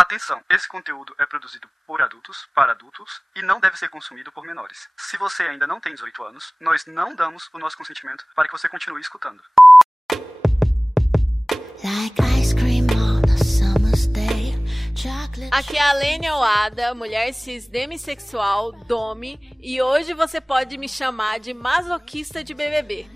Atenção, esse conteúdo é produzido por adultos, para adultos e não deve ser consumido por menores. Se você ainda não tem 18 anos, nós não damos o nosso consentimento para que você continue escutando. Aqui é a Lênia Oada, mulher cis demissexual, Domi, e hoje você pode me chamar de masoquista de BBB.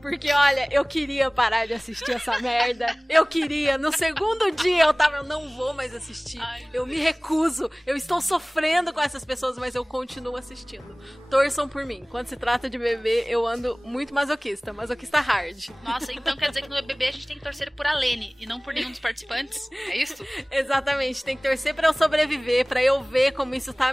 Porque, olha, eu queria parar de assistir essa merda. Eu queria. No segundo dia eu tava, eu não vou mais assistir. Eu me recuso. Eu estou sofrendo com essas pessoas, mas eu continuo assistindo. Torçam por mim. Quando se trata de bebê, eu ando muito masoquista. Masoquista hard. Nossa, então quer dizer que no BBB a gente tem que torcer por a Lene e não por nenhum dos participantes? É isso? Exatamente. Tem que torcer pra eu sobreviver, pra eu ver como isso tá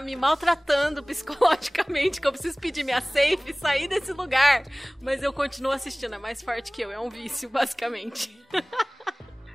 me maltratando psicologicamente, que eu preciso pedir minha safe e sair desse lugar. Mas eu continuo assistindo. É mais forte que eu. É um vício, basicamente.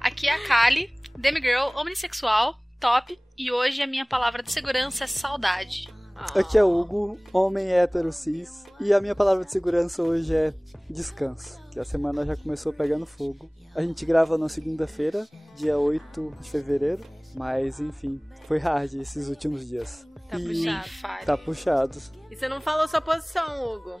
Aqui é a Kali, demigirl, omnissexual, top, e hoje a minha palavra de segurança é saudade. Aqui é o Hugo, homem hétero cis, e a minha palavra de segurança hoje é descanso, que a semana já começou pegando fogo. A gente grava na segunda-feira, dia 8 de fevereiro, mas enfim, foi hard esses últimos dias. Tá E puxado. Tá puxado. E você não falou sua posição, Hugo.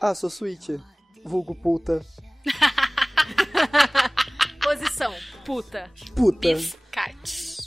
Ah, sou switcher. Vulgo puta. Posição, puta. Puta. Biscates.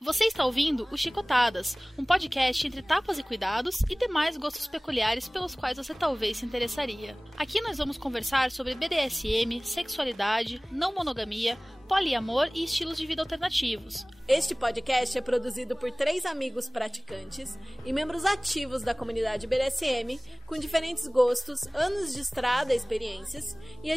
Você está ouvindo o Chicotadas, um podcast entre tapas e cuidados e demais gostos peculiares pelos quais você talvez se interessaria. Aqui nós vamos conversar sobre BDSM, sexualidade, não monogamia, poliamor e estilos de vida alternativos. Este podcast é produzido por três amigos praticantes e membros ativos da comunidade BDSM, com diferentes gostos, anos de estrada e experiências, e a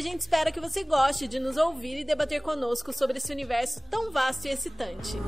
gente espera que você goste de nos ouvir e debater conosco sobre esse universo tão vasto e excitante.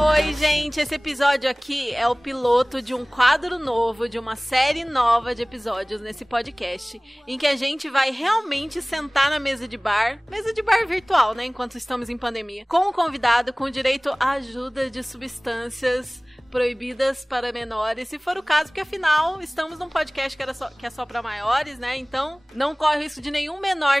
Oi, gente! Esse episódio aqui é o piloto de um quadro novo, de uma série nova de episódios nesse podcast, em que a gente vai realmente sentar na mesa de bar, mesa de bar virtual, né? Enquanto estamos em pandemia, com o convidado com direito à ajuda de substâncias proibidas para menores, se for o caso, porque afinal estamos num podcast que, era só, que é só para maiores, né? Então não corre risco de nenhum menor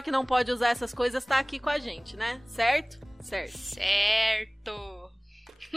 que não pode usar essas coisas estar aqui com a gente, né? Certo? Certo. Certo!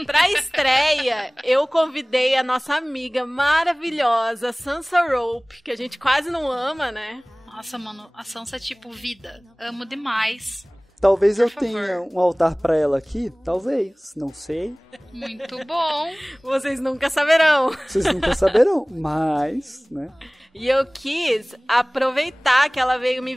Pra estreia, eu convidei a nossa amiga maravilhosa, Sansa Rope, que a gente quase não ama, né? Nossa, mano, a Sansa é tipo vida. Amo demais. Talvez eu Por tenha favor. um altar pra ela aqui. Talvez. Não sei. Muito bom. Vocês nunca saberão. Vocês nunca saberão. Mas, né? E eu quis aproveitar que ela veio me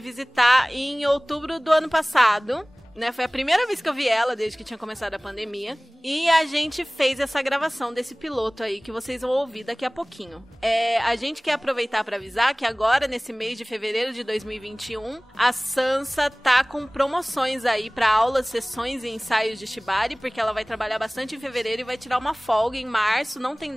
visitar em outubro do ano passado. Né, foi a primeira vez que eu vi ela desde que tinha começado a pandemia. E a gente fez essa gravação desse piloto aí que vocês vão ouvir daqui a pouquinho. É, a gente quer aproveitar para avisar que agora, nesse mês de fevereiro de 2021, a Sansa tá com promoções aí para aulas, sessões e ensaios de Shibari, porque ela vai trabalhar bastante em fevereiro e vai tirar uma folga em março, não tem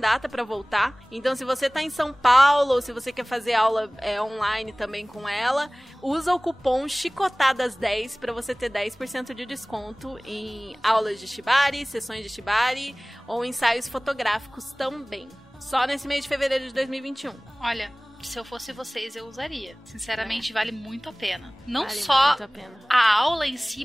data para voltar. Então, se você tá em São Paulo ou se você quer fazer aula é, online também com ela, usa o cupom Chicotadas10 para você ter 10% de desconto em aulas de Shibari, sessões de Shibari ou ensaios fotográficos também. Só nesse mês de fevereiro de 2021. Olha, se eu fosse vocês, eu usaria. Sinceramente, vale muito a pena. Não Vale só a pena. a aula em si,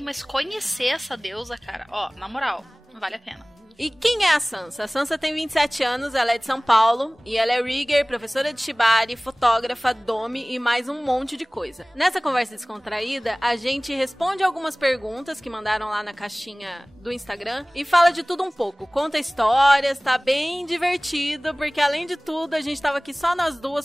mas conhecer essa deusa, cara. Ó, na moral, vale a pena. E quem é a Sansa? A Sansa tem 27 anos, ela é de São Paulo e ela é rigger, professora de Shibari, fotógrafa, dome e mais um monte de coisa. Nessa conversa descontraída, a gente responde algumas perguntas que mandaram lá na caixinha do Instagram e fala de tudo um pouco. Conta histórias, tá bem divertido, porque além de tudo, a gente tava aqui só nós duas,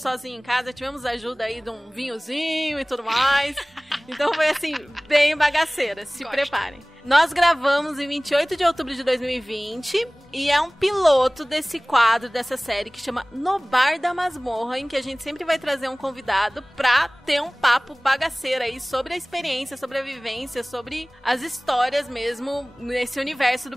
sozinhas em casa, tivemos ajuda aí de um vinhozinho e tudo mais. Então foi assim, bem bagaceira. Se Gosto. preparem. Nós gravamos em 28 de outubro de 2020 e é um piloto desse quadro, dessa série que chama No Bar da Masmorra, em que a gente sempre vai trazer um convidado pra ter um papo bagaceiro aí sobre a experiência, sobre a vivência, sobre as histórias mesmo nesse universo do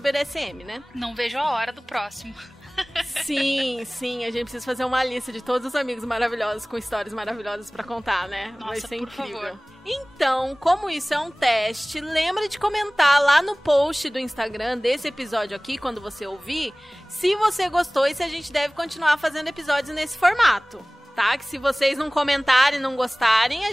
BDSM, né? Não vejo a hora do próximo. Sim, sim, a gente precisa fazer uma lista de todos os amigos maravilhosos com histórias maravilhosas pra contar, né? Vai Nossa, ser por incrível. favor. Então, como isso é um teste, lembra de comentar lá no post do Instagram desse episódio aqui, quando você ouvir, se você gostou e se a gente deve continuar fazendo episódios nesse formato. tá? Que se vocês não comentarem, não gostarem, a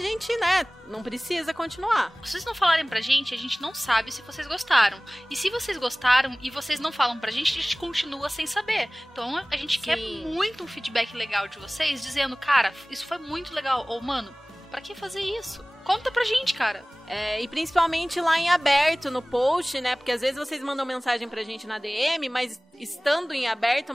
gente, né, não precisa continuar. Se vocês não falarem pra gente, a gente não sabe se vocês gostaram. E se vocês gostaram e vocês não falam pra gente, a gente continua sem saber. Então a gente quer Sim. muito um feedback legal de vocês, dizendo, cara, isso foi muito legal. Ou, mano, pra que fazer isso? Conta pra gente, cara. É, e principalmente lá em aberto no post, né? Porque às vezes vocês mandam mensagem pra gente na DM, mas estando em aberto,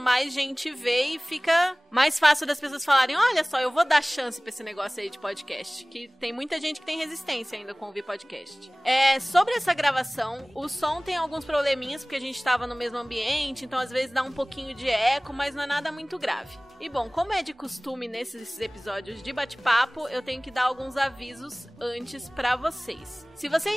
mais gente vê e fica mais fácil das pessoas falarem: olha só, eu vou dar chance pra esse negócio aí de podcast. Que tem muita gente que tem resistência ainda com ouvir podcast. É, sobre essa gravação, o som tem alguns probleminhas, porque a gente tava no mesmo ambiente, então às vezes dá um pouquinho de eco, mas não é nada muito grave. E bom, como é de costume nesses episódios de bate-papo, eu tenho que dar alguns avisos antes pra vocês. Se você é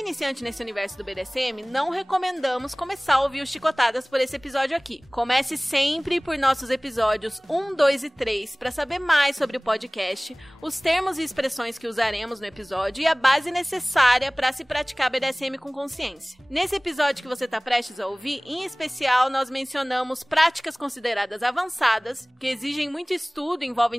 iniciante nesse universo do BDSM, não recomendamos começar a ouvir os chicotadas por esse episódio aqui. Comece sempre por nossos episódios 1, 2 e 3 para saber mais sobre o podcast, os termos e expressões que usaremos no episódio e a base necessária para se praticar BDSM com consciência. Nesse episódio que você está prestes a ouvir, em especial, nós mencionamos práticas consideradas avançadas, que exigem muito estudo envolvem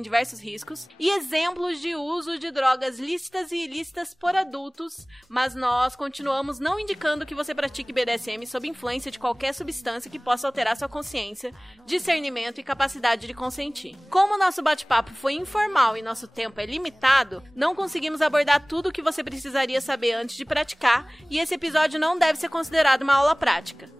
diversos riscos, e exemplos de uso de drogas lícitas e ilícitas por adultos, mas nós continuamos não indicando que você pratique BDSM sob influência de qualquer substância que possa alterar sua consciência, discernimento e capacidade de consentir. Como nosso bate-papo foi informal e nosso tempo é limitado, não conseguimos abordar tudo o que você precisaria saber antes de praticar, e esse episódio não deve ser considerado uma aula prática.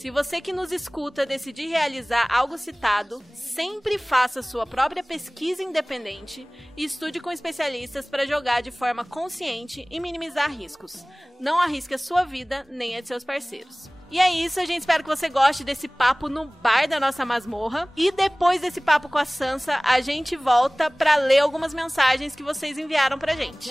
Se você que nos escuta decidir realizar algo citado, sempre faça sua própria pesquisa independente e estude com especialistas para jogar de forma consciente e minimizar riscos. Não arrisque a sua vida nem a de seus parceiros. E é isso, a gente espera que você goste desse papo no bar da nossa masmorra. E depois desse papo com a Sansa, a gente volta para ler algumas mensagens que vocês enviaram pra gente.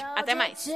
Até mais.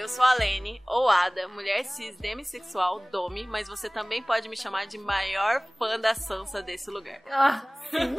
Eu sou a Lene, ou Ada, mulher cis demissexual, Domi, mas você também pode me chamar de maior fã da Sansa desse lugar. Ah, sim.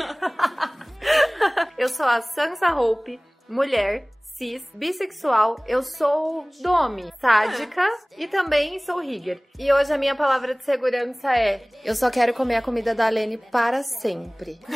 eu sou a Sansa Hope, mulher, cis, bissexual. Eu sou Domi, sádica e também sou Rigger. E hoje a minha palavra de segurança é: eu só quero comer a comida da Lene para sempre.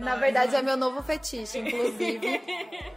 Na verdade, é meu novo fetiche, inclusive.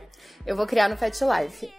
Eu vou criar no Fat Life.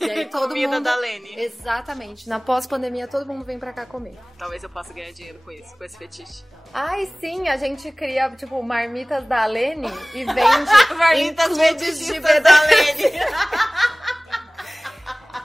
E aí todo Comida mundo... da Lene. Exatamente. Na pós-pandemia, todo mundo vem pra cá comer. Talvez eu possa ganhar dinheiro com isso, com esse fetiche. Ai, sim, a gente cria, tipo, marmitas da Lene e vende Marmitas de da Lene.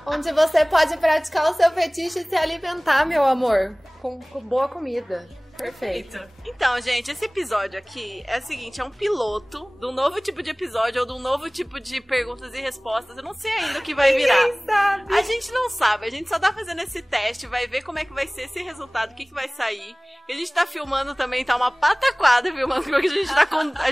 onde você pode praticar o seu fetiche e se alimentar, meu amor, com, com boa comida. Perfeito. Então, gente, esse episódio aqui é o seguinte: é um piloto de um novo tipo de episódio ou de um novo tipo de perguntas e respostas. Eu não sei ainda o que vai virar. Sabe? A gente não sabe, a gente só tá fazendo esse teste, vai ver como é que vai ser esse resultado, o que, que vai sair. E a gente tá filmando também, tá uma pataquada filmando, porque a gente tá, com, a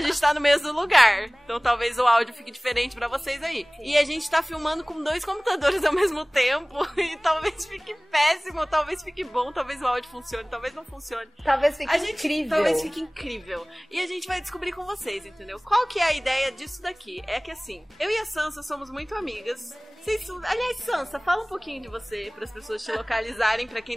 gente tá no mesmo lugar. Então talvez o áudio fique diferente pra vocês aí. E a gente tá filmando com dois computadores ao mesmo tempo, e talvez fique péssimo, talvez fique bom, talvez o áudio funcione, talvez não funcione. Talvez fique A gente incrível. talvez fique incrível. E a gente vai descobrir com vocês, entendeu? Qual que é a ideia disso daqui? É que assim, eu e a Sansa somos muito amigas. Vocês, aliás, Sansa, fala um pouquinho de você para as pessoas te localizarem, pra quem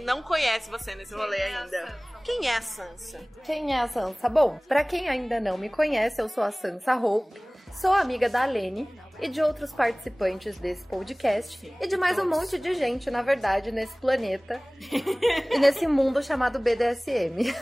não conhece você nesse rolê ainda. Quem é a Sansa? Quem é a Sansa? Bom, pra quem ainda não me conhece, eu sou a Sansa Hope, sou amiga da Lene e de outros participantes desse podcast e de mais um monte de gente, na verdade, nesse planeta e nesse mundo chamado BDSM.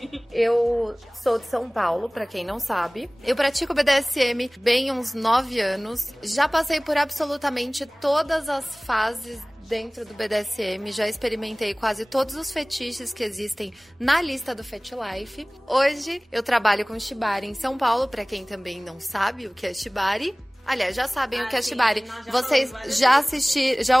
Eu sou de São Paulo, pra quem não sabe. Eu pratico BDSM bem uns nove anos. Já passei por absolutamente todas as fases dentro do BDSM, já experimentei quase todos os fetiches que existem na lista do Fet Life. Hoje eu trabalho com Shibari em São Paulo, pra quem também não sabe o que é Shibari. Aliás, já sabem o que é Shibari. Vocês já assistiram, já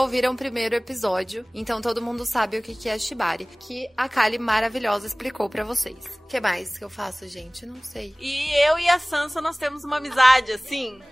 ouviram o primeiro episódio, então todo mundo sabe o que é Shibari, que a Kali maravilhosa explicou pra vocês. O que mais que eu faço, gente? Não sei. E eu e a Sansa, nós temos uma amizade, assim.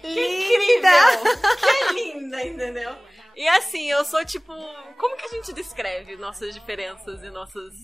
Que incrível! Que linda, entendeu? E assim, eu sou tipo. Como que a gente descreve nossas diferenças e nossas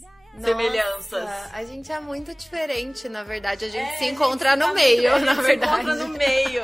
semelhanças? Nossa, a gente é muito diferente, na verdade. A gente É, se encontra gente no tá meio, muito- a na gente verdade. Se encontra no meio.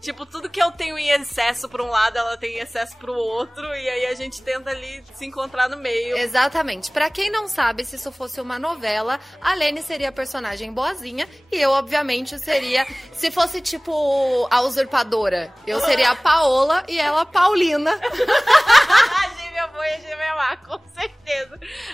Tipo, tudo que eu tenho em excesso pra um lado, ela tem em excesso pro outro. E aí a gente tenta ali se encontrar no meio. Exatamente. Pra quem não sabe, se isso fosse uma novela, a Lene seria a personagem boazinha e eu, obviamente, seria. Se fosse tipo a usurpadora, eu seria a Paola e ela a Paulina. a gêmea boa e a gêmea má, com certeza.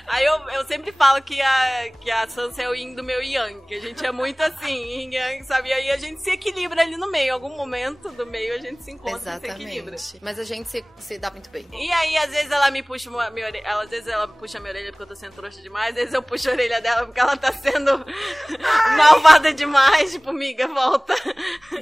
Aí eu, eu sempre falo que a, que a Sansa é o yin do meu yang, que a gente é muito assim, yin yang, sabe? E aí a gente se equilibra ali no meio. Em algum momento do meio a gente se encontra e se equilibra. Exatamente. Mas a gente se, se dá muito bem. E aí, às vezes, ela me puxa uma, minha orelha. Ela, às vezes ela puxa minha orelha porque eu tô sendo trouxa demais, às vezes eu puxo a orelha dela porque ela tá sendo malvada demais. Tipo, miga, volta.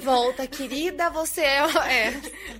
Volta, querida, você é. é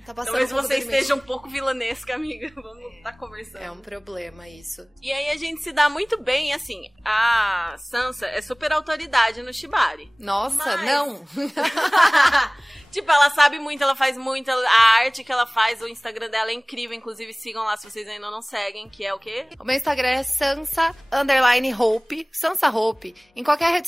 tá passando Talvez você esteja um pouco vilanesca, amiga. Vamos estar conversando. É um problema isso. E aí a gente se dá muito bem, assim. A Sansa é super autoridade no Shibari. Nossa, Mas- não. tipo, ela sabe muito, ela faz muito. A arte que ela faz, o Instagram dela é incrível. Inclusive, sigam lá se vocês ainda não seguem, que é o quê? O meu Instagram é Sansa underline Hope, Sansa Hope. Em qualquer rede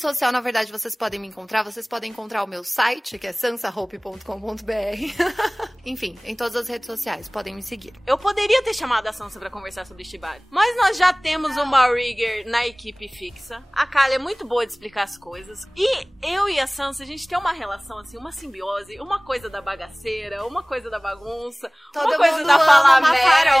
social, na verdade, vocês podem me encontrar. Vocês podem encontrar o meu site, que é sansahope.com.br. Enfim, em todas as redes sociais, podem me seguir. Eu poderia ter chamado a Sansa pra conversar sobre Shibari. Mas nós já temos uma Rigger na equipe fixa. A Kali é muito boa de explicar as coisas. E eu e a Sansa, a gente tem uma relação, assim, uma simbiose. Uma coisa da bagaceira, uma coisa da bagunça. Todo uma coisa da falar uma merda.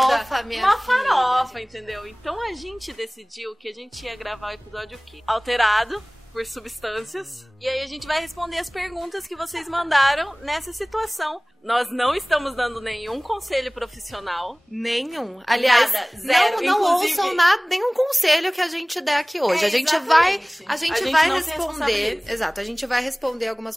farofa, minha uma filha. farofa, entendeu? Então a gente decidiu que a gente ia gravar o episódio o quê? Alterado por substâncias. E aí a gente vai responder as perguntas que vocês mandaram nessa situação. Nós não estamos dando nenhum conselho profissional. Nenhum. Aliás, Nada, zero. não, não Inclusive- ouçam nada, nenhum conselho que a gente der aqui hoje. É, a gente exatamente. vai, a gente A gente vai responder. Exato, a gente vai responder algumas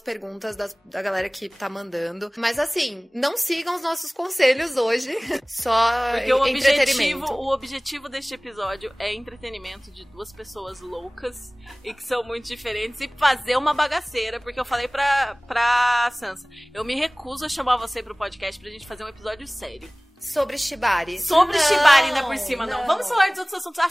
perguntas das- da galera que tá mandando. Mas assim, não sigam os nossos conselhos hoje. Só Porque o objetivo, entretenimento. o objetivo deste episódio é entretenimento de duas pessoas loucas e que são muito diferentes e fazer uma bagaceira, porque eu falei pra, pra Sansa, eu me recuso a chamar você pro podcast pra gente fazer um episódio sério. Sobre Shibari. Sobre Não, Shibari ainda por cima, não. Vamos falar de outros assuntos. A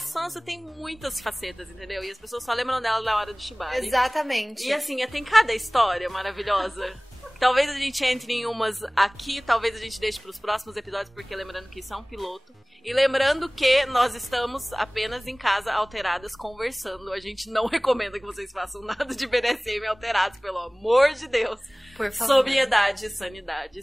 Sansa tem muitas facetas, entendeu? E as pessoas só lembram dela na hora do Shibari. Exatamente. E assim, tem cada história maravilhosa. Talvez a gente entre em umas aqui, talvez a gente deixe pros próximos episódios, porque lembrando que isso é um piloto. E lembrando que nós estamos apenas em casa alteradas conversando. A gente não recomenda que vocês façam nada de BDSM alterados, pelo amor de Deus. Por favor. Sobriedade e sanidade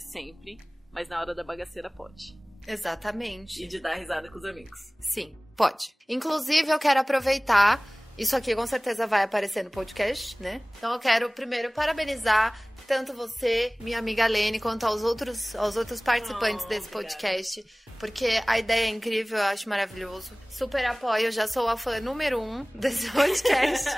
sempre. Mas na hora da bagaceira pode. Exatamente. E de dar risada com os amigos. Sim, pode. Inclusive, eu quero aproveitar. Isso aqui com certeza vai aparecer no podcast, né? Então eu quero primeiro parabenizar tanto você, minha amiga Lene, quanto aos outros, aos outros participantes Oh, desse obrigada. podcast. Porque a ideia é incrível, eu acho maravilhoso. Super apoio, eu já sou a fã número um desse podcast.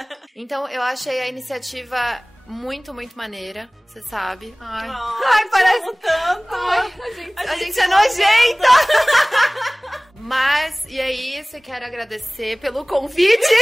então eu achei a iniciativa muito, muito maneira. Você sabe. Ai, Ai, parece. tanto! Ai, a gente, a gente gente se é nojenta! Mas, e é isso, eu quero agradecer pelo convite.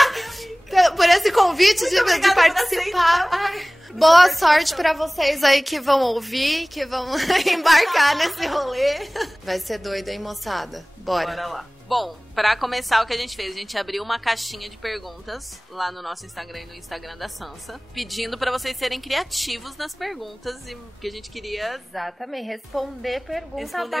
Por esse convite de, de participar. Ai, boa sorte pra vocês aí que vão ouvir, que vão embarcar nesse rolê. Vai ser doido, hein, moçada? Bora. Bora lá. Bom, pra começar o que a gente fez, a gente abriu uma caixinha de perguntas lá no nosso Instagram e no Instagram da Sansa, pedindo pra vocês serem criativos nas perguntas e que a gente queria Exatamente, responder pergunta responder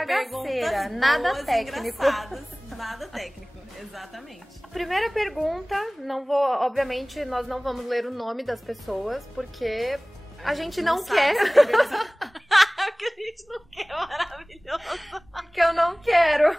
bagaceira, perguntas nada boas, técnico. nada técnico, exatamente. Primeira pergunta, não vou, obviamente, nós não vamos ler o nome das pessoas, porque a, gente não, sabe quer. escrever essa- o que a gente não quer, maravilhoso. que eu não quero.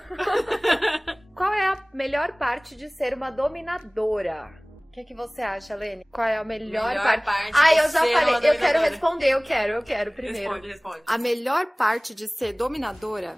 Qual é a melhor parte de ser uma dominadora? O que, que você acha, Lene? Qual é a melhor, Melhor parte? parte Ah, eu já falei. Eu quero responder, eu quero, eu quero primeiro. Responde, responde. A melhor parte de ser dominadora?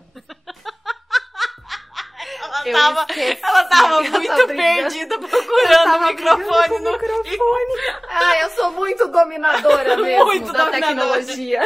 Ela Eu tava, esqueci, ela tava eu muito perdida procurando o microfone no microfone. Ah, eu sou muito dominadora mesmo Muito da dominadora. tecnologia.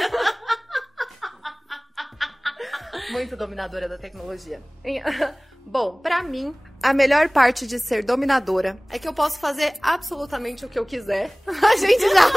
Muito dominadora da tecnologia. Bom, pra mim, a melhor parte de ser dominadora é que eu posso fazer absolutamente o que eu quiser. A gente já.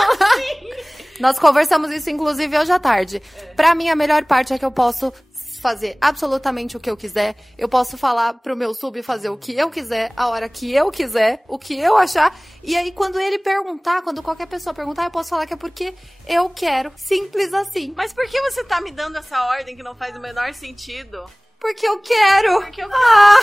Nós conversamos isso, inclusive, hoje à tarde. Pra mim, a melhor parte é que eu posso fazer absolutamente o que eu quiser. Eu posso falar pro meu sub fazer o que eu quiser, a hora que eu quiser, o que eu achar. E aí, quando ele perguntar, quando qualquer pessoa perguntar, eu posso falar que é porque eu quero. Simples assim. Mas por que você tá me dando essa ordem que não faz o menor sentido? Porque eu quero. Porque eu Ah,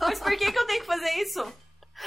Mas por que, que eu tenho que fazer isso?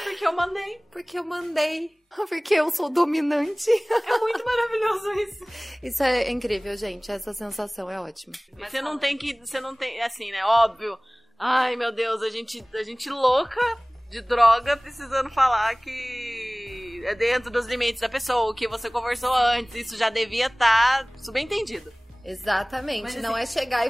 Porque eu mandei. porque eu mandei. Porque eu sou dominante. É muito maravilhoso isso. Isso é incrível, gente. Essa sensação é ótima. Você não tem que. Você não tem. Assim, né? Óbvio. Ai, meu Deus, a gente, a gente louca de droga precisando falar que é dentro dos limites da pessoa, o que você conversou antes. Isso já devia estar subentendido. Exatamente. Mas, não assim- é chegar e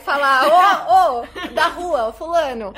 falar, ô, ô, da rua, fulano,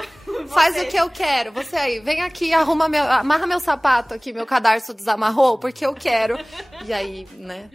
faz o que eu quero. Você aí, vem aqui, arruma meu, amarra meu sapato aqui, meu cadarço desamarrou, porque eu quero. E aí, né?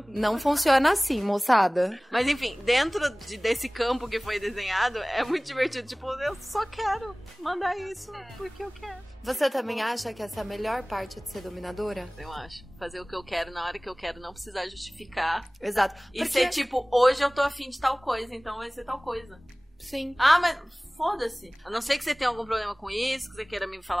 Não funciona assim, moçada. Mas enfim, dentro de- desse campo que foi desenhado, é muito divertido. Tipo, eu só quero mandar isso porque eu quero. Você também acha que essa é a melhor parte de ser dominadora? Eu acho. Fazer o que eu quero na hora que eu quero, não precisar justificar. Exato. E Porque- ser tipo, hoje eu tô afim de tal coisa, então vai ser tal coisa. Sim. Ah, mas foda-se. A não ser que você tenha algum problema com isso, que você queira me falar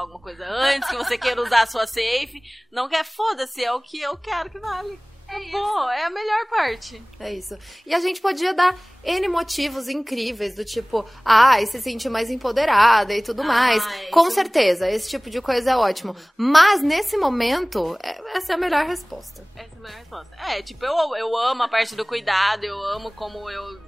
alguma coisa antes, que você queira usar a sua safe. Não quer, foda-se, é o que eu quero que vale. É bom, é a melhor parte. É isso. E a gente podia dar N motivos incríveis, do tipo, ah, se sentir mais empoderada e tudo Ah, mais. é Com certeza, esse tipo de coisa é ótimo. Mas nesse momento, é- essa é a melhor resposta. Essa é a melhor resposta. É, tipo, eu, eu amo a parte do cuidado, eu amo como eu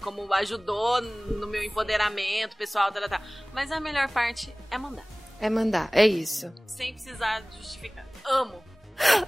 como ajudou no meu empoderamento pessoal, tal, tal. Mas a melhor parte é mandar. É mandar, é isso. Sem precisar justificar. Amo.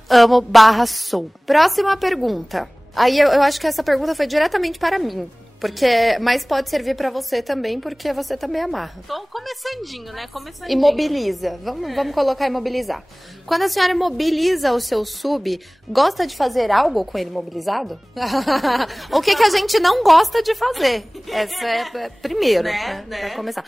Amo barra sou. Próxima pergunta. Aí eu, eu acho que essa pergunta foi diretamente para mim. Porque, mas pode servir pra você também, porque você também amarra. Tô começandinho, né? Começandinho. Imobiliza. Vamos, vamos colocar imobilizar. Quando a senhora imobiliza o seu sub, gosta de fazer algo com ele imobilizado? o que, que a gente não gosta de fazer? Essa é, é primeiro, Né, né? né? Pra começar.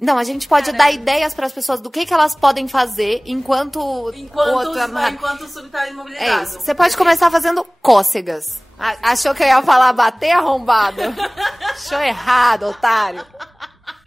Não, a gente pode dar ideias pras pessoas do que, que elas podem fazer enquanto, Enquanto, o outro amarra. enquanto o sub tá imobilizado. É isso. Você pode começar fazendo cócegas. A- Achou que eu ia falar bater arrombado? Achou errado, otário.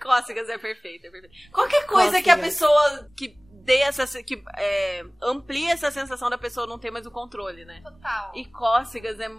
Cócegas é perfeito, é perfeito. Qualquer coisa que a Cócegas. pessoa que dê essa. que é, amplie essa sensação da pessoa não ter mais o controle, né? Total. E cócegas é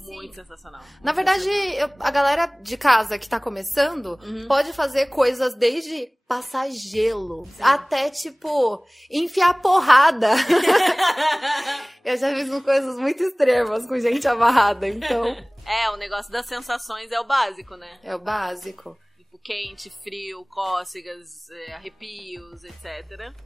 muito sensacional. Na verdade, eu- a galera de casa que tá começando Uhum. pode fazer coisas desde passar gelo até, tipo, enfiar porrada. eu já fiz coisas muito extremas com gente amarrada, então É, o negócio das sensações é o básico, né? é o básico. Tipo, quente, frio, cócegas, é, arrepios, etc.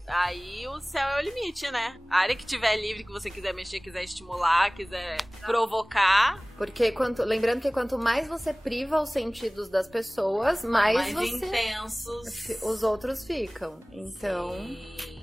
Aí o céu é o limite, né? A área que tiver livre, que você quiser mexer, quiser estimular, quiser provocar, Porque quanto, lembrando que quanto mais você priva os sentidos das pessoas, mais, mais você intensos. os outros ficam. Então, Sim.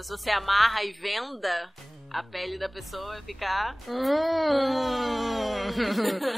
Então, se você amarra e venda, a pele da pessoa vai ficar. Hum.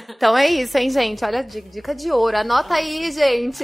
então é isso, hein, gente? Olha, di- dica de ouro. Anota aí, gente.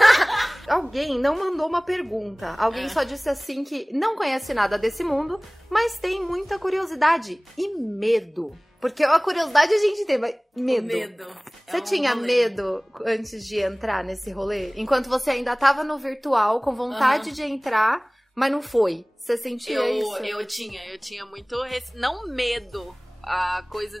Alguém não mandou uma pergunta. Alguém só disse assim que não conhece nada desse mundo, mas tem muita curiosidade e medo. Porque a curiosidade a gente tem, mas medo. Medo. Você É um tinha rolê. medo antes de entrar nesse rolê? Enquanto você ainda tava no virtual, com vontade de entrar, mas não foi. Você sentia Eu, isso? eu tinha, eu tinha muito. rece- Não medo. A coisa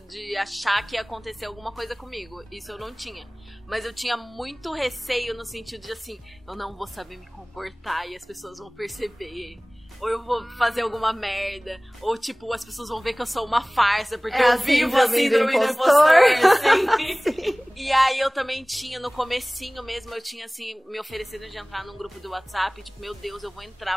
de achar que ia acontecer alguma coisa comigo. Isso eu não tinha. Mas eu tinha muito receio no sentido de assim, eu não vou saber me comportar e as pessoas vão perceber. Ou eu vou fazer alguma merda. Ou, tipo, as pessoas vão ver que eu sou uma farsa, porque É eu vivo a síndrome do impostor. assim. E aí eu também tinha, no comecinho mesmo, eu tinha assim, me oferecido de entrar num grupo do WhatsApp, tipo, meu Deus, eu vou entrar,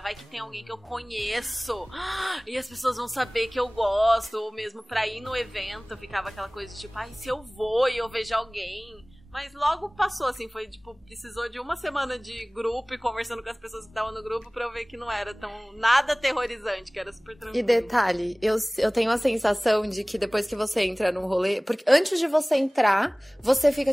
vai que tem alguém que eu conheço. E as pessoas vão saber que eu gosto, ou mesmo pra ir no evento, ficava aquela coisa de tipo, ai, se eu vou e eu vejo alguém. Mas logo passou, assim, foi tipo, precisou de uma semana de grupo e conversando com as pessoas que estavam no grupo pra eu ver que não era tão nada aterrorizante, que era super tranquilo. E detalhe, eu, eu tenho a sensação de que depois que você entra num rolê. Porque antes de você entrar, você fica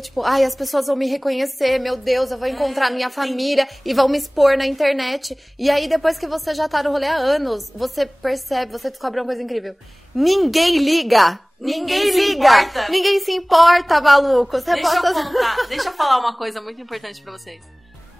tipo, ai, as pessoas vão me reconhecer, meu Deus, eu vou encontrar minha família e vão me expor na internet. E aí, depois que você já tá no rolê há anos, você percebe, você descobre uma coisa incrível. Ninguém liga! Ninguém, Ninguém liga! importa. Ninguém se importa, maluco! Você Deixa bota. eu contar, deixa eu falar uma coisa muito importante pra vocês.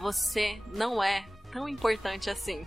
você não é tão importante assim.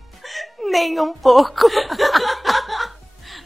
Nem um pouco.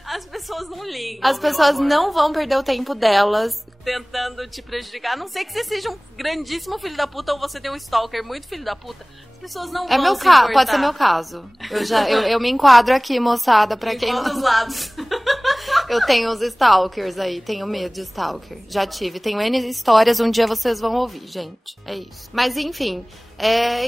As pessoas não ligam. As pessoas não vão perder o tempo delas. tentando te prejudicar. A não ser que você seja um grandíssimo filho da puta ou você tenha um stalker muito filho da puta. As pessoas não É vão meu se caso, importar. pode ser meu caso. Eu já eu, eu me enquadro aqui, moçada, pra Em quem qual dos lados. eu tenho os stalkers aí, tenho medo de stalker. Já tive, tenho N histórias, um dia vocês vão ouvir, gente. É isso. Mas enfim, é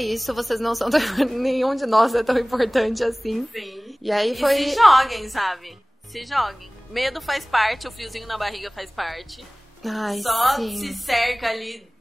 isso, vocês não são tão, nenhum de nós é tão importante assim. Sim. E aí E foi se joguem, sabe? Se joguem. Medo faz parte, o friozinho na barriga faz parte. Ai, Só sim. se cerca ali.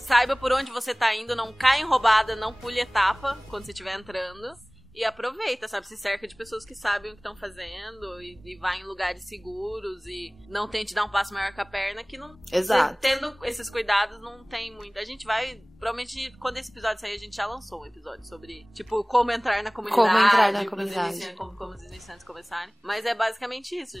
Saiba por onde você tá indo, não caia em roubada, não pule etapa quando você estiver entrando. E aproveita, sabe? Se cerca de pessoas que sabem o que estão fazendo e, e vai em lugares seguros e não tente dar um passo maior com a perna, que não. Exato. Tendo esses cuidados, não tem muito. A gente vai. Provavelmente, quando esse episódio sair, a gente já lançou um episódio sobre, tipo, como entrar na comunidade. Como entrar na comunidade. Como, como os iniciantes começarem. Mas é basicamente isso,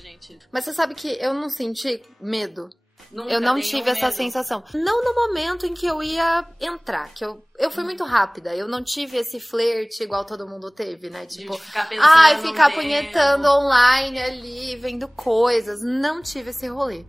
gente. Mas você sabe que eu não senti medo. Nunca eu não tive essa medo. sensação. Não no momento em que eu ia entrar, que eu, eu fui muito rápida. Eu não tive esse flerte igual todo mundo teve, né? De Tipo, ficar pensando ai, ficar tempo. punhetando online ali, vendo coisas. Não tive esse rolê.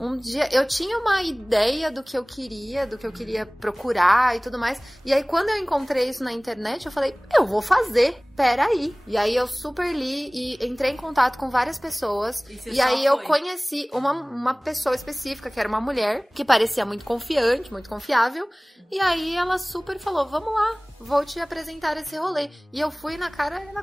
Um dia eu tinha uma ideia do que eu queria, do que eu queria procurar e tudo mais. E aí, quando eu encontrei isso na internet, eu falei, eu vou fazer. Peraí. E aí eu super li e entrei em contato com várias pessoas. E E aí eu foi. conheci uma, uma pessoa específica, que era uma mulher, que parecia muito confiante, muito confiável. E aí ela super falou: vamos lá, vou te apresentar esse rolê. E eu fui na cara e na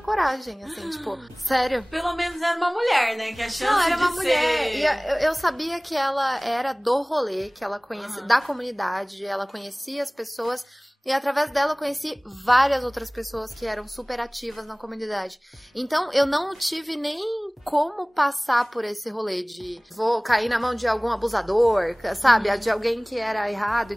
coragem, assim, tipo, sério. Pelo menos era uma mulher, né? Que a chance Não, era uma mulher. ser... E eu, eu sabia que ela era do rolê, que ela conhecia, Aham. da comunidade, ela conhecia as pessoas. E através dela eu conheci várias outras pessoas que eram super ativas na comunidade. Então eu não tive nem como passar por esse rolê de vou cair na mão de algum abusador, sabe? Uhum. De alguém que era errado. e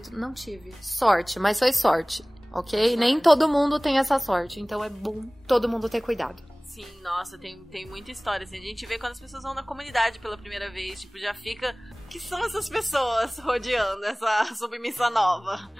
tudo. Não tive. Sorte, mas foi sorte. Ok? Nem todo mundo tem essa sorte. Então é bom todo mundo ter cuidado. Sim, nossa, tem, tem muita história. Assim, a gente vê quando as pessoas vão na comunidade pela primeira vez, tipo, já fica. Que são essas pessoas rodeando essa submissa nova?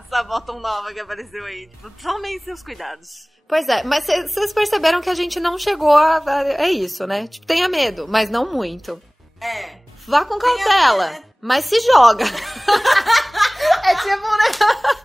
Essa bottom nova que apareceu aí. Tipo, tomem seus cuidados. Pois é, mas vocês perceberam que a gente não chegou a. É isso, né? Tipo, tenha medo, mas não muito. É. Vá com cautela, medo. mas se joga. é tipo um negócio.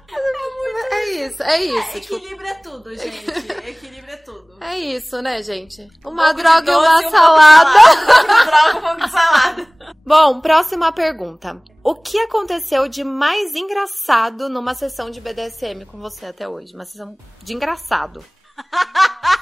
É isso, é isso. tipo, Equilíbrio é tudo, gente. Equilíbrio é tudo. é isso, né, gente? Um Uma de droga e uma um salada. Um de droga, um pouco de salada. Bom, próxima pergunta. O que aconteceu de mais engraçado numa sessão de BDSM com você até hoje? Uma sessão de engraçado.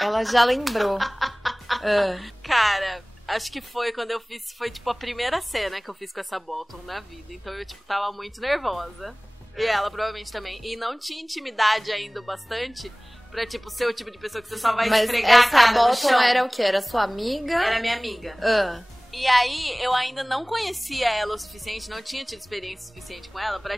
Ela já lembrou. Ah, Cara, acho que foi quando eu fiz. Foi tipo a primeira cena que eu fiz com essa Bolton na vida. Então eu, tipo, tava muito nervosa. E ela provavelmente também. E não tinha intimidade ainda o bastante pra, tipo, ser o tipo de pessoa que você só vai mas esfregar a essa cara no Bolton chão. era o quê? Era sua amiga? Era minha amiga. Ah, E aí, eu ainda não conhecia ela o suficiente, não tinha tido experiência suficiente com ela pra,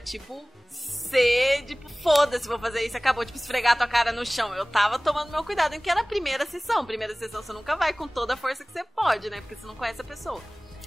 tipo, ser, tipo, foda-se, vou fazer isso, acabou, tipo, esfregar tua cara no chão. Eu tava tomando meu cuidado, porque era a primeira sessão. Primeira sessão você nunca vai com toda a força que você pode, né? Porque você não conhece a pessoa.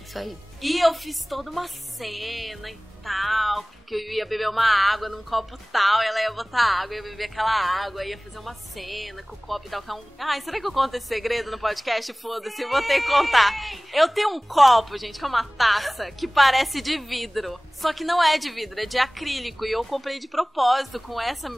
isso aí. E eu fiz toda uma cena e tal, que eu ia beber uma água num copo tal, ela ia botar água, ia beber aquela água, ia fazer uma cena com o copo e tal. que é um... Ai, será que eu conto esse segredo no podcast? Foda-se, eu vou ter que contar. Eu tenho um copo, gente, que é uma taça, que parece de vidro. Só que não é de vidro, é de acrílico. E eu comprei de propósito com essa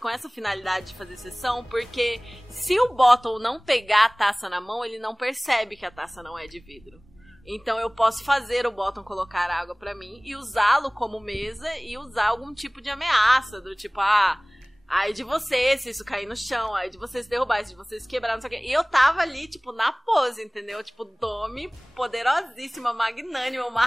com essa finalidade de fazer sessão, porque se o Bottle não pegar a taça na mão, ele não percebe que a taça não é de vidro. Então eu posso fazer o Bottom colocar água pra mim e usá-lo como mesa e usar algum tipo de ameaça, do tipo, ah, ai de você se isso cair no chão, ai de você se derrubar, se você se quebrar, não sei o quê. E eu tava ali, tipo, na pose, entendeu? Tipo, Domi, poderosíssima, magnânima, uma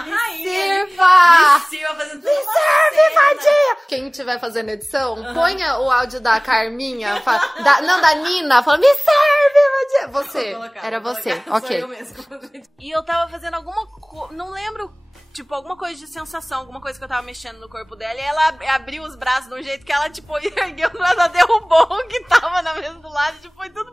rainha. Sirva! Me sirva fazendo Me serve, vadia! Quem estiver fazendo edição, ponha o áudio da Carminha, fa- da- não, da Nina, falando, me serve, vadia! Você, colocar, era você, ok. eu. E eu tava fazendo alguma coisa. Não lembro. Tipo, alguma coisa de sensação, alguma coisa que eu tava mexendo no corpo dela. E ela ab- abriu os braços de um jeito que ela, tipo, ergueu, ela derrubou o que tava na mesa do lado, tipo, foi tudo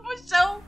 pro chão.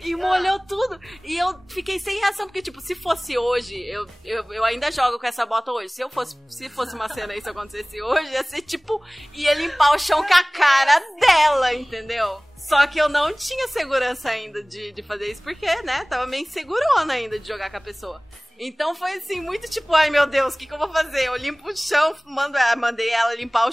e molhou tudo. E eu fiquei sem reação, porque, tipo, se fosse hoje, eu, eu, eu ainda jogo com essa bota hoje. Se eu fosse, se fosse uma cena isso acontecesse hoje, ia ser tipo, ia limpar o chão com a cara dela, entendeu? Só que eu não tinha segurança ainda de, de fazer isso, porque, né, tava meio insegurona ainda de jogar com a pessoa. Então foi assim, muito tipo, ai meu Deus, o que, que eu vou fazer? Eu limpo o chão, mando, mandei ela limpar o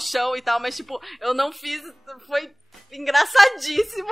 chão e tal, mas tipo, eu não fiz. Foi engraçadíssimo,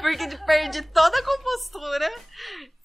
porque perdi toda a compostura.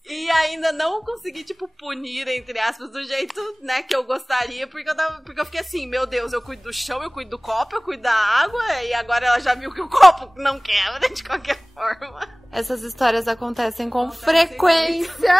E ainda não consegui, tipo, punir, entre aspas, do jeito, né, que eu gostaria, porque eu, tava, porque eu fiquei assim, meu Deus, eu cuido do chão, eu cuido do copo, eu cuido da água, e agora ela já viu que o copo não quebra de qualquer forma. Essas histórias acontecem com frequência.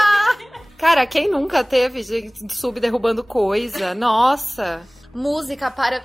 Cara, quem nunca teve gente sub derrubando coisa? Nossa. Música para.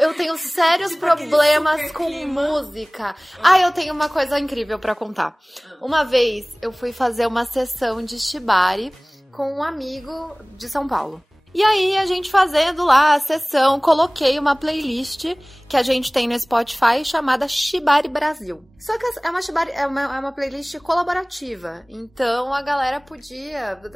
Eu tenho sérios problemas com música. Ah, eu tenho uma coisa incrível pra contar. Uma vez eu fui fazer uma sessão de shibari com um amigo de São Paulo. E aí, a gente fazendo lá a sessão, coloquei uma playlist que a gente tem no Spotify chamada Shibari Brasil. Só que é uma, Shibari, é uma, é uma playlist colaborativa. Então a galera podia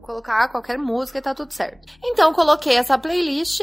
colocar qualquer música e tá tudo certo. Então coloquei essa playlist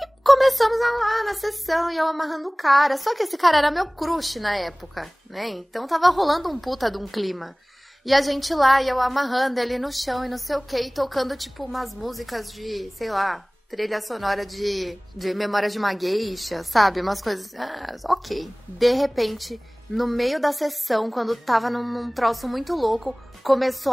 e começamos a lá na sessão e eu amarrando o cara. Só que esse cara era meu crush na época, né? Então tava rolando um puta de um clima. E a gente lá, e eu amarrando ele no chão e não sei o que, tocando tipo umas músicas de, sei lá, trilha sonora de, de Memória de uma Geisha, sabe? Umas coisas. Ah, ok. De repente, no meio da sessão, quando tava num, num troço muito louco, começou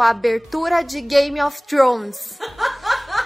a abertura de Game of Thrones.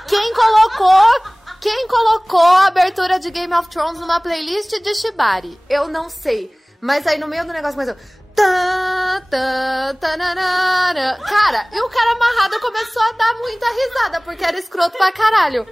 Quem colocou quem colocou a abertura de Game of Thrones numa playlist de Shibari? Eu não sei. Mas aí no meio do negócio começou. Tá, tá, tananara. Cara, e o cara amarrado começou a dar muita risada, porque era escroto pra caralho.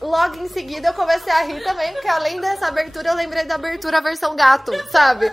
Logo em seguida eu comecei a rir também, porque além dessa abertura, eu lembrei da abertura versão gato, sabe?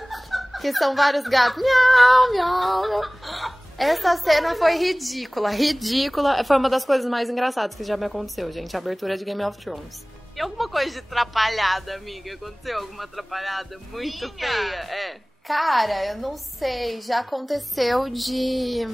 Que são vários gatos. Miau, miau, miau. Essa cena foi ridícula, ridícula. Foi uma das coisas mais engraçadas que já me aconteceu, gente. A abertura de Game of Thrones. E alguma coisa de atrapalhada, amiga? Aconteceu alguma atrapalhada muito feia? É. Cara, eu não sei. Já aconteceu de.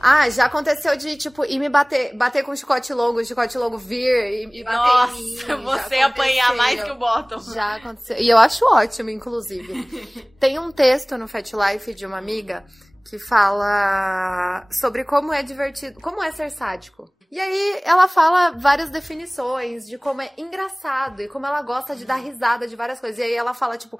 Ah, já aconteceu de, tipo, ir me bater, bater com o chicote longo, o chicote longo vir e, e bater Nossa, em mim. Já você apanhar mais que o Bottom. Já aconteceu. E eu acho ótimo, inclusive. Tem um texto no Fat Life de uma amiga que fala sobre como é divertido, como é ser sádico. E aí ela fala várias definições de como é engraçado e como ela gosta de dar risada de várias coisas. E aí ela fala, tipo,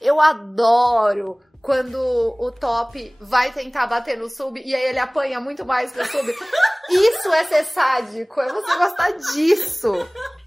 eu adoro quando o top vai tentar bater no sub e aí ele apanha muito mais que o sub. Isso é ser sádico, é você gostar disso.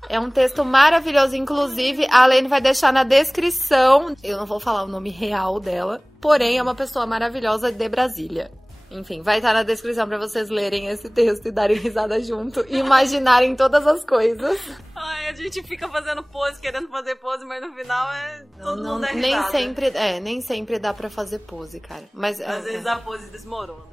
É um texto maravilhoso, inclusive a Lene vai deixar na descrição. Eu não vou falar o nome real dela, porém é uma pessoa maravilhosa de Brasília. Enfim, vai estar na descrição pra vocês lerem esse texto e darem risada junto e imaginarem todas as coisas. Ai, a gente fica fazendo pose, querendo fazer pose, mas no final é. Todo mundo é nem risada. sempre, é, nem sempre dá pra fazer pose, cara. Mas Às é, vezes é. a pose desmorona.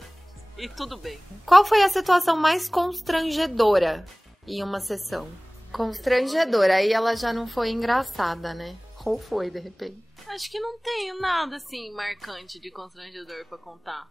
E tudo bem. qual foi a situação mais constrangedora em uma sessão? Constrangedora, aí ela já não foi engraçada, né? Ou foi, de repente? Acho que não tenho nada assim marcante de constrangedor pra contar.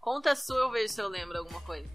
Conta a sua, eu vejo se eu lembro alguma coisa.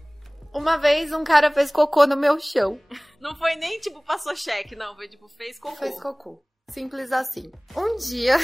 Uma vez um cara fez cocô no meu chão. Não foi nem tipo passou cheque, não. Foi tipo fez cocô. Fez cocô. Simples assim. Um dia,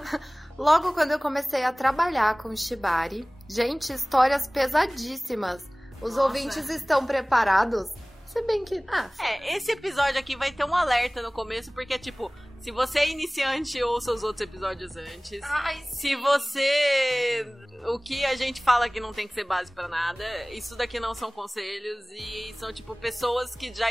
logo quando eu comecei a trabalhar com Shibari, gente, histórias pesadíssimas. Os Nossa. ouvintes estão preparados? Se bem que. Ah, É, esse episódio aqui vai ter um alerta no começo, porque, tipo, se você é iniciante, ouça os outros episódios antes. Ai, Se você. O que a gente fala que não tem que ser base pra nada, isso daqui não são conselhos e são, tipo, pessoas que já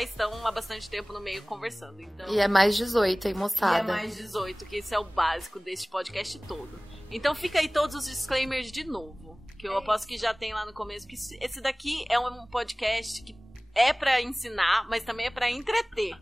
estão há bastante tempo no meio conversando. Então. E é mais 18, hein, E é moçada? mais 18, que esse é o básico deste podcast todo. Então fica aí todos os disclaimers de novo. Que eu aposto que já tem lá no começo. Que esse daqui é um podcast que é pra ensinar, mas também é pra entreter.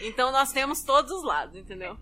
Então nós temos todos os lados, entendeu?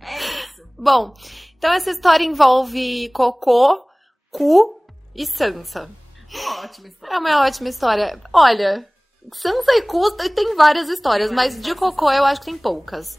É isso. Bom, então essa história envolve cocô, cu e Sansa. Ótima história. É uma ótima história. Olha, Sansa e cu tem várias histórias, mas de cocô eu acho que tem poucas.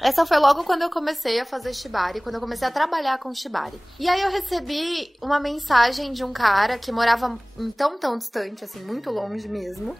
Essa foi logo quando eu comecei a fazer shibari, quando eu comecei a trabalhar com shibari. E aí eu recebi uma mensagem de um cara que morava tão tão distante, assim, muito longe mesmo,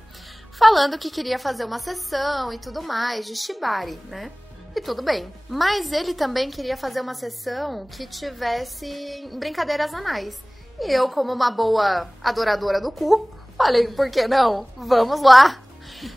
falando que queria fazer uma sessão e tudo mais de shibari, né? E tudo bem. Mas ele também queria fazer uma sessão que tivesse brincadeiras anais. E eu, como uma boa adoradora do cu, falei, por que não? Vamos lá.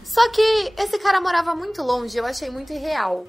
Só que esse cara morava muito longe, eu achei muito irreal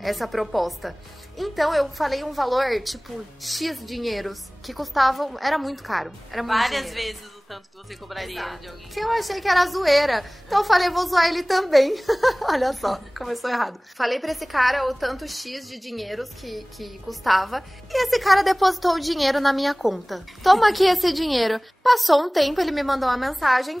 essa proposta. Então eu falei um valor, tipo, X dinheiros, que custavam. Era muito caro. Era muito Várias dinheiro. vezes tanto que você cobraria Exato. de alguém. Que eu achei que era zoeira. Então eu falei, vou zoar ele também. Olha só, começou errado. Falei pra esse cara o tanto X de dinheiros que, que custava. E esse cara depositou o dinheiro na minha conta. Toma aqui esse dinheiro. Passou um tempo, ele me mandou uma mensagem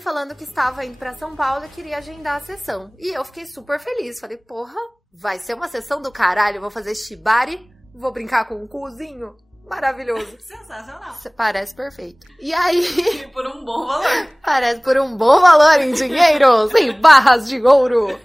falando que estava indo pra São Paulo e queria agendar a sessão. E eu fiquei super feliz. Falei, porra, vai ser uma sessão do caralho. Vou fazer shibari, vou brincar com um cuzinho. Maravilhoso. Sensacional. Parece perfeito. E aí. E por um bom valor. Parece por um bom valor em dinheiro, sem barras de ouro.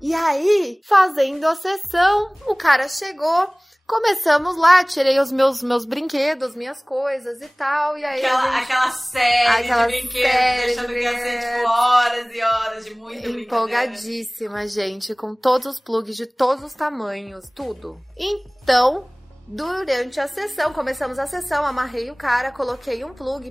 E aí, fazendo a sessão, o cara chegou, começamos lá, tirei os meus, meus brinquedos, minhas coisas e tal, e aí Aquela, gente... aquela série Aquela de brinquedos, série achando de brinquedos. tipo horas e horas de brincadeira. Empolgadíssima, gente, com todos os plugs de todos os tamanhos, tudo. Então, durante a sessão, começamos a sessão, amarrei o cara, coloquei um plug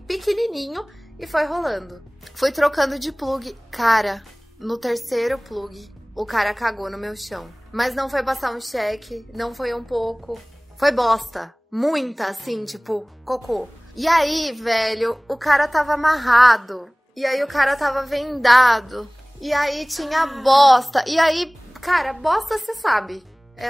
pequenininho e foi rolando. Fui trocando de plug. Cara, no terceiro plug, o cara cagou no meu chão. Mas não foi passar um cheque, não foi um pouco. Foi bosta. Muita, assim, tipo, cocô. E aí, velho, o cara tava amarrado. E aí o cara tava vendado. E aí tinha bosta. E aí, cara, bosta você sabe. É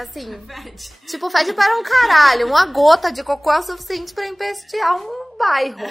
assim, Fede. tipo, fede para um caralho. Uma gota de cocô é o suficiente pra empestear um bairro.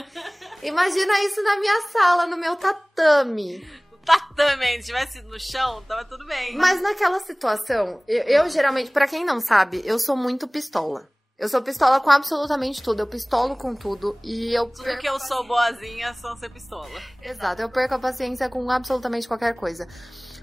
Imagina isso na minha sala, no meu tatame. O tatame ainda tivesse no chão, tava tudo bem. Mas naquela situação, eu, eu geralmente, pra quem não sabe, eu sou muito pistola. Eu sou pistola com absolutamente tudo. Eu pistolo com tudo. E eu Tudo perco que eu sou boazinha são ser pistola. Exato, eu perco a paciência com absolutamente qualquer coisa.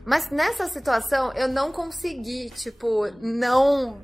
Mas nessa situação, eu não consegui, tipo, não.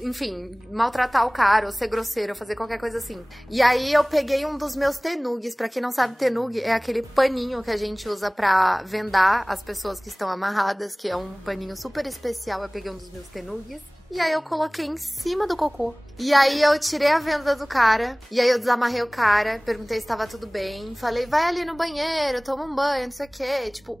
Enfim, maltratar o cara, ou ser grosseiro, ou fazer qualquer coisa assim. E aí eu peguei um dos meus tenugues. Pra quem não sabe, tenug é aquele paninho que a gente usa pra vendar as pessoas que estão amarradas, que é um paninho super especial. Eu peguei um dos meus tenugues. E aí eu coloquei em cima do cocô. E aí eu tirei a venda do cara. E aí eu desamarrei o cara, perguntei se tava tudo bem. Falei, vai ali no banheiro, toma um banho, não sei o quê. Tipo,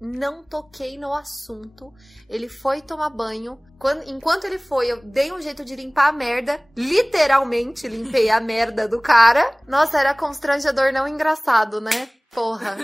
não toquei no assunto. Ele foi tomar banho. Quando, enquanto ele foi, eu dei um jeito de limpar a merda. Literalmente limpei a merda do cara. Nossa, era constrangedor, não engraçado, né? Porra.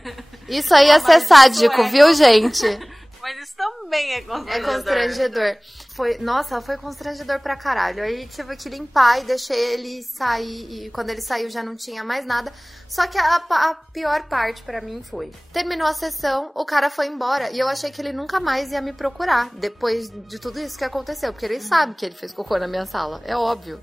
Isso aí ia Mas ser sádico, é. viu, gente? Mas isso também é É constrangedor. constrangedor. Foi, nossa, foi constrangedor pra caralho. Aí tive que limpar e deixei ele sair. E quando ele saiu já não tinha mais nada. Só que a, a pior parte pra mim foi: terminou a sessão, o cara foi embora. E eu achei que ele nunca mais ia me procurar. Depois de tudo isso que aconteceu. Porque ele sabe que ele fez cocô na minha sala. É óbvio.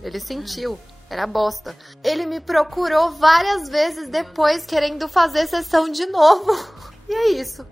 Ele sentiu. Era bosta. Ele me procurou várias vezes depois, querendo fazer sessão de novo. E é isso.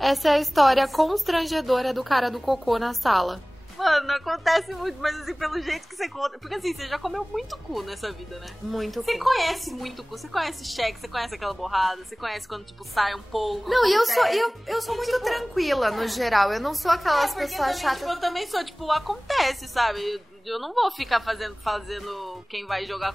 Essa é a história constrangedora do cara do cocô na sala. Mano, acontece muito, mas assim, pelo jeito que você conta. Porque assim, você já comeu muito cu nessa vida, né? Muito Você cu. conhece muito cu, você conhece cheque, você conhece aquela borrada, você conhece quando, tipo, sai um pouco. Não, e eu sou, eu, eu sou muito tranquila no geral. Eu não sou É, aquelas porque pessoas também, chatas. tipo, eu também sou, tipo, acontece, sabe? Eu não vou ficar fazendo, fazendo quem vai jogar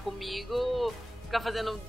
comigo, ficar fazendo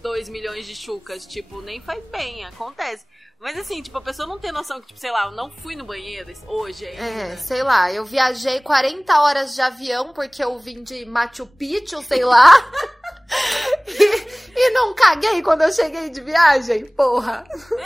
2 milhões de chucas, tipo, nem faz bem, acontece. Mas assim, tipo, a pessoa não tem noção que, tipo, sei lá, eu não fui no banheiro hoje ainda. É, sei lá, eu viajei 40 horas de avião porque eu vim de Machu Picchu, sei lá. e, e não caguei quando eu cheguei de viagem, porra.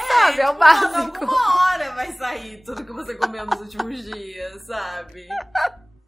sabe, é o Mano, básico. alguma hora vai sair tudo que você comeu nos últimos dias, sabe?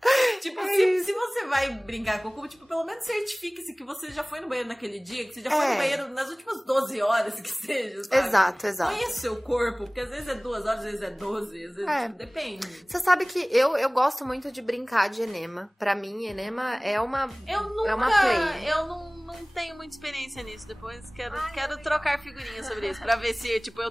Tipo, É se, se você vai brincar com o cubo, tipo, pelo menos certifique-se que você já foi no banheiro naquele dia, que você já foi É. no banheiro nas últimas 12 horas que seja, sabe? Exato, exato. Conheça o seu corpo, porque às vezes é duas horas, às vezes é 12, às vezes É. tipo, depende. Você sabe que eu, eu gosto muito de brincar de enema. Pra mim, enema é uma. Eu nunca. É uma play. Eu não, não tenho muita experiência nisso. Depois quero, quero trocar figurinhas sobre isso. Pra ver se, tipo, eu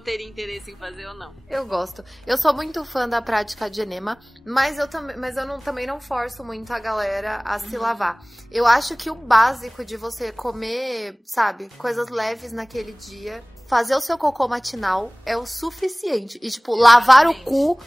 teria interesse em fazer ou não. Eu gosto. Eu sou muito fã da prática de enema, mas eu, também, mas eu não, também não forço muito a galera a se lavar. Eu acho que o básico de você comer, sabe, coisas leves naquele dia, fazer o seu cocô matinal é o suficiente. E, tipo, lavar o cu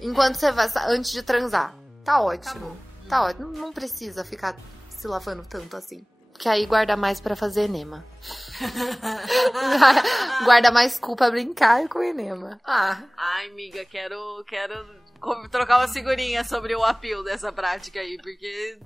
enquanto você vai, antes de transar. Tá ótimo. Tá ótimo. Não, não precisa ficar se lavando tanto assim. Porque aí guarda mais pra fazer enema. guarda mais cu pra brincar com enema. Ah, Ai, amiga, quero, quero trocar uma figurinha sobre o apelo dessa prática aí, porque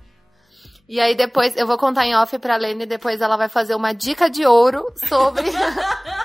E aí depois eu vou contar em off pra Lene e depois ela vai fazer uma dica de ouro sobre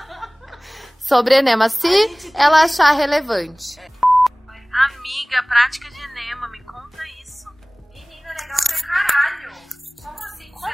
sobre enema, se ela achar relevante. Amiga, prática de enema, me conta isso. Menina, legal pra caralho.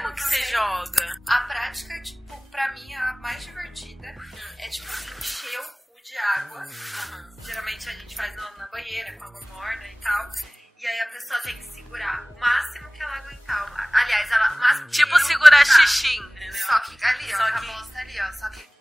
Como que você joga? A prática, tipo, pra mim a mais divertida é tipo encher o cu de água. Geralmente a gente faz na, banheira com água morna e tal. E aí a pessoa tem que segurar o máximo que ela aguentar. Aliás, ela o máximo que Tipo segurar xixi? Só que ali, ó, Só a que- bolsa ali, ó, só que.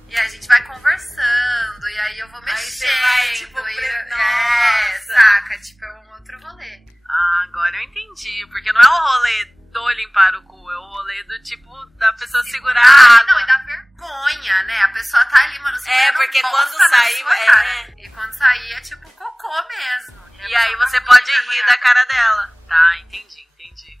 E aí a gente vai conversando, e aí eu vou mexendo. você vai, tipo, e eu- Nossa. É, saca? Tipo, é um outro rolê. Ah, agora eu entendi. Porque não é o rolê do limpar o cu, é o rolê do tipo da pessoa segurar a Ah, água. não, e dá vergonha, né? A pessoa tá ali, mano, segurando porque quando sair, é. E quando sair é tipo cocô mesmo. E aí a pessoa você pode rir da cara dela. Tá, entendi, entendi.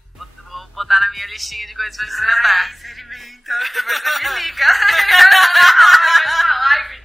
Vou, vou botar na minha listinha de coisas pra experimentar. Ai, experimenta. Depois você me liga. Faz uma live.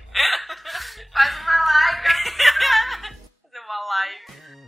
Faz uma live. Fazer uma live.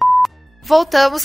Voltamos.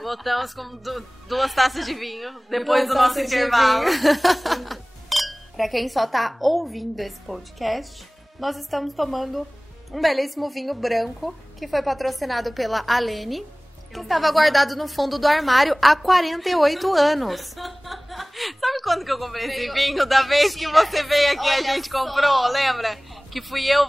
Voltamos com du- duas taças de vinho Duas depois do nosso intervalo. Pra quem só tá ouvindo esse podcast, nós estamos tomando um belíssimo vinho branco que foi patrocinado pela Alene, que estava guardado no fundo do armário há 48 anos. Sabe quando que eu comprei esse vinho? Da vez que você veio aqui a gente comprou, lembra? Que fui eu,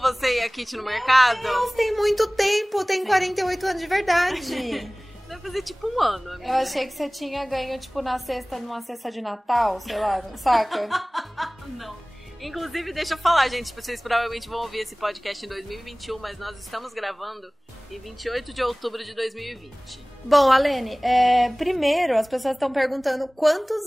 você e a Kit no mercado? Deus, tem muito tempo, tem 48 anos de verdade. Deve fazer tipo um ano, amiga. Eu achei que você tinha ganho, tipo, na cesta, numa cesta de Natal, sei lá, saca? Não. Inclusive, deixa eu falar, gente, vocês provavelmente vão ouvir esse podcast em 2021, mas nós estamos gravando em 28 de outubro de 2020. Bom, Alene, é, primeiro as pessoas estão perguntando quantos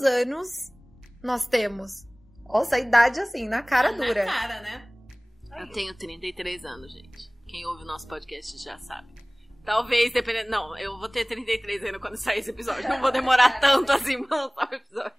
anos nós temos. Nossa, a idade assim, na cara dura. cara, né? Eu tenho 33 anos, gente. Quem ouve o nosso podcast já sabe. Talvez, dependendo. Não, eu vou ter 33 ainda quando sair esse episódio. Não vou demorar tanto assim pra lançar o episódio.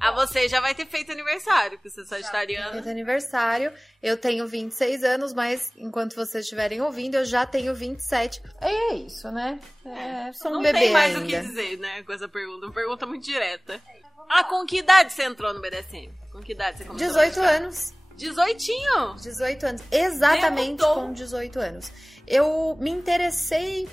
A você já vai ter feito aniversário, porque você é sagitariano. Feito aniversário, eu tenho 26 anos, mas enquanto vocês estiverem ouvindo, eu já tenho 27. É isso, né? É, sou um Não bebê tem mais ainda. o que dizer, né, com essa pergunta. Uma pergunta muito direta. Ah, com que idade você entrou no BDSM? Com que idade você começou? 18 a praticar? anos. 18? 18 anos. Exatamente Debutou. com 18 anos. Eu me interessei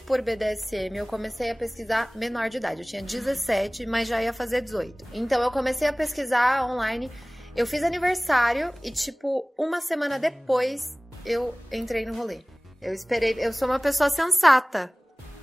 por BDSM, eu comecei a pesquisar menor de idade. Eu tinha 17, mas já ia fazer 18. Então eu comecei a pesquisar online. Eu fiz aniversário e, tipo, uma semana depois eu entrei no rolê. Eu esperei. Eu sou uma pessoa sensata,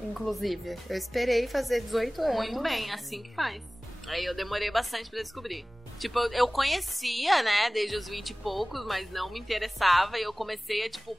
inclusive. Eu esperei fazer 18 anos. Muito bem, assim que faz. Aí eu demorei bastante pra descobrir. Tipo, eu- eu conhecia, né, desde os 20 e poucos, mas não me interessava. E eu comecei a, tipo,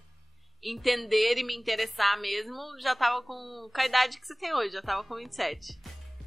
entender e me interessar mesmo. Já tava com, com a idade que você tem hoje, já tava com 27.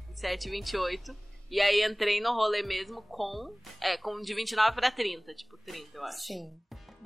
27, 28. E aí entrei no rolê mesmo com, é, com de 29 pra 30, tipo 30, eu acho. Sim.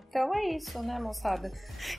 Então é isso, né, moçada?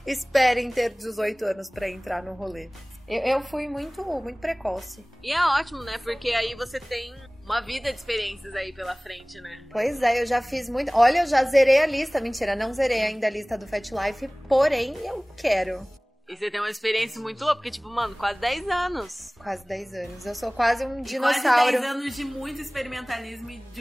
Esperem ter 18 anos pra entrar no rolê. Eu, eu fui muito, muito precoce. E é ótimo, né, porque aí você tem uma vida de experiências aí pela frente, né? Pois é, eu já fiz muito. Olha, eu já zerei a lista. Mentira, não zerei ainda a lista do Fat Life, porém eu quero. E você tem uma experiência muito louca, porque, tipo, mano, quase 10 anos. Quase 10 anos. Eu sou quase um Quase dinossauro. 10 anos de muito experimentalismo e de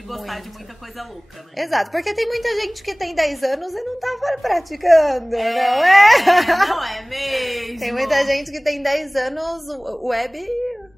gostar de Muito. muita coisa louca, né? Exato, porque tem muita gente que tem 10 anos e não tava praticando, não é? Não é mesmo? Tem muita gente que tem 10 anos web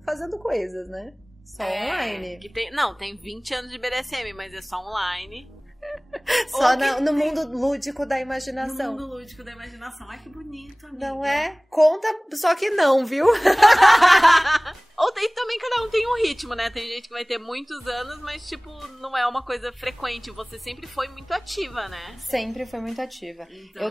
fazendo coisas, né? Só É, online. Que tem, não, tem 20 anos de BDSM, mas é só online. Só na- no mundo lúdico da No imaginação. mundo lúdico da imaginação. Ai, que bonito, amiga. Não é? Conta, só que não, viu? Ou e também cada um tem um ritmo, né? Tem gente que vai ter muitos anos, mas, tipo, não é uma coisa frequente. Você sempre foi muito ativa, né? Sempre foi muito ativa. Então- Eu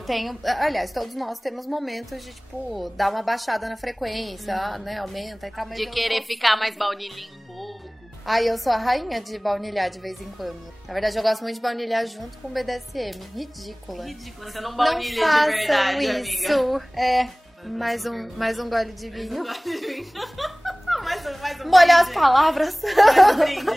tenho, aliás, todos nós temos momentos de, tipo, dar uma baixada na frequência, ah, né? Aumenta e tal, mas De querer ficar mais baunilhinho um pouco. Ai, eu sou a rainha de baunilhar de vez em quando. Na verdade, eu gosto muito de baunilhar junto com BDSM. Ridícula. Ridículo, você não Não baunilha façam de verdade, isso. amiga. É. Mais um, mais um gole de vinho. mais um, mais um Molhar as brinde. palavras. Mais um brinde.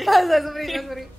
mais um brinde, mais um brinde.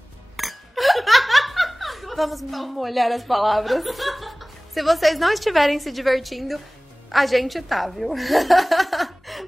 Vamos molhar as palavras. Se vocês não estiverem se divertindo, a gente tá, viu?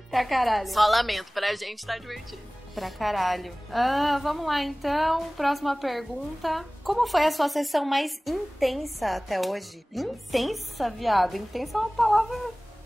pra caralho. Só lamento, pra gente tá divertido. Pra caralho. Ah, vamos lá então. Próxima pergunta. Como foi a sua sessão mais intensa até hoje? Intensa, viado? Intensa é uma palavra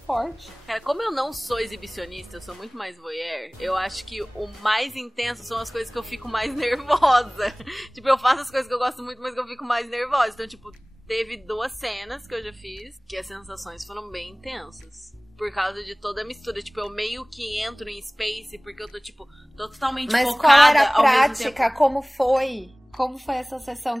forte. Cara, como eu não sou exibicionista, eu sou muito mais voyeur, eu acho que o mais intenso são as coisas que eu fico mais nervosa. tipo, eu faço as coisas que eu gosto muito, mas que eu fico mais nervosa. Então, tipo, teve duas cenas que eu já fiz que as sensações foram bem intensas. Por causa de toda a mistura. Tipo, eu meio que entro em space porque eu tô, tipo, totalmente Mas qual focada era a prática? Como foi? Como foi essa sessão? O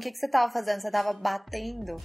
que, que você tava fazendo? Você tava batendo?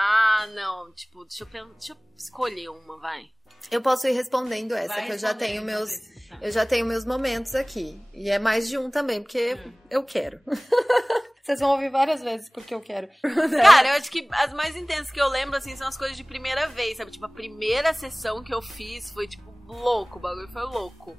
Ah, não. Tipo, deixa eu, deixa eu escolher uma, vai. Eu posso ir respondendo essa, Vai que eu já tenho meus. Patrícia. Eu já tenho meus momentos aqui. E é mais de um também, porque Hum. eu quero. Vocês vão ouvir várias vezes porque eu quero. Cara, eu acho que as mais intensas que eu lembro, assim, são as coisas de primeira vez, sabe? Tipo, a primeira sessão que eu fiz foi, tipo, louco. O bagulho foi louco.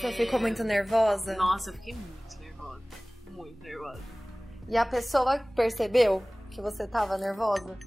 Você ficou muito nervosa? Nossa, eu fiquei muito nervosa. Muito nervosa. E a pessoa percebeu que você tava nervosa?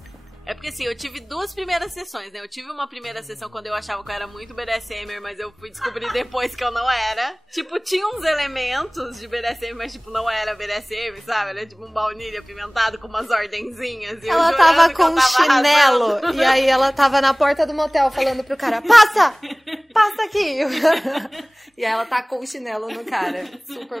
É porque assim, eu tive duas primeiras sessões, né? Eu tive uma primeira sessão quando eu achava que eu era muito BDSMer, mas eu fui descobrir depois que eu não era. Tipo, tinha uns elementos de BDSM, mas tipo, não era BDSM, sabe? Era tipo um baunilha apimentado com umas ordenzinhas. E Ela tava com um chinelo arrasando. e aí ela tava na porta do motel falando pro cara: passa! Passa aqui! e aí ela tá com o chinelo no cara. Super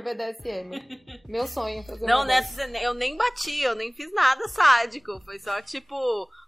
BDSM. Meu sonho fazer Não, nessa eu nem bati, eu nem fiz nada sádico. Foi só, tipo,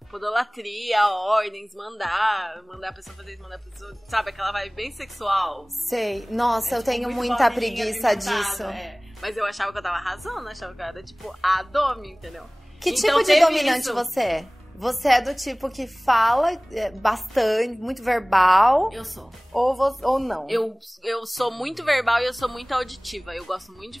podolatria, ordens, mandar, mandar a pessoa fazer isso, mandar a pessoa. Sabe, aquela vibe bem sexual. Sei. Nossa, eu Tipo, tenho muita preguiça disso. é. Mas eu achava que eu tava arrasando, achava que eu era, tipo, a Domi, entendeu? Que Então tipo de dominante isso. você é? Você é do tipo que fala é, bastante, muito verbal, Eu sou. ou, ou não? Eu, eu sou muito verbal e eu sou muito auditiva. Eu gosto muito de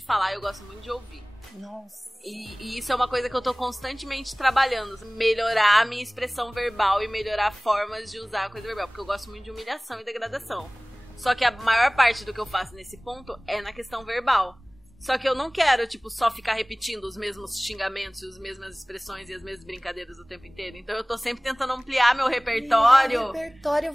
falar, eu gosto muito de ouvir. Nossa. E, e isso é uma coisa que eu tô constantemente trabalhando. Melhorar a minha expressão verbal e melhorar formas de usar a coisa verbal. Porque eu gosto muito de humilhação e degradação. Só que a maior parte do que eu faço nesse ponto é na questão verbal. Só que eu não quero, tipo, só ficar repetindo os mesmos xingamentos, as mesmas expressões e as mesmas brincadeiras o tempo inteiro. Então eu tô sempre tentando ampliar meu repertório. Repertório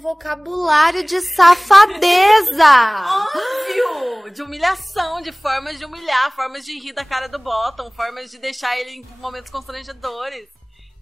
vocabulário de safadeza! Óbvio! De humilhação, de formas de humilhar, formas de rir da cara do Bottom, formas de deixar ele em momentos constrangedores.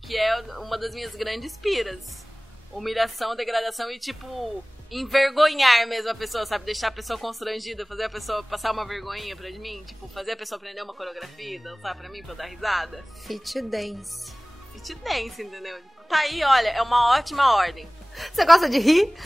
Que é uma das minhas grandes piras. Humilhação, degradação e, tipo, envergonhar mesmo a pessoa, sabe? Deixar a pessoa constrangida, fazer a pessoa passar uma vergonhinha pra mim. Tipo, fazer a pessoa aprender uma coreografia, dançar pra mim pra eu dar risada. Fit dance. Fit dance, entendeu? Tá aí, olha, é uma ótima ordem. Você gosta de rir?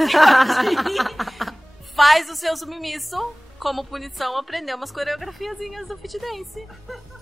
faz o seu submisso como punição aprender umas coreografiazinhas do fit dance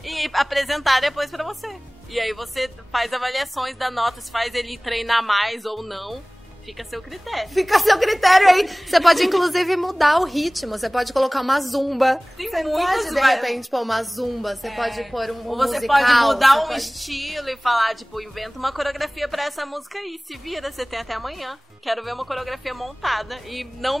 e apresentar depois pra você. E aí você faz avaliações da nota, se faz ele treinar mais ou não, fica a seu critério. Fica a seu critério aí. Você pode, inclusive, mudar o ritmo. Você pode colocar uma zumba. Tem você muitas pode, de repente, pôr uma zumba. Você pode pôr um Ou você musical, pode mudar um pode- estilo e falar, tipo, inventa uma coreografia pra essa música aí, se vira, você tem até amanhã. Quero ver uma coreografia montada e não,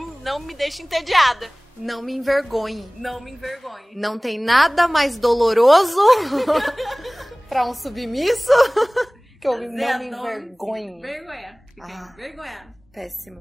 não me deixe entediada. Não me envergonhe. Não me envergonhe. Não tem nada mais doloroso pra um submisso que eu não me envergonhe. Vergonha. Fiquei Ah. Péssimo.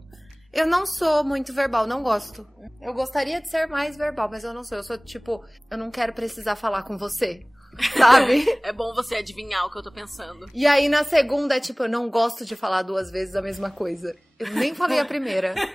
Eu não sou muito verbal, não gosto. Eu gostaria de ser mais verbal, mas eu não sou. Eu sou tipo, eu não quero precisar falar com você. Sabe? É bom você adivinhar o que eu tô pensando. e aí na segunda é tipo, eu não gosto de falar duas vezes a mesma coisa. Eu nem falei a primeira.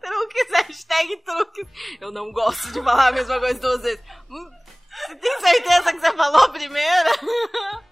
Truques, hashtag truques. Eu não gosto de falar a mesma coisa duas vezes. Hum, Você tem certeza que você falou a primeira?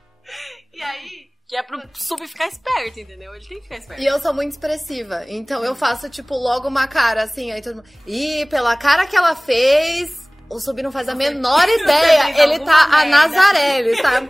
E aí, Que é pro sub ficar esperto, entendeu? Ele tem que ficar esperto. E eu sou muito expressiva. Então eu faço, tipo, logo uma cara assim, aí todo mundo. Ih, pela cara que ela fez, o sub não faz a menor ideia. Ele tá a merda. Nazaré, ele tá. A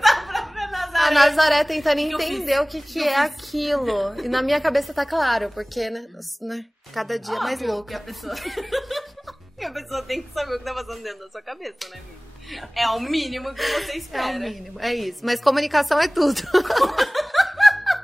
Nazaré. Nazaré tentando entender o que, que é aquilo. E na minha cabeça tá claro, porque, né, né cada dia mais Óbvio louco. que a pessoa... que a pessoa tem que saber o que tá passando dentro da sua cabeça, né, amigo? É o mínimo que você É espera. o mínimo, é isso. Mas comunicação é tudo.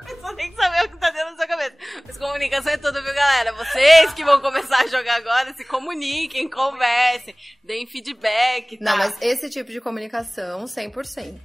A pessoa tem que saber o que tá dentro da sua cabeça. Mas comunicação é tudo, viu, galera? Vocês que vão começar a jogar agora, se comuniquem, conversem, deem feedback. Tá? Não, mas esse tipo de comunicação, 100%.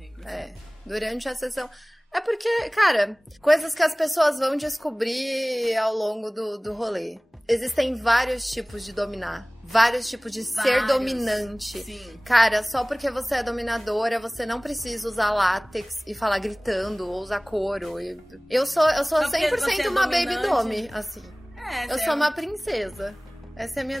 É. Durante a sessão. É porque, cara, coisas que as pessoas vão descobrir ao longo do, do rolê. Existem vários tipos de dominar. Vários tipos de ser Vários. dominante. Sim. Cara, só porque você é dominadora, você não precisa usar látex e falar gritando ou usar couro. E- Eu sou, eu sou Só porque 100% você é uma baby dome, assim. É, Eu sério. sou uma princesa. Essa é a minha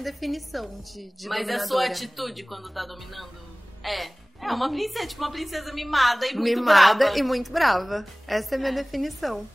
definição de, de Mas a dominadora. sua atitude quando tá dominando é. É uma princesa, tipo uma princesa mimada e muito Mimada brava. e muito brava. Essa é a minha definição.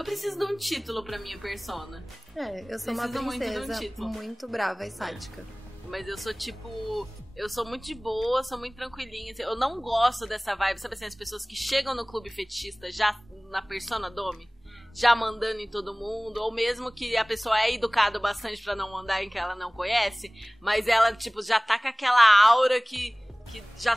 Eu preciso de um título pra minha persona. É, eu sou uma Preciso muito um princesa título. muito brava e sádica. Mas eu sou tipo. Eu sou muito de boa, sou muito tranquilinha. assim, Eu não gosto dessa vibe, sabe assim, as pessoas que chegam no clube fetichista já na persona Domi, já mandando em todo mundo, ou mesmo que a pessoa é educada bastante pra não mandar em que ela não conhece, mas ela, tipo, já tá com aquela aura que. Que já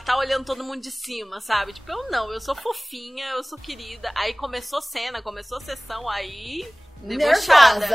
tá olhando todo mundo de cima, sabe? Tipo, eu não, eu sou fofinha, eu sou querida. Aí começou cena, começou sessão, aí. Debochada.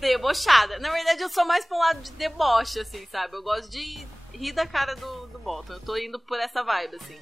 Debochada. Na verdade, eu sou mais pra um lado de deboche, assim, sabe? Eu gosto de rir da cara do, do Bolton. Eu tô indo por essa vibe, assim.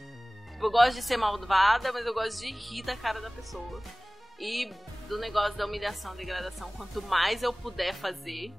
Tipo, Eu gosto de ser malvada, mas eu gosto de rir da cara da pessoa. E do negócio da humilhação, degradação, quanto mais eu puder fazer,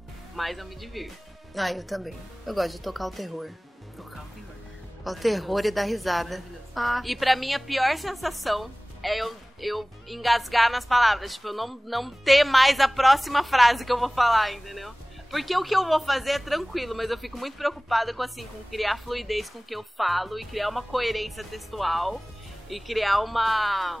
mais eu me divirto. Ah, eu também. Eu gosto de tocar o terror. Tocar o terror. O terror e dar risada. Ah, E pra mim, a pior sensação é eu, eu engasgar nas palavras. Tipo, eu não, não ter mais a próxima frase que eu vou falar, entendeu? Porque o que eu vou fazer é tranquilo, mas eu fico muito preocupada com, assim, com criar fluidez com o que eu falo e criar uma coerência textual e criar uma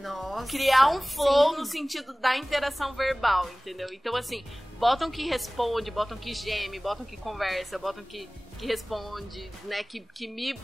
nossa. criar um flow sim. no sentido da interação verbal, entendeu? Então, assim, botam que responde, botam que geme, botam que conversa, botam que, que responde, né? Que, que me,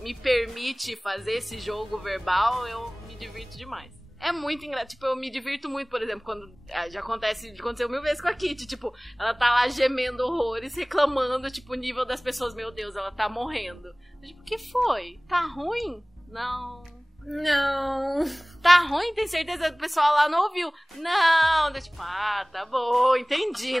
me permite fazer esse jogo verbal, eu me divirto demais. É muito engraçado. Tipo, eu me divirto muito, por exemplo, quando. ah, Já acontece, aconteceu mil vezes com a Kitty. Tipo, ela tá lá gemendo horrores, reclamando, tipo, o nível das pessoas, meu Deus, ela tá morrendo. Tipo, o que foi? Tá ruim? Não. Não. Tá ruim? Tem certeza que o pessoal lá não ouviu? Não. Eu, tipo, ah, tá bom, entendi.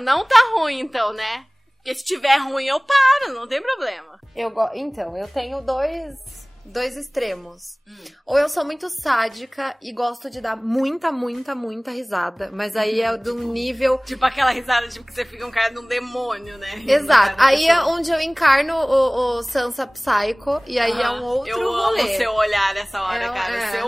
Não tá ruim então, né? Porque se tiver ruim eu paro, não tem problema. Eu go... Então, eu tenho dois, dois extremos. Hum. Ou eu sou muito sádica e gosto de dar muita, muita, muita risada. Mas aí é de um nível. Tipo aquela risada, tipo, que você fica um cara de um demônio, né? Exato. Aí é onde eu encarno o, o Sansa Psycho. E aí é Ah, um outro Eu rolê. amo o seu olhar nessa hora, É, cara. é. O seu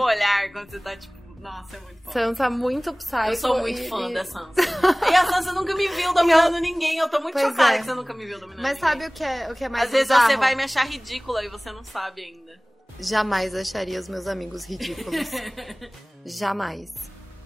olhar quando você tá, tipo, nossa, é muito bom. Sansa muito psycho. Eu sou muito e- fã da Sansa. e a Sansa nunca me viu dominando ninguém. Eu tô muito Pois chocada é. que você nunca me viu dominando Mas ninguém. sabe o que é, o que é mais Às vezes bizarro? você vai me achar ridícula e você não sabe ainda. Jamais acharia os meus amigos ridículos. Jamais.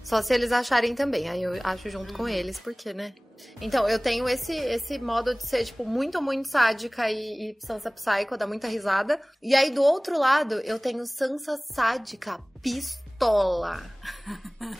Só se eles acharem também. Aí eu acho junto Uhum. com eles, porque, né? Então, eu tenho esse, esse modo de ser, tipo, muito, muito sádica e, e Sansa Psycho, dá muita risada. E aí, do outro lado, eu tenho Sansa sádica, pistola.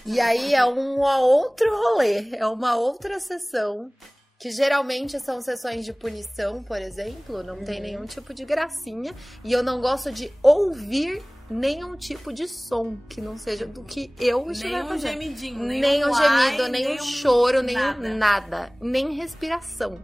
E aí é um outro rolê, é uma outra sessão. Que geralmente são sessões de punição, por exemplo, não tem nenhum tipo de gracinha. E eu não gosto de ouvir nenhum tipo de som que não seja do que eu estiver Nem um fazendo. gemidinho, Nem, nem, um um gemido, ai, nem um um choro, nem nada. nada. Nem respiração.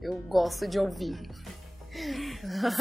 Eu gosto de ouvir.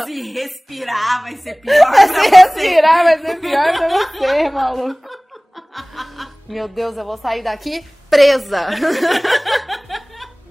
Se respirar vai ser pior Se pra você. respirar vai ser pior pra você, maluco. Meu Deus, eu vou sair daqui presa.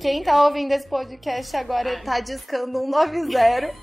Quem tá ouvindo esse podcast agora tá discando 190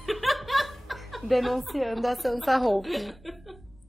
denunciando a Sansa Hope.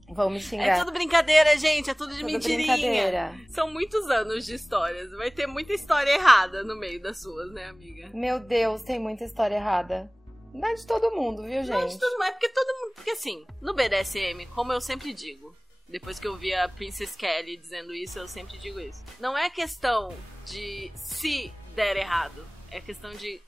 Vão me É xingar. tudo brincadeira, gente. É tudo de Tudo mentirinha. brincadeira. São muitos anos de histórias. Vai ter muita história errada no meio das suas, né, amiga? Meu Deus, tem muita história errada. Não é de todo mundo, viu, Não, de gente? tudo mais, porque todo mundo. Porque assim, no BDSM, como eu sempre digo, Depois que eu vi a Princess Kelly dizendo isso, eu sempre digo isso. Não é questão de se der errado, é questão de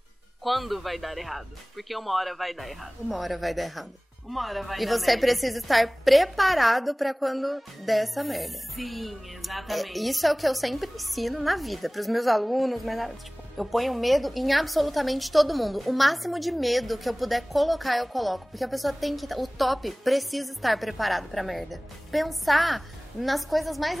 quando vai dar errado. Porque uma hora vai dar errado. Uma hora vai dar errado. Uma hora vai E dar você merda. precisa estar preparado pra quando der essa merda. Sim, É, exatamente. isso é o que eu sempre ensino na vida, pros meus alunos, mas nada, tipo, eu ponho medo em absolutamente todo mundo. O máximo de medo que eu puder colocar, eu coloco. Porque a pessoa tem que. O top precisa estar preparado pra merda. Pensar nas coisas mais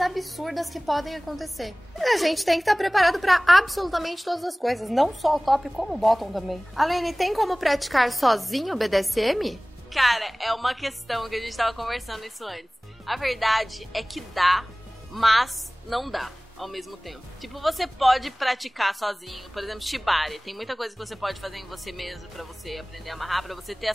absurdas que podem acontecer. A gente tem que estar preparado pra absolutamente todas as coisas. Não só o top, como o bottom também. Alene, tem como praticar sozinho o BDSM? Cara, é uma questão que a gente tava conversando isso antes. A verdade é que dá, mas não dá ao mesmo tempo. Tipo, você pode praticar sozinho, por exemplo, shibari. Tem muita coisa que você pode fazer em você mesmo pra você aprender a amarrar, pra você ter a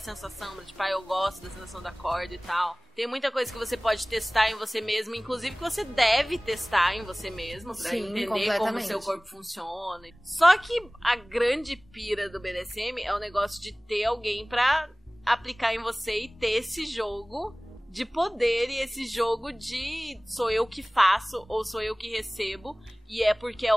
sensação, de, tipo, ah, eu gosto da sensação da corda e tal. Tem muita coisa que você pode testar em você mesmo, inclusive que você deve testar em você mesmo pra Sim, entender como o seu corpo funciona. Só que a grande pira do BDSM é o negócio de ter alguém pra aplicar em você e ter esse jogo de poder e esse jogo de sou eu que faço ou sou eu que recebo e é porque a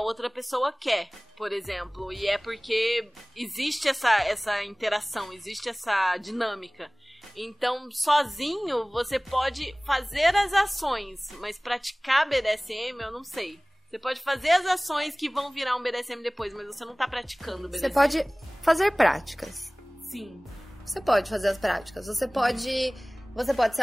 outra pessoa quer, por exemplo, e é porque existe essa essa interação, existe essa dinâmica. Então, sozinho você pode fazer as ações, mas praticar BDSM eu não sei. Você pode fazer as ações que vão virar um BDSM depois, mas você não tá praticando BDSM. Você pode fazer práticas. Sim. Você pode fazer as práticas. Você pode. Você pode se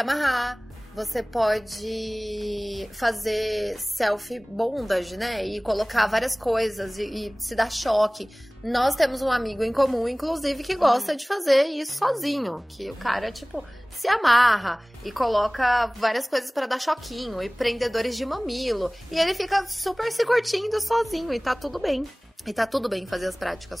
amarrar. Você pode fazer self bondage, né? E colocar várias coisas e, e se dar choque. Nós temos um amigo em comum, inclusive, que gosta de fazer isso sozinho. Que o cara, tipo, se amarra e coloca várias coisas pra dar choquinho e prendedores de mamilo. E ele fica super se curtindo sozinho e tá tudo bem. E tá tudo bem fazer as práticas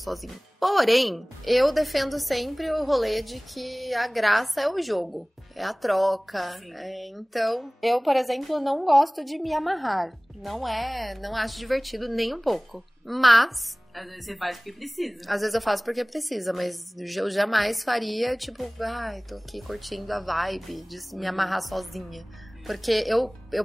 sozinho. Porém, eu defendo sempre o rolê de que a graça é o jogo, é a troca. É, então, eu, por exemplo, não gosto de me amarrar. Não é, não acho divertido nem um pouco. Mas, Às vezes você faz porque precisa. às vezes eu faço porque precisa, mas eu jamais faria, tipo, ai, tô aqui curtindo a vibe de me amarrar sozinha. Porque eu, eu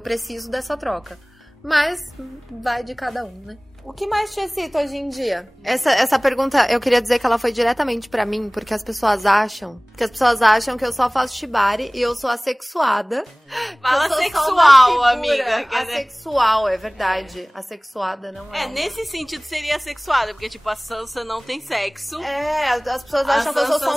preciso dessa troca. Mas vai de cada um, né? O que mais te excita hoje em dia? Essa, essa pergunta, eu queria dizer que ela foi diretamente pra mim, porque as pessoas acham, que as pessoas acham que eu só faço shibari e eu sou assexuada. Fala sexual, amiga. Assexual, é verdade. Assexuada não é. é, nesse sentido seria sexuada, porque tipo, a Sansa não tem sexo. É, as pessoas A acham que eu sou só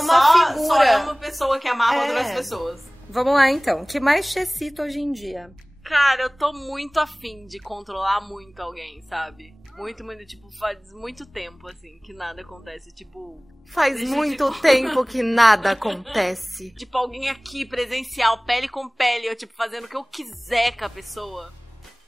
uma só, figura. Só é uma pessoa que amarra É. outras pessoas. Vamos lá então. O que mais te excita hoje em dia? Cara, eu tô muito afim de controlar muito alguém, sabe? Muito, muito, tipo, faz muito tempo, assim, que nada acontece. Tipo, Faz muito te- tempo que nada acontece. tipo, alguém aqui, presencial, pele com pele, eu, tipo, fazendo o que eu quiser com a pessoa.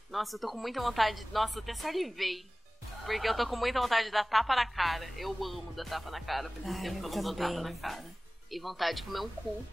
Nossa, eu tô com muita vontade. Nossa, eu até salivei. Porque eu tô com muita vontade de dar tapa na cara. Eu amo dar tapa na cara. Faz muito Ai, tempo que eu não dou tapa na cara. E vontade de comer um cu.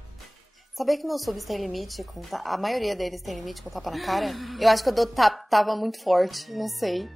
Sabia que meus subs têm limite? Com ta- A maioria deles tem limite com tapa na cara? Eu acho que eu dou tapa, tapa muito forte, não sei.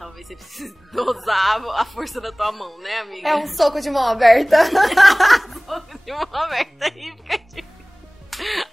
É, Talvez você precise dosar a força da tua mão, né, amiga? É um soco de mão aberta. de mão aberta aí fica difícil.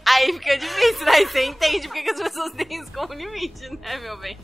Aí fica difícil, aí você entende porque que as pessoas têm isso como limite, né, meu bem?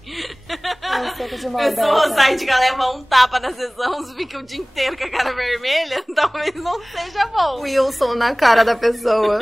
É um soco de mão A pessoa aberta. sai de cá, leva um tapa na sessão, fica o dia inteiro com a cara vermelha, talvez não seja bom. Wilson na cara da pessoa.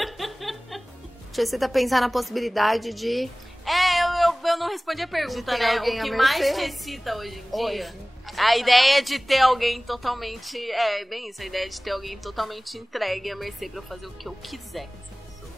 Te excita pensar na possibilidade de. É, eu, eu, eu não respondi a pergunta, né? O que mais te excita hoje em dia? Hoje. A ideia de ter alguém totalmente. É, bem isso, a ideia de ter alguém totalmente entregue à mercê pra eu fazer o que eu quiser com essa pessoa.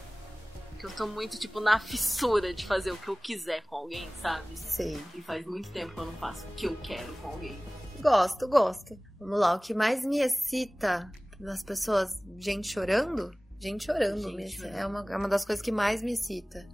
Que eu tô muito, tipo, na fissura de fazer o que eu quiser com alguém, sabe? Sei. E faz muito tempo que eu não faço o que eu quero com alguém. Gosto, gosto. Vamos lá, o que mais me excita nas pessoas, gente chorando? Gente chorando, Gente me- chorando. É, uma, é uma das coisas que mais me excita.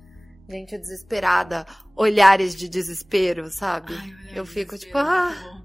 Gente desesperada, olhares de desespero, sabe? eu fico tipo, ah.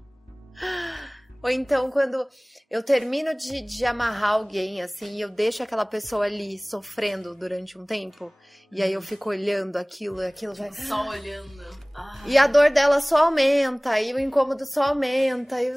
Ou então quando eu termino de, de amarrar alguém, assim, e eu deixo aquela pessoa ali sofrendo durante um tempo, e aí eu fico olhando aquilo, e aquilo vai. Só olhando. Ah. E a dor dela só aumenta, e o incômodo só aumenta. E...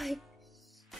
Ai,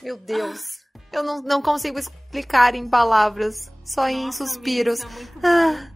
meu Deus. Eu não, não consigo explicar em palavras, só em Nossa, suspiros. amiga, é muito Ah,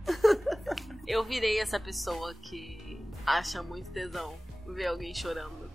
Eu virei essa pessoa que acha muito tesão ver alguém chorando.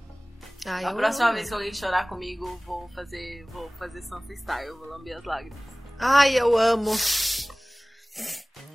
Ai, A eu próxima amo. vez que alguém chorar comigo, vou fazer, vou fazer Sansa Style, vou lamber as lágrimas. Ai, eu amo.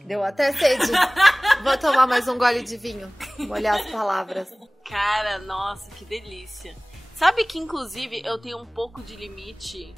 Deu até sede. Vou tomar mais um gole de vinho. Molhar as palavras. Cara, nossa, que delícia. Sabe que, inclusive, eu tenho um pouco de limite,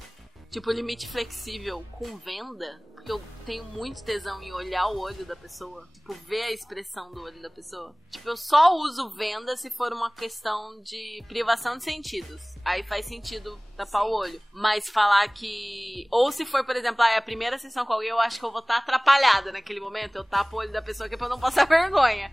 tipo, limite flexível com venda? Porque eu tenho muito tesão em olhar o olho da pessoa. Tipo, ver a expressão do olho da pessoa. Tipo, eu só uso venda se for uma questão de privação de sentidos. Aí faz sentido tapar o olho. Mas falar que. Ou se for, por exemplo, ah, é a primeira sessão com alguém, eu acho que eu vou estar atrapalhada naquele momento. Eu tapo o olho da pessoa que é pra eu não passar vergonha.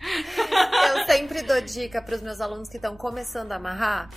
Eu sempre dou dica pros meus alunos que estão começando a amarrar.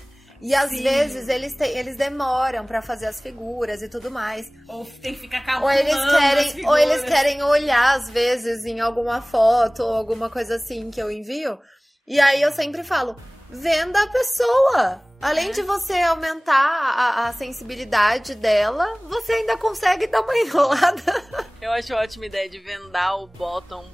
E às Sim. vezes eles, têm- eles demoram pra fazer as figuras e tudo mais. Ou tem que ficar Ou calculando eles as querem, ou eles querem olhar às vezes em alguma foto ou alguma coisa assim que eu envio. E aí eu sempre falo: venda a pessoa. Além de você aumentar a, a sensibilidade dela, você ainda consegue dar uma enrolada. Eu acho ótima ideia de vendar o bottom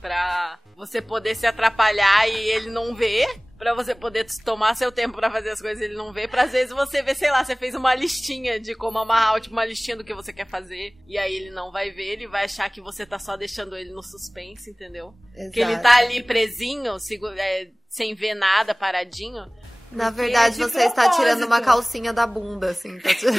pra você poder se atrapalhar e ele não ver. Pra você poder tomar seu tempo pra fazer as coisas e ele não ver. Pra às vezes você ver, sei lá, você fez uma listinha de como amarrar, tipo uma listinha do que você quer fazer. E aí ele não vai ver, ele vai achar que você tá só deixando ele no suspense, entendeu? Que ele tá ali presinho, é, sem ver nada, paradinho. Na Porque verdade, de você está tirando uma propósito. calcinha da bunda, assim. tá tirando-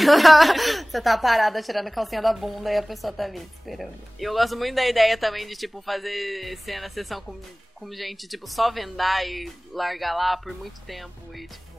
você tá parada tirando a calcinha da bunda e a pessoa tá ali esperando. E Eu gosto muito da ideia também de, tipo, fazer cena, sessão com, com gente, tipo, só vendar e largar lá por muito tempo e, tipo...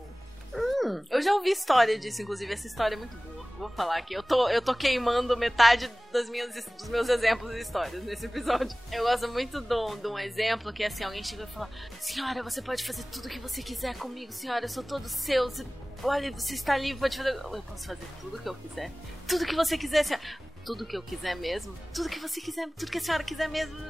Eu já ouvi história disso, inclusive, essa história é muito boa. Vou falar aqui. Eu tô, eu tô queimando metade das minhas, dos meus exemplos e histórias nesse episódio. Eu gosto muito de um- de um exemplo que, assim, alguém chegou e falou Senhora, você pode fazer tudo o que você quiser comigo, senhora, eu sou todo seu. Você, olha, você está livre, pode fazer... Eu posso fazer tudo o que eu quiser. Tudo que você quiser, senhora. Tudo que eu quiser mesmo? Tudo que você quiser, tudo que a senhora quiser mesmo.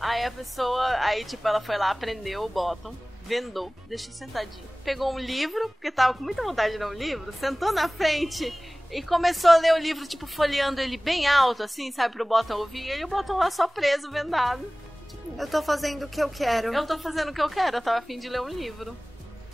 Aí a pessoa, aí tipo, ela foi lá, aprendeu o bottom, vendou, deixou sentadinho. Pegou um livro, porque tava com muita vontade de ler um livro, sentou na frente e começou a ler o livro, tipo, folheando ele bem alto, assim, sabe, pro bottom ouvir. E o bottom lá só preso, vendado. Eu tô fazendo o que eu quero. Eu tô fazendo o que eu quero, eu tava afim de ler um livro.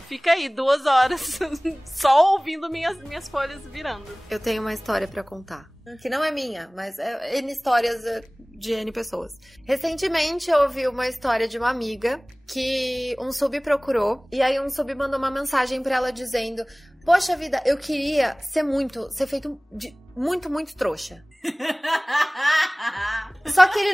Fica aí, duas horas, só ouvindo minhas, minhas folhas virando. Eu tenho uma história pra contar. Que não é minha, mas é N histórias é, de N pessoas. Recentemente eu ouvi uma história de uma amiga que um sub procurou. E aí um sub mandou uma mensagem pra ela dizendo: Poxa vida, eu queria ser muito, ser feito de muito, muito trouxa. Só que ele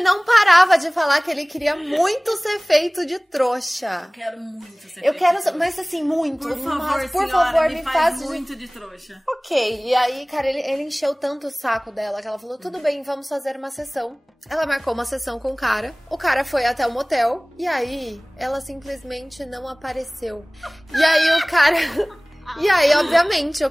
não parava de falar que ele queria muito ser feito de trouxa. quero muito ser Eu feito quero, de trouxa. mas assim, muito. Por favor, mas, por senhora, favor, me, me faz, faz muito de trouxa. Ok, e aí, cara, ele, ele encheu tanto o saco dela que ela falou: tudo bem, vamos fazer uma sessão. Ela marcou uma sessão com o cara. O cara foi até o motel. E aí, ela simplesmente não apareceu. E aí, o cara. E aí, obviamente, o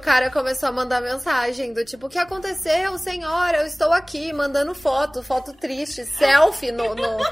cara começou a mandar mensagem do tipo: O que aconteceu, senhora? Eu estou aqui mandando foto, foto triste, selfie no. no...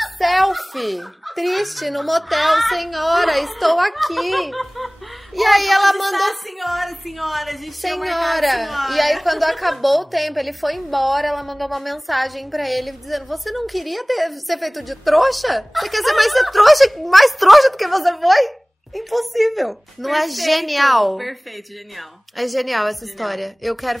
Selfie! Triste no motel, senhora, estou aqui. E aí ela mandou senhora, senhora, a gente Senhora! senhora. E aí, quando acabou o tempo, ele foi embora, ela mandou uma mensagem pra ele dizendo: Você não queria ter, ser feito de trouxa? Você quer ser mais ser trouxa, mais trouxa do que você foi? Impossível. Não é Perfeito, genial? Perfeito, genial. É genial essa Genial. história. Eu quero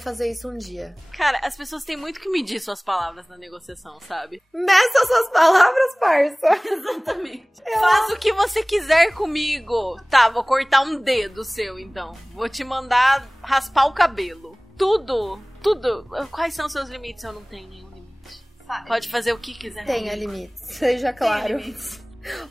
fazer isso um dia. Cara, as pessoas têm muito que medir suas palavras na negociação, sabe? Meça suas palavras, parça. Exatamente. Faça o que você quiser comigo. Tá, vou cortar um dedo seu, então. Vou te mandar raspar o cabelo. Tudo, tudo. Quais são os seus limites? Eu não tenho nenhum limite. Pode fazer o que quiser. Tenha comigo. limites, seja claro. limites.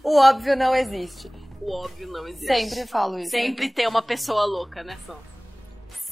O óbvio não existe. O óbvio não existe. Sempre falo isso. Sempre tem uma pessoa louca, né, Sansa?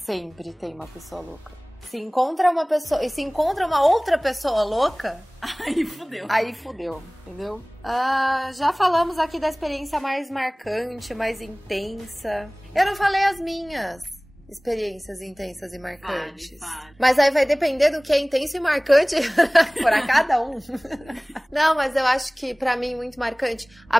Sempre tem uma pessoa louca. Se encontra uma pessoa. E se encontra uma outra pessoa louca, Aí fudeu. aí fudeu, entendeu? Ah, já falamos aqui da experiência mais marcante, mais intensa. Eu não falei as minhas experiências intensas e marcantes. Fale, fale. Mas aí vai depender do que é intenso e marcante para cada um. não, mas eu acho que pra mim muito marcante. A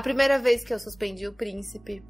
primeira vez que eu suspendi o príncipe.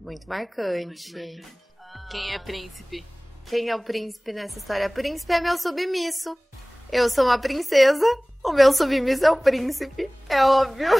Muito marcante. Muito marcante. Quem é príncipe? Quem é o príncipe nessa história? O príncipe é meu submisso. Eu sou uma princesa O meu submisso é o príncipe, é óbvio.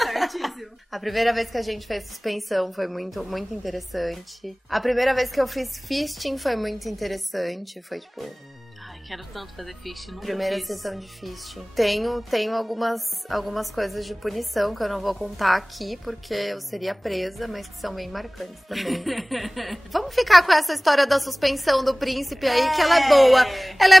Certíssimo. A primeira vez que a gente fez suspensão foi muito, muito interessante. A primeira vez que eu fiz fisting foi muito interessante. Foi tipo, Ai, quero tanto fazer fish, nunca primeira fiz. sessão de fisting. Tenho, tenho algumas, algumas coisas de punição que eu não vou contar aqui porque eu seria presa, mas que são bem marcantes também. Vamos ficar com essa história da suspensão do príncipe aí, que ela é boa. Ela é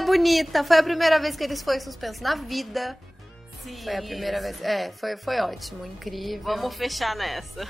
bonita. Foi a primeira vez que ele foi suspenso na vida. Sim. Foi a primeira vez. É, foi, foi ótimo, incrível. Vamos fechar nessa.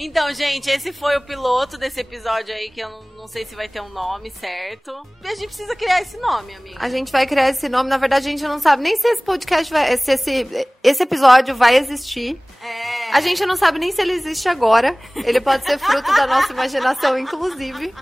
Então, gente, esse foi o piloto desse episódio aí, que eu não, não sei se vai ter um nome certo. E a gente precisa criar esse nome, amiga. A gente vai criar esse nome. Na verdade, a gente não sabe nem se esse podcast vai. Se esse, esse episódio vai existir. É. A gente não sabe nem se ele existe agora. Ele pode ser fruto da nossa imaginação, inclusive.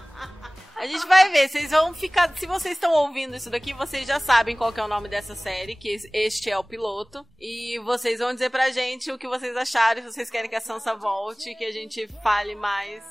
A gente vai ver, vocês vão ficar. Se vocês estão ouvindo isso daqui, vocês já sabem qual que é o nome dessa série, que es- este é o piloto. E vocês vão dizer pra gente o que vocês acharam, se vocês querem que a Sansa volte, que a gente fale mais.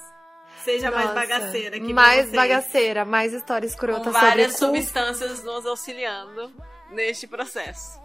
Seja mais Nossa, bagaceira aqui Mais bagaceira, mais história escrota Com várias sobre substâncias nos auxiliando neste processo.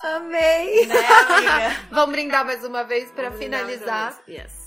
Amei! Né? Vamos brindar mais uma vez mais finalizar. Yes.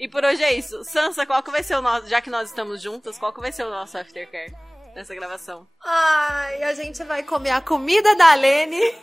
E por hoje é isso. Sansa, qual que vai ser o nosso. Já que nós estamos juntas, qual que vai ser o nosso aftercare nessa gravação? Ai, a gente vai comer a comida da Lene.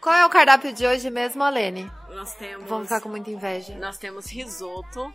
Qual é o cardápio de hoje mesmo, Alene? Nós temos. Vamos ficar com muita inveja. Nós temos risoto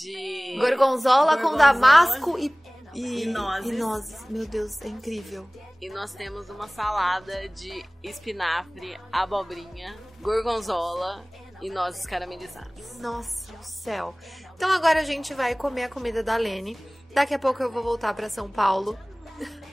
de. Gorgonzola com Gorgonzola damasco e, e, e nozes. e nozes. Meu Deus, é incrível. E nós temos uma salada de espinafre, abobrinha, gorgonzola e nozes caramelizadas. Nossa do céu. Então agora a gente vai comer a comida da Lene. Daqui a pouco eu vou voltar pra São Paulo.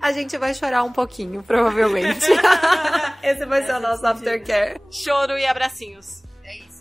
A gente vai chorar um pouquinho, provavelmente. Esse vai ser o nosso aftercare. Choro e abracinhos.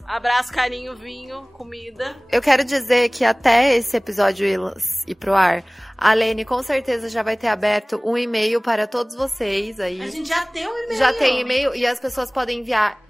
Abraço, carinho, vinho, comida. Eu quero dizer que até esse episódio ir, ir pro ar, a Lene com certeza já vai ter aberto um e-mail para todos vocês aí. A gente já tem um e-mail. Já tem e-mail e as pessoas podem enviar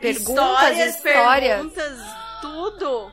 perguntas, Histórias, histórias. perguntas, tudo.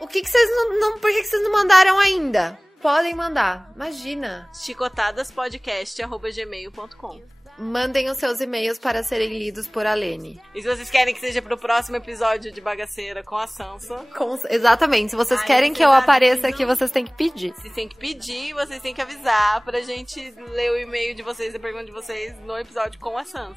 O que, que vocês não, não- Por que, que vocês não mandaram ainda? Podem mandar. Imagina. chicotadaspodcast.gmail.com Mandem os seus e-mails para serem lidos por Alene. E se vocês querem que seja pro próximo episódio de Bagaceira com a Sansa, Com- exatamente. Se vocês Ai, querem que eu apareça aqui, vocês têm que pedir. vocês têm que pedir, vocês têm que avisar pra gente ler o e-mail de vocês, a pergunta de vocês no episódio com a Sansa.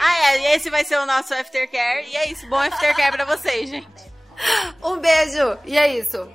Ah, é, e esse vai ser o nosso aftercare. E é isso, bom aftercare pra vocês, gente. Um beijo! E é isso.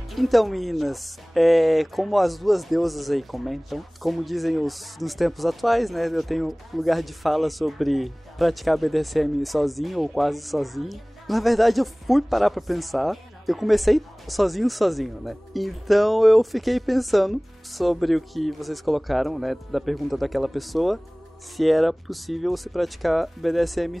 Então, meninas, é, como as duas deusas aí comentam, como dizem os nos tempos atuais, né? Eu tenho lugar de fala sobre praticar BDSM sozinho ou quase sozinho. Na verdade, eu fui parar pra pensar. Eu comecei sozinho, sozinho, né? Então eu fiquei pensando sobre o que vocês colocaram, né? Da pergunta daquela pessoa, se era possível se praticar BDSM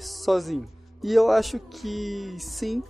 sozinho. E eu acho que sim,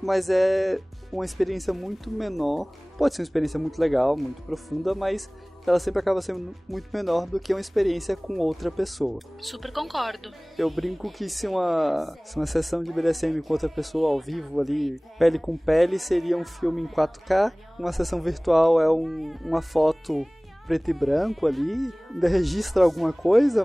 mas é uma experiência muito menor. Pode ser uma experiência muito legal, muito profunda, mas ela sempre acaba sendo muito menor do que uma experiência com outra pessoa. Super concordo. Eu brinco que se uma, se uma sessão de BDSM com outra pessoa ao vivo ali, pele com pele, seria um filme em 4K. Uma sessão virtual é um- uma foto preto e branco ali. Ainda registra alguma coisa,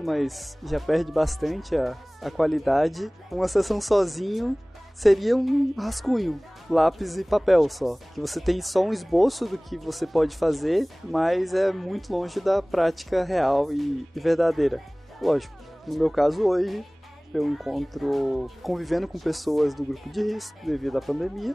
mas já perde bastante a, a qualidade. Uma sessão sozinho seria um rascunho. Lápis e papel só. Que você tem só um esboço do que você pode fazer, mas é muito longe da prática real e- e verdadeira. Lógico, no meu caso hoje, eu encontro convivendo com pessoas do grupo de risco devido à pandemia,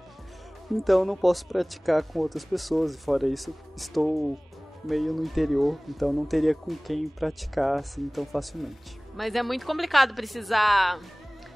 então não posso praticar com outras pessoas, e fora isso, estou meio no interior, então não teria com quem praticar assim tão facilmente. Mas é muito complicado precisar.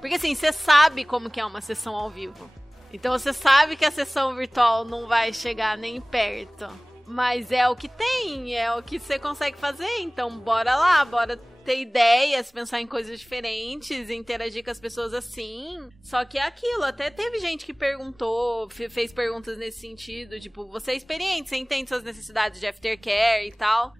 Porque assim, você sabe como que é uma sessão ao vivo. Então você sabe que a sessão virtual não vai chegar nem perto. Mas é o que tem, é o que você consegue fazer. Então bora lá, bora ter ideias, pensar em coisas diferentes, interagir com as pessoas assim. Só que é aquilo, até teve gente que perguntou, fe- fez perguntas nesse sentido, tipo, você é experiente, você entende suas necessidades de aftercare e tal,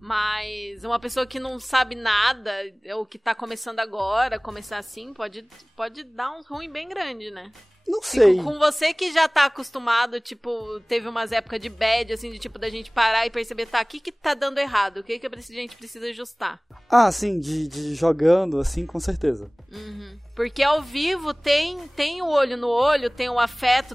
mas uma pessoa que não sabe nada, ou que tá começando agora, começar assim, pode, pode dar um ruim bem grande, né? Não sei. Com você que já tá acostumado, tipo, teve umas épocas de bad, assim, de tipo, da gente parar e perceber, tá, o que que tá dando errado? O que que a gente precisa ajustar? Ah, sim, de, de jogando, assim, com certeza. Uhum. Porque ao vivo tem, tem o olho no olho, tem o afeto,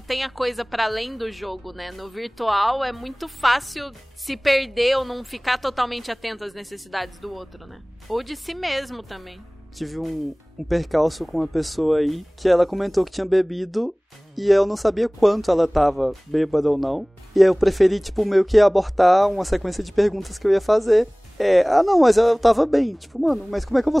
tem a coisa para além do jogo, né? No virtual é muito fácil se perder ou não ficar totalmente atento às necessidades do outro, né? Ou de si mesmo também tive um, um percalço com uma pessoa aí que ela comentou que tinha bebido e eu não sabia quanto ela tava bêbada ou não. E aí eu preferi, tipo, meio que abortar uma sequência de perguntas que eu ia fazer. É, ah não, mas eu tava bem. Tipo, mano, mas como é que eu vou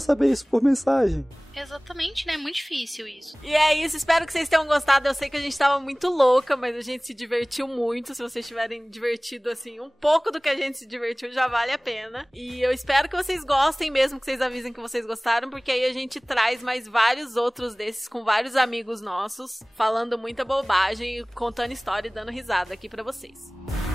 saber isso por mensagem? Exatamente, né? É muito difícil isso. E é isso, espero que vocês tenham gostado. Eu sei que a gente tava muito louca, mas a gente se divertiu muito. Se vocês tiverem divertido, assim, um pouco do que a gente se divertiu, já vale a pena. E eu espero que vocês gostem mesmo, que vocês avisem que vocês gostaram, porque aí a gente traz mais vários outros desses com vários amigos nossos, falando muita bobagem, contando história e dando risada aqui para vocês.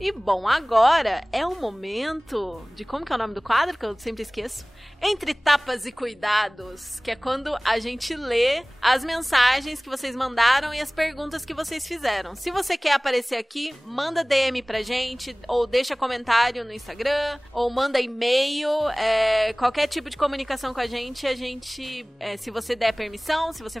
E bom, agora é o momento de como que é o nome do quadro que eu sempre esqueço? Entre tapas e cuidados, que é quando a gente lê as mensagens que vocês mandaram e as perguntas que vocês fizeram. Se você quer aparecer aqui, manda DM pra gente ou deixa comentário no Instagram ou manda e-mail, é, qualquer tipo de comunicação com a gente, a gente, é, se você der permissão, se você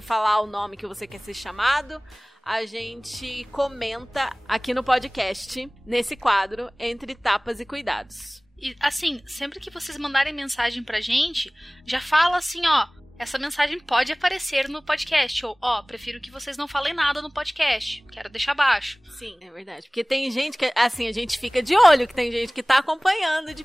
falar o nome que você quer ser chamado, a gente comenta aqui no podcast, nesse quadro, Entre Tapas e Cuidados. E assim, sempre que vocês mandarem mensagem pra gente, já fala assim, ó, essa mensagem pode aparecer no podcast. Ou, ó, oh, prefiro que vocês não falem nada no podcast. Quero deixar baixo. Sim, é verdade. Porque tem gente que, assim, a gente fica de olho, que tem gente que tá acompanhando de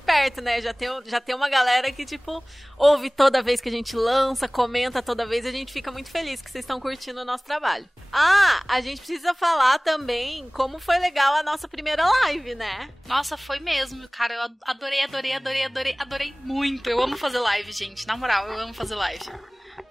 perto, né? Já tem, já tem uma galera que, tipo, ouve toda vez que a gente lança, comenta toda vez, e a gente fica muito feliz que vocês estão curtindo o nosso trabalho. Ah, a gente precisa falar também como foi legal a nossa primeira live, né? Nossa, foi mesmo, cara. Eu adorei, adorei, adorei, adorei, adorei muito. Eu amo fazer live, gente. Na moral, eu amo fazer live.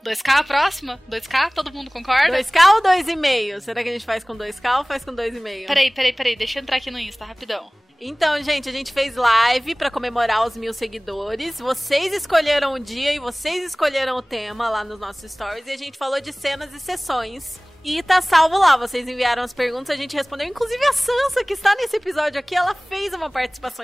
2K a próxima? 2K? Todo mundo concorda? 2K ou 2,5? Será que a gente faz com 2K ou faz com 2,5? Peraí, peraí, peraí. Deixa eu entrar aqui no Insta, rapidão. Então, gente, a gente fez live para comemorar os mil seguidores. Vocês escolheram o dia e vocês escolheram o tema lá nos nossos stories. E a gente falou de cenas e sessões e tá salvo lá. Vocês enviaram as perguntas, a gente respondeu. Inclusive a Sansa, que está nesse episódio aqui, ela fez uma participação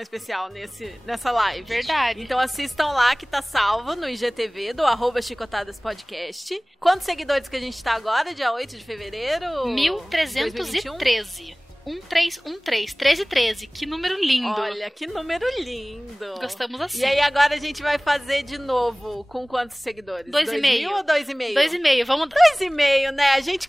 especial nesse, nessa live. Verdade. Então assistam lá que tá salvo no IGTV do arroba Chicotadas Podcast. Quantos seguidores que a gente tá agora, dia 8 de fevereiro? 1313. 1313, 1313, que número lindo. Olha, que número lindo. Gostamos assim. E aí agora a gente vai fazer de novo com quantos seguidores? Dois, dois e meio. Mil ou dois e meio? Dois e meio, vamos... Dois e meio, né? A gente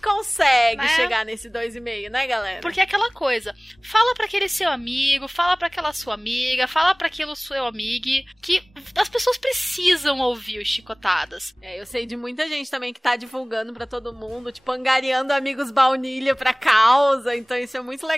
consegue né? chegar nesse dois e meio, né, galera? Porque é aquela coisa, fala para aquele seu amigo, fala para aquela sua amiga, fala para aquele seu amigo, que as pessoas precisam ouvir os chicotadas. É, eu sei de muita gente também que tá divulgando para todo mundo, tipo, angariando amigos baunilha pra causa, então isso é muito legal.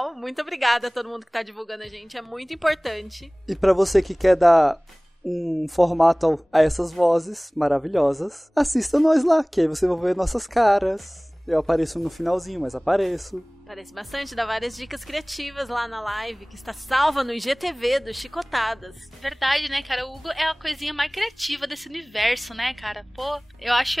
Muito obrigada a todo mundo que tá divulgando a gente, é muito importante. E para você que quer dar um formato a essas vozes maravilhosas, assista nós lá, que aí você vai ver nossas caras. Eu apareço no finalzinho, mas apareço. Parece bastante, dá várias dicas criativas lá na live, que está salva no IGTV do Chicotadas. Verdade, né, cara? O Hugo é a coisinha mais criativa desse universo, né, cara? Pô, eu acho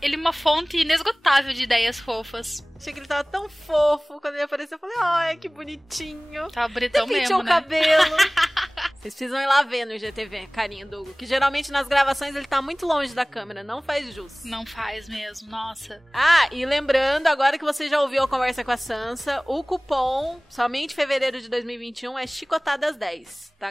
ele uma fonte inesgotável de ideias fofas. Achei que ele tava tão fofo. Quando ele apareceu, eu falei, ai, que bonitinho. Tava bonitão mesmo, o né? cabelo. Vocês precisam ir lá ver no IGTV, carinho do Hugo. Que geralmente nas gravações ele tá muito longe da câmera, não faz jus. Não faz mesmo, nossa. Ah, e lembrando, agora que você já ouviu a conversa com a Sansa, o cupom, somente fevereiro de 2021, é Chicotadas10, tá,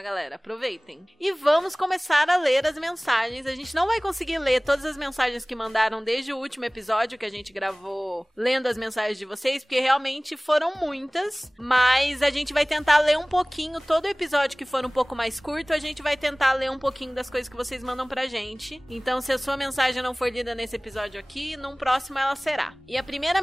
galera? Aproveitem. E vamos começar a ler as mensagens. A gente não vai conseguir ler todas as mensagens que mandaram desde o último episódio que a gente gravou lendo as mensagens de vocês, porque realmente foram muitas, mas a gente vai tentar ler um pouquinho todo episódio que for um pouco mais curto, a gente vai tentar ler um pouquinho das coisas que vocês mandam pra gente. Então, se a sua mensagem não for lida nesse episódio aqui, num próximo ela será. E a primeira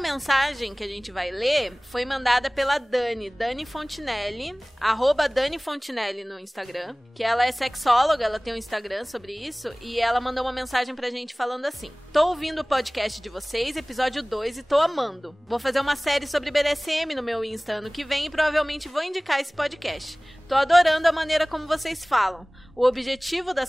mensagem que a gente vai ler foi mandada pela Dani, Dani Fontinelli, arroba Dani Fontinelli no Instagram, que ela é sexóloga, ela tem um Instagram sobre isso, e ela mandou uma mensagem pra gente falando assim: Tô ouvindo o podcast de vocês, episódio 2, e tô amando. Vou fazer uma série sobre BDSM no meu Insta ano que vem e provavelmente vou indicar esse podcast. Tô adorando a maneira como vocês falam. O objetivo das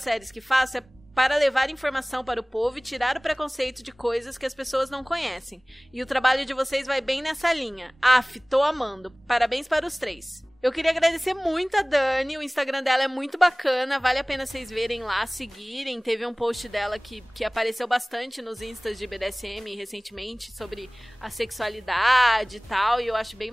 séries que faço é para levar informação para o povo e tirar o preconceito de coisas que as pessoas não conhecem. E o trabalho de vocês vai bem nessa linha. Af, tô amando. Parabéns para os três. Eu queria agradecer muito a Dani, o Instagram dela é muito bacana, vale a pena vocês verem lá, seguirem. Teve um post dela que, que apareceu bastante nos instas de BDSM recentemente sobre a sexualidade e tal, e eu acho bem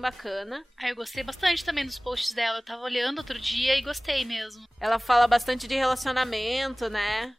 bacana. Ah, eu gostei bastante também dos posts dela. Eu tava olhando outro dia e gostei mesmo. Ela fala bastante de relacionamento, né?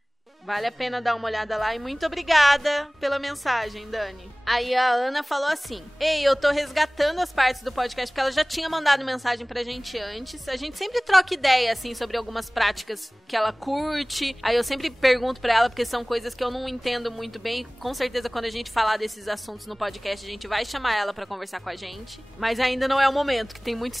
Vale a pena dar uma olhada lá e muito obrigada pela mensagem, Dani. Aí a Ana falou assim: Ei, eu tô resgatando as partes do podcast porque ela já tinha mandado mensagem pra gente antes. A gente sempre troca ideia, assim, sobre algumas práticas que ela curte. Aí eu sempre pergunto pra ela porque são coisas que eu não entendo muito bem. Com certeza, quando a gente falar desses assuntos no podcast, a gente vai chamar ela pra conversar com a gente. Mas ainda não é o momento, que tem muitos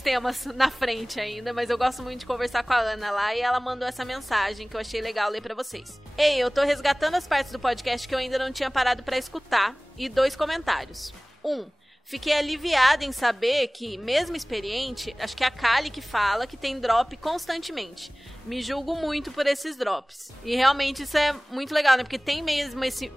temas na frente ainda. Mas eu gosto muito de conversar com a Ana lá e ela mandou essa mensagem que eu achei legal ler pra vocês. Ei, eu tô resgatando as partes do podcast que eu ainda não tinha parado pra escutar e dois comentários. Um, fiquei aliviada em saber que, mesmo experiente, acho que é a Kali que fala que tem drop constantemente. Me julgo muito por esses drops. E realmente isso é muito legal, né? Porque tem mesmo esse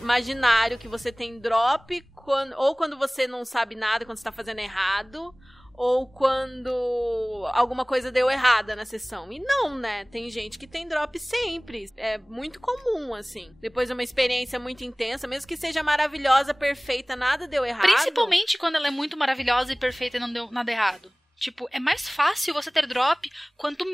imaginário que você tem drop quando, ou quando você não sabe nada, quando você tá fazendo errado, ou quando alguma coisa deu errada na sessão. E não, né? Tem gente que tem drop sempre. É muito comum, assim. Depois de uma experiência muito intensa, mesmo que seja maravilhosa, perfeita, nada deu errado. Principalmente quando ela é muito maravilhosa e perfeita e não deu nada errado. Tipo, é mais fácil você ter drop quanto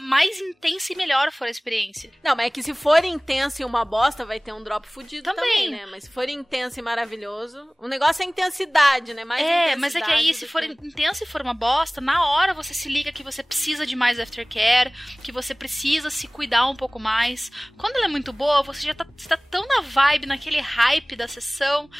mais intensa e melhor for a experiência. Não, mas é que se for intenso e uma bosta, vai ter um drop fudido também, Também. né? Mas se for intenso e maravilhoso, o negócio é intensidade, né? Mais é, mas é que aí, se for que- intenso e for uma bosta, na hora você se liga que você precisa de mais aftercare, que você precisa se cuidar um pouco mais. Quando ela é muito boa, você já tá, você tá tão na vibe, naquele hype da sessão,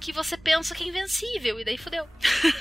que você pensa que é invencível, e daí fudeu.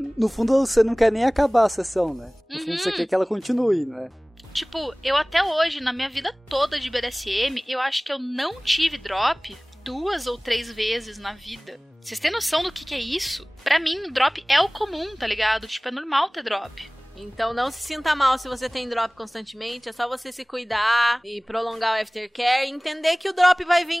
No fundo, você não quer nem acabar a sessão, né? No fundo, você Uhum. quer que ela continue, né? Tipo, eu até hoje, na minha vida toda de BDSM, eu acho que eu não tive drop duas ou três vezes na vida. Vocês têm noção do que, que é isso? Pra mim, drop é o comum, tá ligado? Tipo, é normal ter drop. Então não se sinta mal se você tem drop constantemente, é só você se cuidar e prolongar o aftercare e entender que o drop vai vir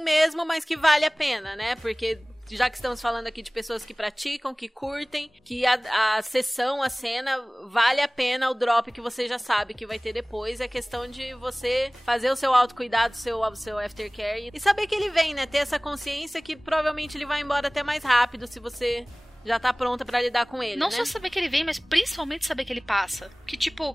mesmo, mas que vale a pena, né? Porque já que estamos falando aqui de pessoas que praticam, que curtem, que a, a sessão, a cena, vale a pena o drop que você já sabe que vai ter depois. É questão de você fazer o seu autocuidado, o seu, o seu aftercare e saber que ele vem, né? Ter essa consciência que provavelmente ele vai embora até mais rápido se você já tá pronta pra lidar com ele, Não né? só saber que ele vem, mas principalmente saber que ele passa. Que, tipo,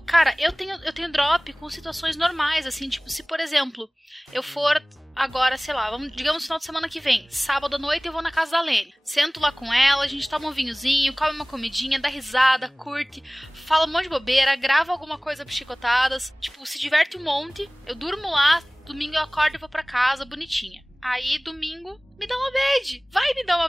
cara, eu tenho, eu tenho drop com situações normais, assim, tipo, se, por exemplo, eu for agora, sei lá, vamos, digamos final de semana que vem, sábado à noite eu vou na casa da Lene. Sento lá com ela, a gente toma um vinhozinho, come uma comidinha, dá risada, curte, fala um monte de bobeira, grava alguma coisa pro chicotadas, tipo, se diverte um monte, eu durmo lá, domingo eu acordo e vou pra casa, bonitinha. Aí, domingo, me dá uma bad. Vai me dar uma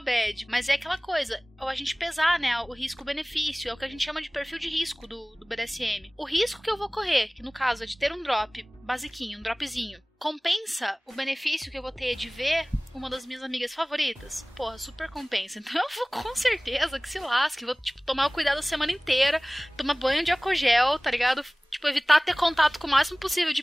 bad. Mas é aquela coisa, ou a gente pesar, né, o risco-benefício, é o que a gente chama de perfil de risco do, do BDSM. O risco que eu vou correr, que no caso é de ter um drop basiquinho, um dropzinho, compensa o benefício que eu vou ter de ver uma das minhas amigas favoritas? Porra, super compensa. Então eu vou com certeza que se lasque, vou, tipo, tomar o cuidado a semana inteira, tomar banho de álcool gel, tá ligado? Tipo, evitar ter contato com o máximo possível de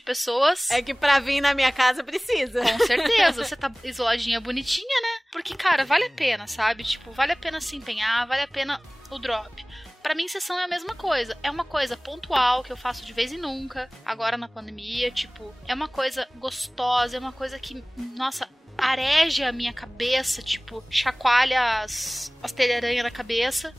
pessoas. É que pra vir na minha casa precisa. Com certeza, você tá isoladinha, bonitinha, né? Porque, cara, vale a pena, sabe? Tipo, vale a pena se empenhar, vale a pena o drop. Pra mim, sessão é a mesma coisa. É uma coisa pontual que eu faço de vez em nunca, agora na pandemia. Tipo, é uma coisa gostosa, é uma coisa que, nossa, areja a minha cabeça, tipo, chacoalha as, as telhas-aranha na cabeça.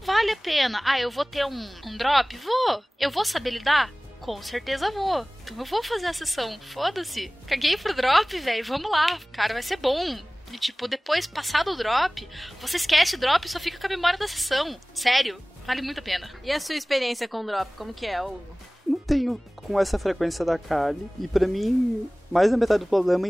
Vale a pena. Ah, eu vou ter um, um drop? Vou. Eu vou saber lidar? Com certeza vou. Então eu vou fazer a sessão. Foda-se. Caguei pro drop, velho. Vamos lá. Cara, vai ser bom. E, tipo, depois, passado o drop, você esquece o drop e só fica com a memória da sessão. Sério. Vale muito a pena. E a sua experiência com o drop, como que é, Hugo? Não tenho com essa frequência da Kali. E pra mim, mais da metade do problema é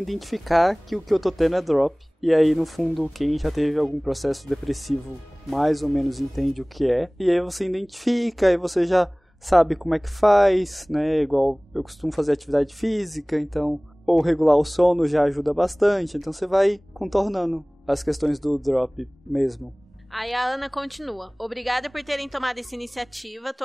identificar que o que eu tô tendo é drop. E aí, no fundo, quem já teve algum processo depressivo mais ou menos entende o que é. E aí você identifica, aí você já sabe como é que faz, né? Igual eu costumo fazer atividade física, então ou regular o sono já ajuda bastante. Então você vai contornando as questões do drop mesmo. Aí a Ana continua. Obrigada por terem tomado essa iniciativa, tô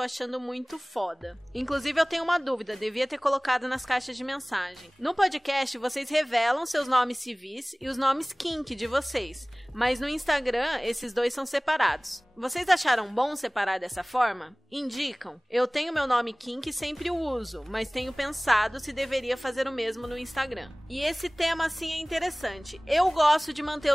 achando muito foda. Inclusive, eu tenho uma dúvida, devia ter colocado nas caixas de mensagem. No podcast, vocês revelam seus nomes civis e os nomes kink de vocês, mas no Instagram, esses dois são separados. Vocês acharam bom separar dessa forma? Indicam. Eu tenho meu nome kink e sempre o uso, mas tenho pensado se deveria fazer o mesmo no Instagram. E esse tema, assim, é interessante. Eu gosto de manter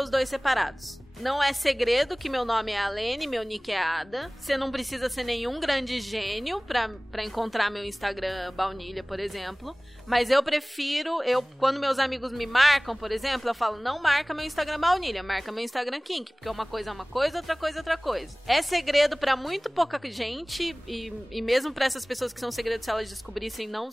os dois separados. Não é segredo que meu nome é Alene, meu nick é Ada. Você não precisa ser nenhum grande gênio pra encontrar meu Instagram baunilha, por exemplo. Mas eu prefiro, eu quando meus amigos me marcam, por exemplo, eu falo, não marca meu Instagram baunilha, marca meu Instagram kink, porque uma coisa é uma coisa, outra coisa é outra coisa. É segredo pra muito pouca gente e, e mesmo pra essas pessoas que são segredos, se elas descobrissem, não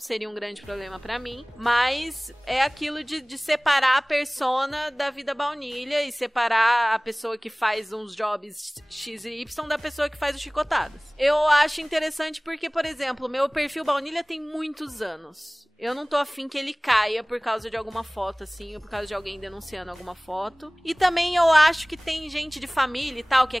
seria um grande problema pra mim. Mas é aquilo de, de separar a persona da vida baunilha e separar a pessoa que faz uns jobs X e Y da pessoa que faz os chicotadas. Eu acho interessante porque, por exemplo, meu perfil baunilha tem muitos anos. Eu não tô afim que ele caia por causa de alguma foto, assim, ou por causa de alguém denunciando alguma foto. E também eu acho que tem gente de família e tal, que é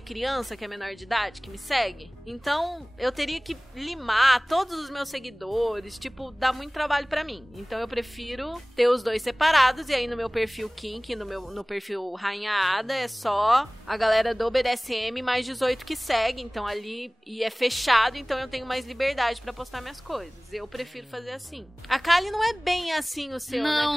criança, que é menor de idade, que me segue. Então eu teria que limar todos os meus seguidores, tipo, dá muito trabalho pra mim. Então eu prefiro ter os dois separados, e aí no meu perfil Kink, no meu no perfil Rainha Ada, é só a galera do BDSM mais 18 que segue. Então ali, e é fechado, então eu tenho mais liberdade pra postar minhas coisas. Eu prefiro fazer assim. A Kali não é bem assim o seu, não,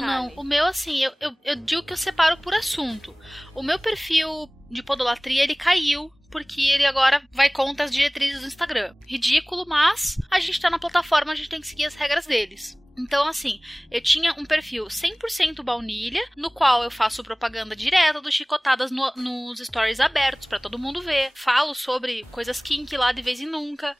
né, não. O meu, assim, eu, eu, eu digo que eu separo por assunto. O meu perfil de podolatria, ele caiu. Porque ele agora vai contra as diretrizes do Instagram. Ridículo, mas a gente tá na plataforma, a gente tem que seguir as regras deles. Então, assim, eu tinha um perfil 100% baunilha, no qual eu faço propaganda direta do Chicotadas no- nos stories abertos pra todo mundo ver. Falo sobre coisas kink lá de vez em nunca.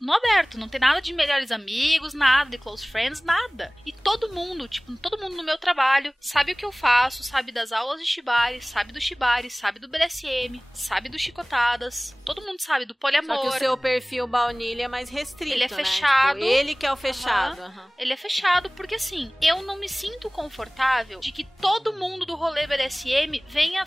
No aberto, não tem nada de melhores amigos, nada de close friends, nada. E todo mundo, tipo, todo mundo no meu trabalho sabe o que eu faço, sabe das aulas de Shibari, sabe do Shibari, sabe do BDSM, sabe do Chicotadas. Todo mundo sabe do Só poliamor. que o seu perfil baunilha é mais restrito, Ele é né? fechado. Tipo, ele que é o fechado. aham. Ele é fechado porque assim, eu não me sinto confortável de que todo mundo do rolê BDSM venha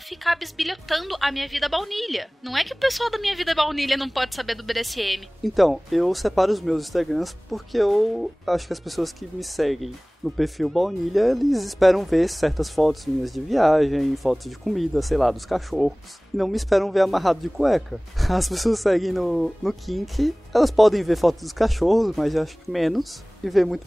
ficar bisbilhotando a minha vida baunilha. Não é que o pessoal da minha vida baunilha não pode saber do BDSM. Então, eu separo os meus Instagrams porque eu acho que as pessoas que me seguem no perfil baunilha, eles esperam ver certas fotos minhas de viagem, fotos de comida, sei lá, dos cachorros. Não me esperam ver amarrado de cueca. As pessoas seguem no, no Kink, elas podem ver fotos dos cachorros, mas eu acho que menos. E ver muito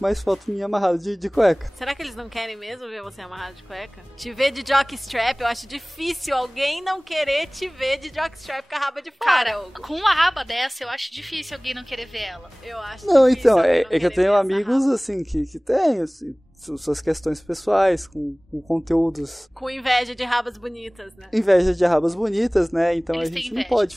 mais foto minha amarrada de, de cueca. Será que eles não querem mesmo ver você amarrado de cueca? Te ver de jockstrap, eu acho difícil alguém não querer te ver de jockstrap com a raba de fora. Cara, Hugo. com uma raba dessa, eu acho difícil alguém não querer ver ela. eu acho Não, então, é, não é que eu tenho amigos assim que, que têm assim, suas questões pessoais, com, com conteúdos Com inveja de rabas bonitas, né? inveja de rabas bonitas, né? Então Eles a gente não pode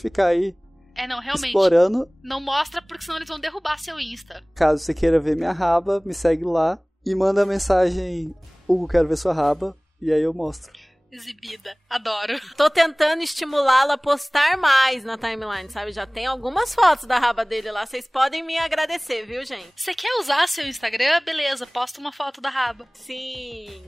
ficar aí É, não, realmente. explorando. Não mostra porque senão eles vão derrubar seu Insta. Caso você queira ver minha raba, me segue lá e manda a mensagem Hugo, quero ver sua raba. E aí eu mostro. Exibida. Adoro. Tô tentando estimulá-lo a postar mais na timeline, sabe? Já tem algumas fotos da raba dele lá. Vocês podem me agradecer, viu, gente? Você quer usar seu Instagram? Beleza, posta uma foto da raba. Sim.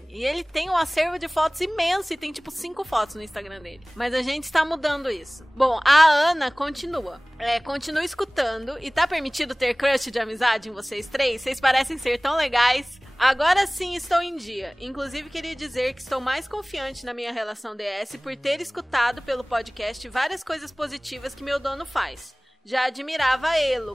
E ele tem um acervo de fotos imenso e tem tipo cinco fotos no Instagram dele. Mas a gente está mudando isso. Bom, a Ana continua. É, continua escutando e tá permitido ter crush de amizade em vocês três? Vocês parecem ser tão legais. Agora sim estou em dia. Inclusive queria dizer que estou mais confiante na minha relação DS por ter escutado pelo podcast várias coisas positivas que meu dono faz. Já admirava Elo,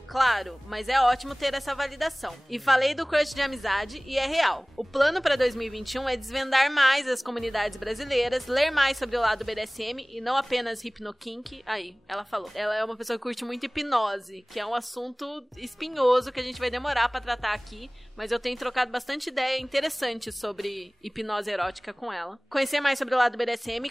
claro, mas é ótimo ter essa validação. E falei do crush de amizade e é real. O plano para 2021 é desvendar mais as comunidades brasileiras, ler mais sobre o lado BDSM e não apenas hipnokink. Aí, ela falou. Ela é uma pessoa que curte muito hipnose, que é um assunto espinhoso que a gente vai demorar para tratar aqui, mas eu tenho trocado bastante ideia interessante sobre hipnose erótica com ela. Conhecer mais sobre o lado BDSM e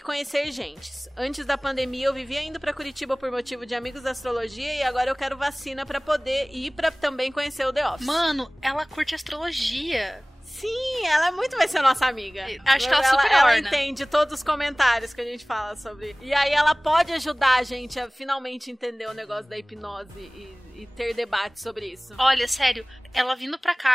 conhecer gentes. Antes da pandemia, eu vivia indo para Curitiba por motivo de amigos da astrologia agora eu quero vacina para poder ir para também conhecer o The Office. Mano, ela curte astrologia. Sim, ela é muito vai ser nossa amiga. Acho que ela super ela entende todos os comentários que a gente fala sobre. E aí ela pode ajudar a gente a finalmente entender o negócio da hipnose e, e ter debate sobre isso. Olha, sério, ela vindo pra cá,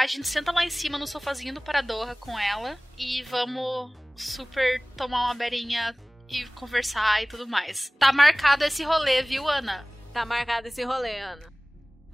a gente senta lá em cima no sofazinho do Paradorra com ela e vamos super tomar uma berinha e conversar e tudo mais. Tá marcado esse rolê, viu, Ana? Tá marcado esse rolê, Ana.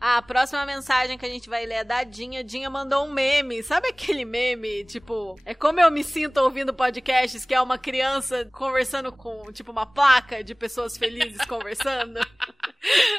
Ah, a próxima mensagem que a gente vai ler é da Dinha. Dinha mandou um meme. Sabe aquele meme, tipo, é como eu me sinto ouvindo podcasts, que é uma criança conversando com, tipo, uma placa de pessoas felizes conversando?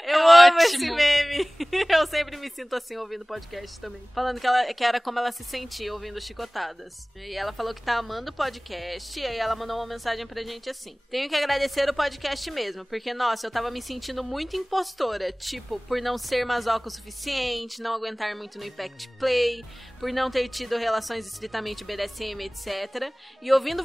Eu É amo esse ótimo. meme. Eu sempre me sinto assim ouvindo podcast também. Falando que, ela, que era como ela se sentia ouvindo chicotadas. E ela falou que tá amando o podcast. E aí ela mandou uma mensagem pra gente assim: Tenho que agradecer o podcast mesmo, porque, nossa, eu tava me sentindo muito impostora. Tipo, por não ser o suficiente, não aguentar muito no Impact Play, por não ter tido relações estritamente BDSM, etc. E ouvindo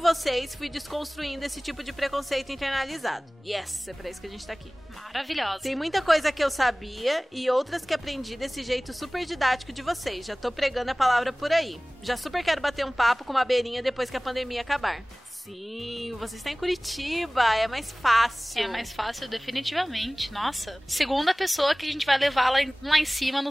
vocês, fui desconstruindo esse tipo de preconceito internalizado. Yes, é pra isso que a gente tá aqui. Maravilhosa. Tem muita coisa que eu sabia e outras que aprendi desse jeito super didático de vocês. Já tô pregando a palavra por aí. Já super quero bater um papo com uma beirinha depois que a pandemia acabar. Sim, você está em Curitiba, é mais fácil. É mais fácil, definitivamente. Nossa. Segunda pessoa que a gente vai levar lá em, lá em cima, no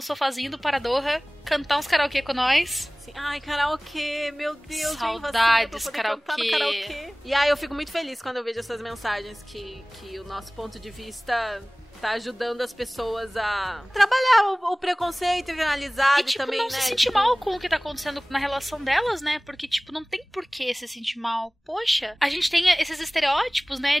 sofazinho do Paradorra, cantar uns karaokê com nós. Sim. Ai, karaokê, meu Deus, Saudades, vem karaokê. karaokê. E aí eu fico muito feliz quando eu vejo essas mensagens que, que o nosso ponto de vista tá ajudando as pessoas a trabalhar o, o preconceito internalizado E, tipo, também, não né? se sentir mal com o que tá acontecendo na relação delas, né? Porque, tipo, não tem por que se sentir mal. Poxa, a gente tem esses estereótipos, né?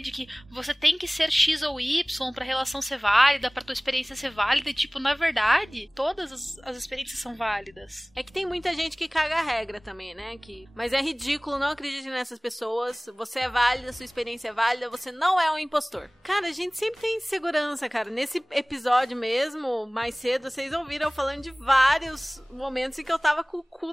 De que você tem que ser X ou Y pra relação ser válida, pra tua experiência ser válida. E, tipo, na verdade, todas as, as experiências são válidas. É que tem muita gente que caga a regra também, né? Que... Mas é ridículo, não acredite nessas pessoas. Você é válida, sua experiência é válida, você não é um impostor. Cara, a gente sempre tem insegurança, cara. Nesse episódio mesmo, mais cedo, vocês ouviram eu falando de vários momentos em que eu tava com o cu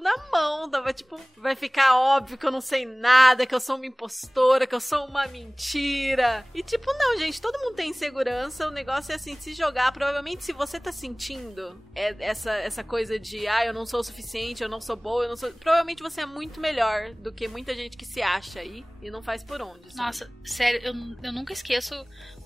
na mão. Tava tipo, vai ficar óbvio que eu não sei nada, que eu sou uma impostora, que eu sou uma mentira. E tipo, não, gente, todo mundo tem insegurança. O negócio é assim, se jogar. Provavelmente, se você tá sentindo é- essa, essa coisa de, ah, eu não sou o suficiente, eu não sou boa, eu não sou. Provavelmente você é muito melhor do que muita gente que se acha aí e não faz por onde. sabe? Nossa, sério, eu, eu nunca esqueço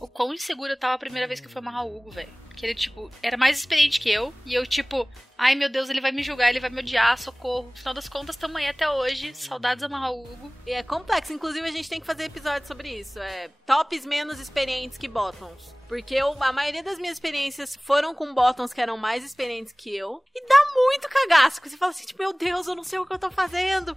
o quão insegura eu tava a primeira vez que fui amarrar o Hugo, velho. Porque ele, tipo, era mais experiente que eu. E eu, tipo, ai meu Deus, ele vai me julgar, ele vai me odiar, socorro. No final das contas, tamo aí até hoje. Saudades amarrar o Hugo. E é complexo. Inclusive, a gente tem que fazer episódio sobre isso. É tops menos experientes que bottoms. Porque eu- a maioria das minhas experiências foram com bottoms que eram mais experientes que eu. E dá muito cagaço. Você fala assim, tipo, meu Deus, eu não sei o que eu tô fazendo.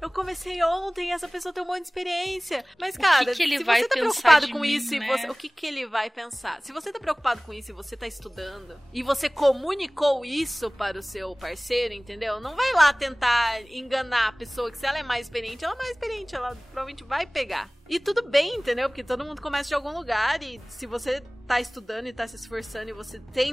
Eu comecei ontem, essa pessoa tem um monte de experiência. Mas, cara, que ele se você tá preocupado com mim, isso, e né? você, o que, que ele vai pensar? Se você tá preocupado com isso e você tá estudando, e você comunicou isso para o seu parceiro, entendeu? Não vai lá tentar enganar a pessoa que se ela é mais experiente, ela é mais experiente, ela provavelmente vai pegar. E tudo bem, entendeu? Porque todo mundo começa de algum lugar e se você tá estudando e tá se esforçando e você tem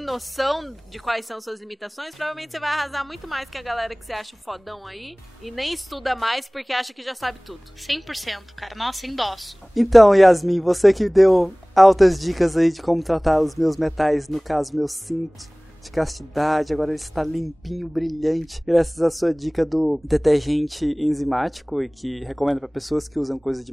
noção de quais são suas limitações, provavelmente você vai arrasar muito mais que a galera que você acha fodão aí e nem estuda mais porque acha que já sabe tudo. 100%, cara. Nossa, endosso. Então, Yasmin, você que deu altas dicas aí de como tratar os meus metais, no caso, meu cinto de castidade, agora ele está limpinho, brilhante, graças à sua dica do detergente enzimático e que recomendo para pessoas que usam coisa de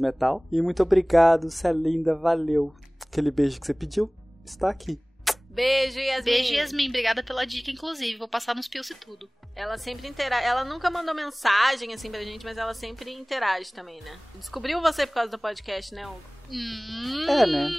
metal. E muito obrigado, você é linda, valeu. Aquele beijo que você pediu está aqui. Beijo, Yasmin. Beijo, Yasmin. Obrigada pela dica, inclusive. Vou passar nos pios e tudo. Ela sempre interage. Ela nunca mandou mensagem assim pra gente, mas ela sempre interage também, né? Descobriu você por causa do podcast, né, Hugo? Hum, É, né?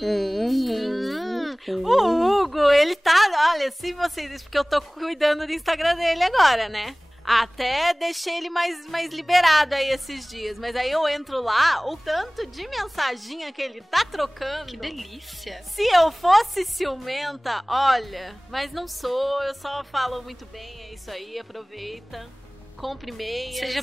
Hum, o Hugo, ele tá. Olha, se vocês. Porque eu tô cuidando do Instagram dele agora, né? Até deixei ele mais, mais liberado aí esses dias. Mas aí eu entro lá, o tanto de mensaginha que ele tá trocando. Que delícia. Se eu fosse ciumenta, olha, mas não sou, eu só falo muito bem, é isso aí, aproveita. Compre meias. Seja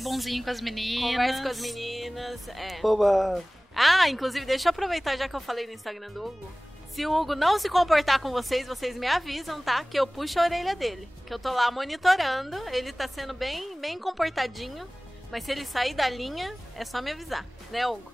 bonzinho com as meninas. Converse com as meninas. É. Oba! Ah, inclusive, deixa eu aproveitar já que eu falei no Instagram do Hugo. Se o Hugo não se comportar com vocês, vocês me avisam, tá? Que eu puxo a orelha dele. Que eu tô lá monitorando. Ele tá sendo bem, bem comportadinho. Mas se ele sair da linha, é só me avisar, né, Hugo?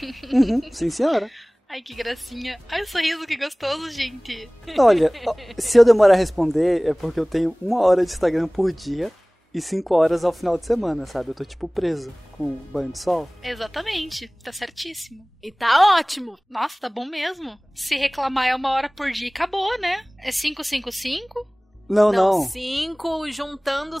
Uhum, sim, senhora. Ai, que gracinha. Ai, o sorriso, que gostoso, gente. Olha, se eu demorar a responder é porque eu tenho uma hora de Instagram por dia e cinco horas ao final de semana, sabe? Eu tô tipo preso com banho de sol. Exatamente. Tá certíssimo. E tá ótimo. Nossa, tá bom mesmo. Se reclamar é uma hora por dia, acabou, né? É 555? Não, não. cinco juntando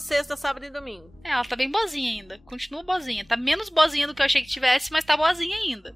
sexta, sábado e domingo. É, ela tá bem boazinha ainda. Continua boazinha. Tá menos boazinha do que eu achei que tivesse, mas tá boazinha ainda.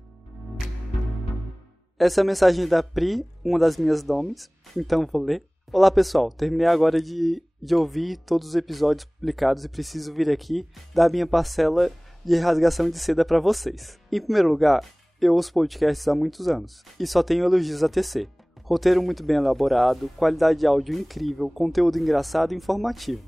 Essa é a mensagem da Pri, uma das minhas domes, então vou ler. Olá pessoal, terminei agora de, de ouvir todos os episódios publicados e preciso vir aqui dar minha parcela de rasgação de seda para vocês. Em primeiro lugar, eu ouço podcasts há muitos anos e só tenho elogios a tecer. Roteiro muito bem elaborado, qualidade de áudio incrível, conteúdo engraçado e informativo.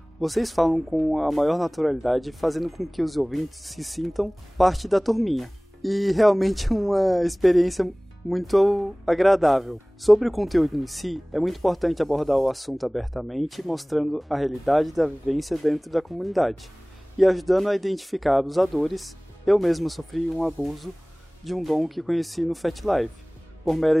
Vocês falam com a maior naturalidade, fazendo com que os ouvintes se sintam parte da turminha. E realmente é uma experiência muito agradável. Sobre o conteúdo em si, é muito importante abordar o assunto abertamente, mostrando a realidade da vivência dentro da comunidade e ajudando a identificar abusadores. Eu mesmo sofri um abuso de um dom que conheci no Fat Live por mera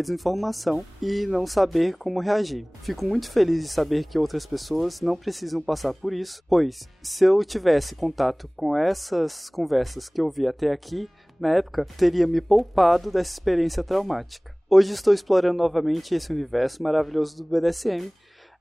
desinformação e não saber como reagir. Fico muito feliz de saber que outras pessoas não precisam passar por isso, pois se eu tivesse contato com essas conversas que eu vi até aqui, na época, teria me poupado dessa experiência traumática. Hoje estou explorando novamente esse universo maravilhoso do BDSM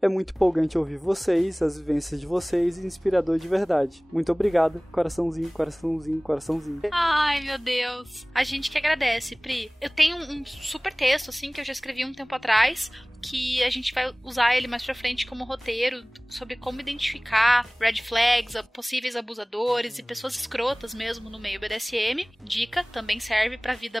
é muito empolgante ouvir vocês, as vivências de vocês e inspirador de verdade. Muito obrigado. Coraçãozinho, coraçãozinho, coraçãozinho. Ai, meu Deus. A gente que agradece, Pri. Eu tenho um super texto, assim, que eu já escrevi um tempo atrás, que a gente vai usar ele mais pra frente como roteiro sobre como identificar red flags, possíveis abusadores e pessoas escrotas mesmo no meio BDSM. Dica também serve pra vida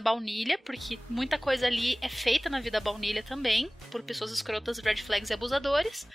baunilha, porque muita coisa ali é feita na vida baunilha também, por pessoas escrotas, red flags e abusadores.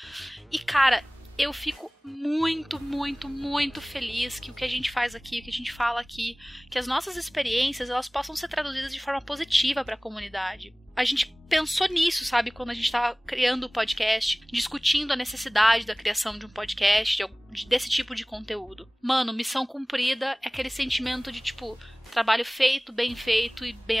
E cara, eu fico muito, muito, muito feliz que o que a gente faz aqui, o que a gente fala aqui, que as nossas experiências elas possam ser traduzidas de forma positiva para a comunidade. A gente pensou nisso, sabe, quando a gente estava criando o podcast, discutindo a necessidade da criação de um podcast, de, desse tipo de conteúdo. Mano, missão cumprida é aquele sentimento de tipo trabalho feito, bem feito e bem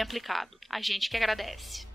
aplicado. A gente que agradece.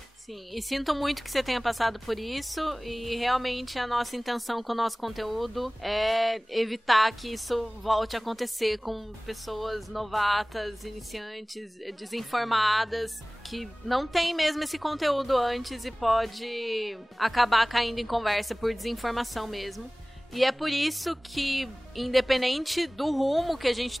Sim, e sinto muito que você tenha passado por isso e realmente a nossa intenção com o nosso conteúdo é evitar que isso volte a acontecer com pessoas novatas, iniciantes, desinformadas, que não tem mesmo esse conteúdo antes e pode acabar caindo em conversa por desinformação mesmo. E é por isso que independente do rumo que a gente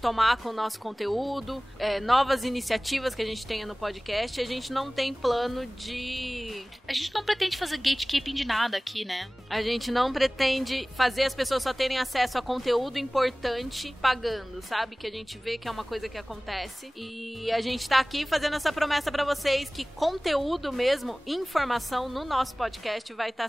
tomar com o nosso conteúdo, é, novas iniciativas que a gente tenha no podcast, a gente não tem plano de. A gente não pretende fazer gatekeeping de nada aqui, né? A gente não pretende fazer as pessoas só terem acesso a conteúdo importante pagando, sabe? Que a gente vê que é uma coisa que acontece. E a gente tá aqui fazendo essa promessa para vocês que conteúdo mesmo, informação no nosso podcast vai estar tá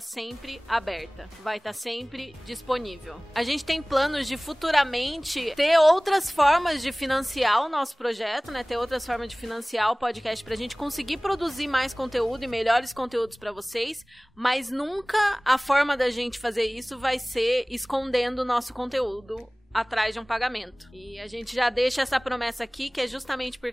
sempre aberta, vai estar tá sempre disponível. A gente tem planos de de futuramente ter outras formas de financiar o nosso projeto, né? Ter outras formas de financiar o podcast pra gente conseguir produzir mais conteúdo e melhores conteúdos para vocês, mas nunca a forma da gente fazer isso vai ser escondendo o nosso conteúdo atrás de um pagamento. E a gente já deixa essa promessa aqui que é justamente por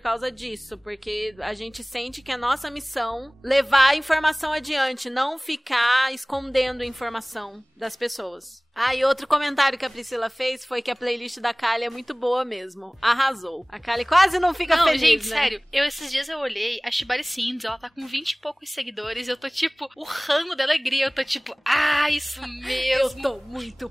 causa disso, porque a gente sente que a nossa missão levar a informação adiante, não ficar escondendo informação das pessoas. Ah, e outro comentário que a Priscila fez foi que a playlist da Kali é muito boa mesmo. Arrasou. A Kali quase não fica não, feliz, gente, né? sério. Eu esses dias eu olhei a Shibari Sims, ela tá com 20 e poucos seguidores, eu tô tipo, urrando de alegria, eu tô tipo, ah, isso mesmo. eu tô muito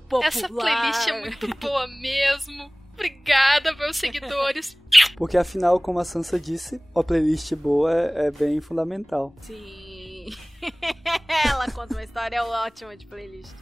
popular. Essa playlist é muito boa mesmo. Obrigada, meus seguidores. Porque afinal, como a Sansa disse, a playlist boa é, é bem fundamental. Sim. ela conta uma história ótima de playlist.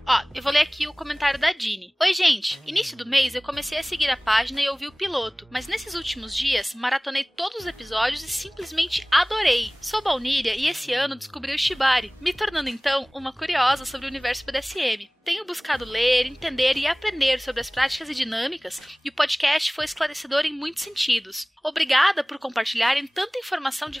Ó, eu vou ler aqui o comentário da Dini. Oi, gente. Início do mês eu comecei a seguir a página e ouvir o piloto, mas nesses últimos dias maratonei todos os episódios e simplesmente adorei. Sou baunilha e esse ano descobri o Shibari, me tornando então uma curiosa sobre o universo BDSM. Tenho buscado ler, entender e aprender sobre as práticas e dinâmicas, e o podcast foi esclarecedor em muitos sentidos. Obrigada por compartilharem tanta informação de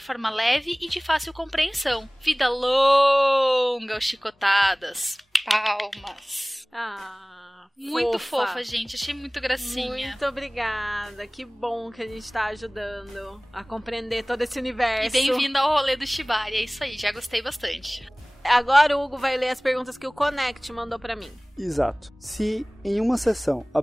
forma leve e de fácil compreensão. Vida longa, os chicotadas. Palmas. Ah, Muito fofa. fofa, gente. Achei muito gracinha. Muito obrigada. Que bom que a gente tá ajudando a compreender todo esse universo. E bem-vindo ao rolê do Shibari. É isso aí, já gostei bastante. Agora o Hugo vai ler as perguntas que o Connect mandou para mim. Exato. Se em uma sessão a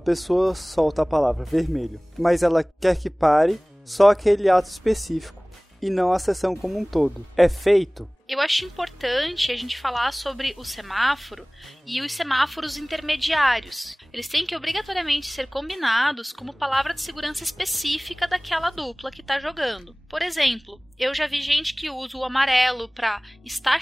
pessoa solta a palavra vermelho, mas ela quer que pare só aquele ato específico, e não a sessão como um todo. É feito? Eu acho importante a gente falar sobre o semáforo e os semáforos intermediários. Eles têm que obrigatoriamente ser combinados como palavra de segurança específica daquela dupla que está jogando. Por exemplo, eu já vi gente que usa o amarelo para estar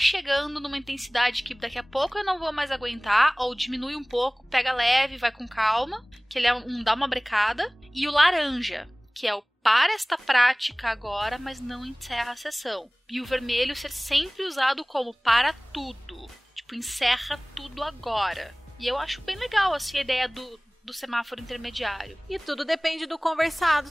chegando numa intensidade que daqui a pouco eu não vou mais aguentar, ou diminui um pouco, pega leve, vai com calma, que ele é um dá uma brecada, e o laranja, que é o para esta prática agora, mas não encerra a sessão. E o vermelho ser sempre usado como para tudo. Tipo, encerra tudo agora. E eu acho bem legal, assim, a ideia do, do semáforo intermediário. E tudo depende do conversado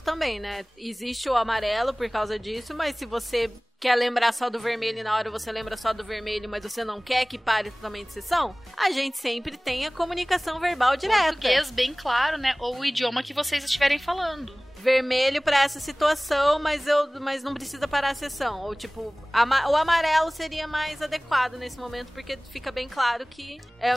também, né? Existe o amarelo por causa disso, mas se você quer lembrar só do vermelho e na hora você lembra só do vermelho, mas você não quer que pare totalmente a sessão, a gente sempre tem a comunicação verbal direta. Português bem claro, né? Ou o idioma que vocês estiverem falando vermelho para essa situação, mas eu mas não precisa parar a sessão. Ou tipo, ama, o amarelo seria mais adequado nesse momento, porque fica bem claro que é o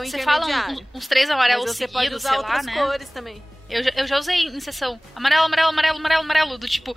você intermediário. Você fala uns, uns três amarelos mas você seguidos, pode usar outras lá, né? cores também. Eu, eu já usei em sessão amarelo, amarelo, amarelo, amarelo, amarelo, do tipo,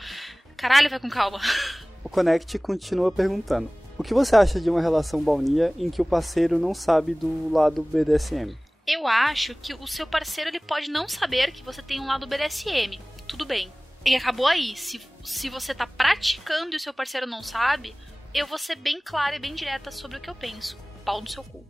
caralho, vai com calma. O Connect continua perguntando: O que você acha de uma relação baunilha em que o parceiro não sabe do lado BDSM? Eu acho que o seu parceiro ele pode não saber que você tem um lado BDSM. Tudo bem. E acabou aí. Se, se você tá praticando e o seu parceiro não sabe, eu vou ser bem clara e bem direta sobre o que eu penso. Pau no seu cu.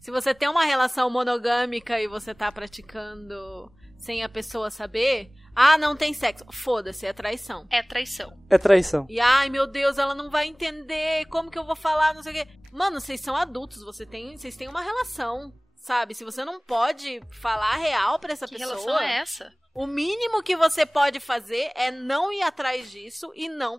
Se você tem uma relação monogâmica e você tá praticando sem a pessoa saber, ah, não tem sexo. Foda-se, é traição. É traição. É traição. E ai, meu Deus, ela não vai entender. Como que eu vou falar, não sei o quê. Mano, vocês são adultos, você tem, vocês têm uma relação, sabe? Se você não pode falar real para essa que pessoa. relação é essa? O mínimo que você pode fazer é não ir atrás disso e não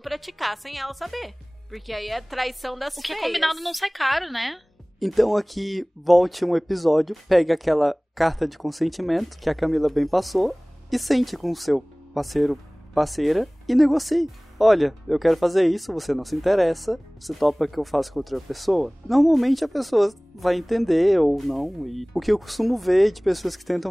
praticar sem ela saber. Porque aí é traição das O que é feias. combinado não sai caro, né? Então aqui volte um episódio, pega aquela carta de consentimento que a Camila bem passou e sente com o seu parceiro, parceira e negocie. Olha, eu quero fazer isso, você não se interessa, você topa que eu faço com outra pessoa? Normalmente a pessoa vai entender ou não. E o que eu costumo ver de pessoas que tentam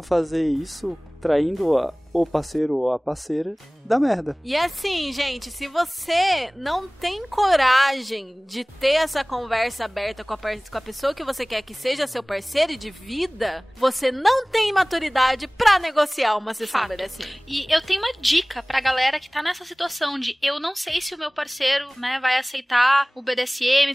fazer isso, traindo a, o parceiro ou a parceira, dá merda. E assim, gente, se você não tem coragem de ter essa conversa aberta com a, com a pessoa que você quer que seja seu parceiro de vida, você não tem maturidade pra negociar uma sessão. BDSM. E eu tenho uma dica pra galera que tá nessa situação de eu não sei se o meu parceiro, né, vai aceitar o BDSM e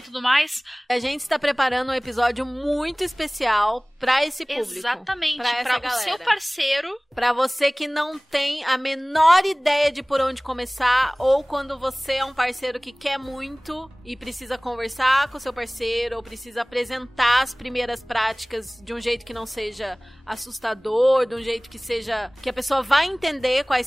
tudo mais. A gente está preparando um episódio muito especial pra esse público. Exatamente. Pra essa Pra o seu parceiro Pra você que não tem a menor ideia de por onde começar, ou quando você é um parceiro que quer muito e precisa conversar com seu parceiro, ou precisa apresentar as primeiras práticas de um jeito que não seja assustador, de um jeito que seja. que a pessoa vai entender quais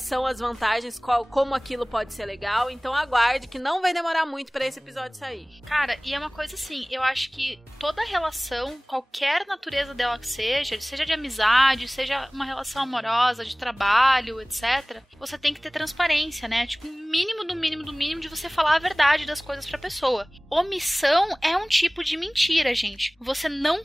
são as vantagens, qual, como aquilo pode ser legal. Então aguarde que não vai demorar muito pra esse episódio sair. Cara, e é uma coisa assim, eu acho que toda relação, qualquer natureza dela que seja, seja de amizade, seja uma relação amorosa, de trabalho, etc., você tem que ter transparência, né? Tipo, mínimo do mínimo do mínimo de você falar a verdade das coisas pra pessoa. Omissão é um tipo de mentira, gente. Você não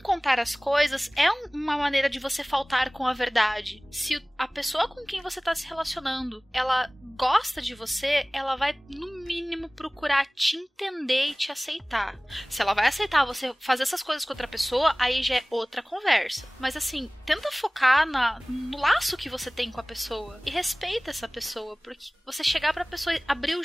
contar as coisas é um- uma maneira de você faltar com a verdade. Se a pessoa com quem você tá se relacionando, ela gosta de você, ela vai, no mínimo, procurar te entender e te aceitar. Se ela vai aceitar você fazer essas coisas com outra pessoa, aí já é outra conversa. Mas assim, tenta focar na, no laço que você tem com a pessoa e respeita essa pessoa, porque você chegar pra pessoa abrir o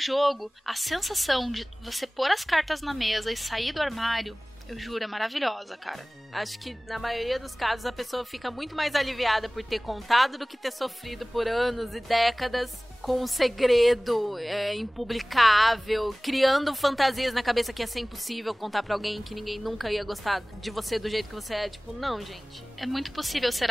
jogo, a sensação de você pôr as cartas na mesa e sair do armário, eu juro, é maravilhosa, cara. Acho que na maioria dos casos a pessoa fica muito mais aliviada por ter contado do que ter sofrido por anos e décadas com um segredo é, impublicável, criando fantasias na cabeça que ia ser impossível contar pra alguém que ninguém nunca ia gostar de você do jeito que você é. Tipo, não, gente. É muito possível ser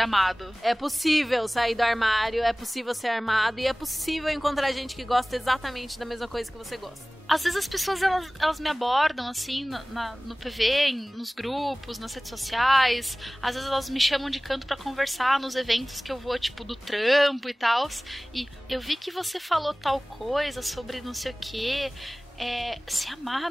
amado. É possível sair do armário, é possível ser armado e é possível encontrar gente que gosta exatamente da mesma coisa que você gosta. Às vezes as pessoas elas, elas me abordam assim na, na- no PV, em- nos grupos, nas redes sociais. Às vezes elas me chamam de canto pra conversar nos eventos que eu vou, tipo, do trampo e tal. E eu vi que você falou tal coisa sobre não sei o que. É, se amarra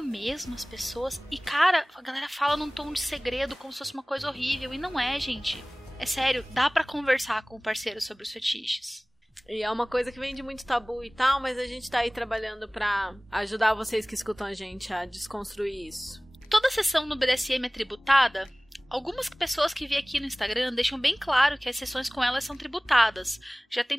mesmo as pessoas. E cara, a galera fala num tom de segredo como se fosse uma coisa horrível. E não é, gente. É sério, dá pra conversar com o parceiro sobre os fetiches. E é uma coisa que vem de muito tabu e tal, mas a gente tá aí trabalhando pra ajudar vocês que escutam a gente a desconstruir isso. Toda sessão no BDSM é tributada? Algumas pessoas que vi aqui no Instagram deixam bem claro que as sessões com elas são tributadas. Já tem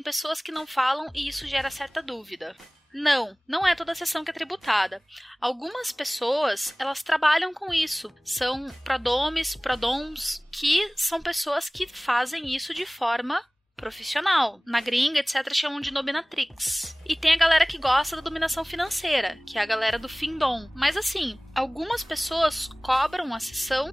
pessoas que não falam e isso gera certa dúvida. Não, não é toda sessão que é tributada. Algumas pessoas, elas trabalham com isso. São prodomes, prodoms, que são pessoas que fazem isso de forma profissional. Na gringa, etc., chamam de dominatrix. E tem a galera que gosta da dominação financeira, que é a galera do findom. Mas assim, algumas pessoas cobram a sessão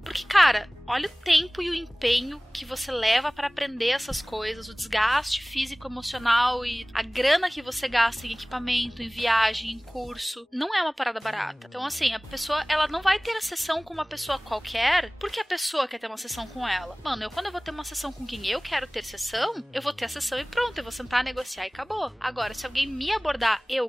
porque, cara, olha o tempo e o empenho que você leva para aprender essas coisas, o desgaste físico, emocional e a grana que você gasta em equipamento, em viagem, em curso. Não é uma parada barata. Então, assim, a pessoa, ela não vai ter a sessão com uma pessoa qualquer porque a pessoa quer ter uma sessão com ela. Mano, eu quando eu vou ter uma sessão com quem eu quero ter sessão, eu vou ter a sessão e pronto, eu vou sentar, negociar e acabou. Agora, se alguém me abordar, eu,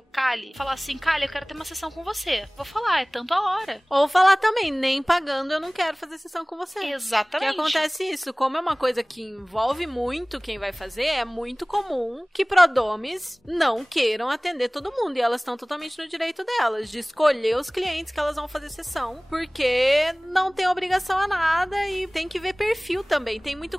Kali, falar assim, Kali, eu quero ter uma sessão com você, vou falar, é tanto a hora. Ou falar também, nem pagando eu não quero fazer sessão com você. Exatamente. Que acontece isso, como é uma coisa que envolve muito quem vai fazer, é muito comum que prodomes não queiram atender todo mundo. E elas estão totalmente no direito delas, de escolher os clientes que elas vão fazer sessão, porque não tem obrigação a nada e tem que ver perfil também. Tem muito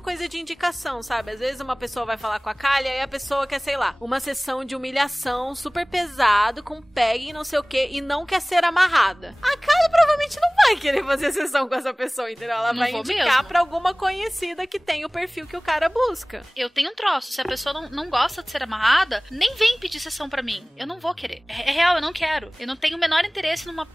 coisa de indicação, sabe? Às vezes uma pessoa vai falar com a Kali e a pessoa quer, sei lá, uma sessão de humilhação super pesado, com peg e não sei o que, e não quer ser amarrada. A Kali provavelmente não vai querer fazer sessão com essa pessoa, entendeu? Ela Não vai vou indicar mesmo. pra alguma conhecida que tem o perfil que o cara busca. Eu tenho um troço. Se a pessoa não, não gosta de ser amarrada, nem vem pedir sessão pra mim. Eu não vou querer. É, é real, eu não quero. Eu não tenho o menor interesse numa,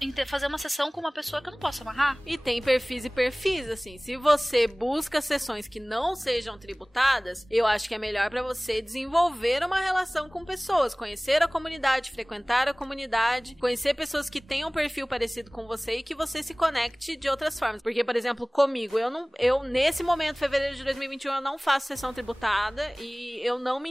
em ter- fazer uma sessão com uma pessoa que eu não posso amarrar. E tem perfis e perfis, assim. Se você busca sessões que não sejam tributadas, eu acho que é melhor pra você desenvolver uma relação com pessoas, conhecer a comunidade, frequentar a comunidade, conhecer pessoas que tenham um perfil parecido com você e que você se conecte de outras formas. Porque, por exemplo, comigo, eu não, eu nesse momento, fevereiro de 2021, eu não faço sessão tributada e eu não me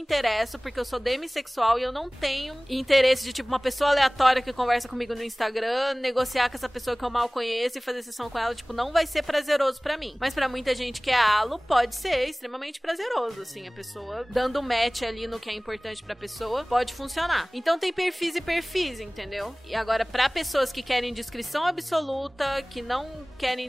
interesso porque eu sou demissexual e eu não tenho interesse de tipo uma pessoa aleatória que conversa comigo no Instagram, negociar com essa pessoa que eu mal conheço e fazer sessão com ela, tipo, não vai ser prazeroso pra mim. Mas pra muita gente que é alo, pode ser extremamente prazeroso, assim, a pessoa dando match ali no que é importante pra pessoa, pode funcionar. Então tem perfis e perfis, entendeu? E agora pra pessoas que querem descrição absoluta, que não querem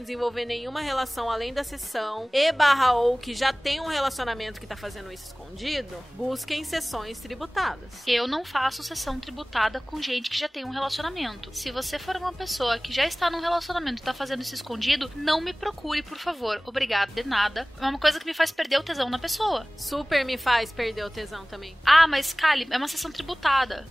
desenvolver nenhuma relação além da sessão, e barra ou que já tem um relacionamento que tá fazendo isso escondido, busquem sessões tributadas. Eu não faço sessão tributada com gente que já tem um relacionamento. Se você for uma pessoa que já está num relacionamento e tá fazendo isso escondido, não me procure, por favor. Obrigada, de nada. É uma coisa que me faz perder o tesão na pessoa. Super me faz perder o tesão também. Ah, mas Kali, é uma sessão tributada.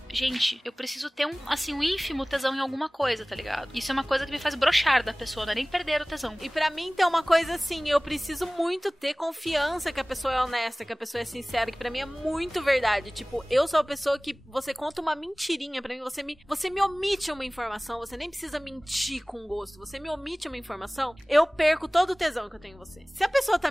Gente, eu preciso ter um, assim, um ínfimo tesão em alguma coisa, tá ligado? Isso é uma coisa que me faz brochar da pessoa, não é nem perder o tesão. E pra mim tem uma coisa assim, eu preciso muito ter confiança que a pessoa é honesta, que a pessoa é sincera, que pra mim é muito verdade. Tipo, eu sou a pessoa que você conta uma mentirinha pra mim, você me, você me omite uma informação, você nem precisa mentir com gosto, você me omite uma informação, eu perco todo o tesão que eu tenho em você. Se a pessoa tá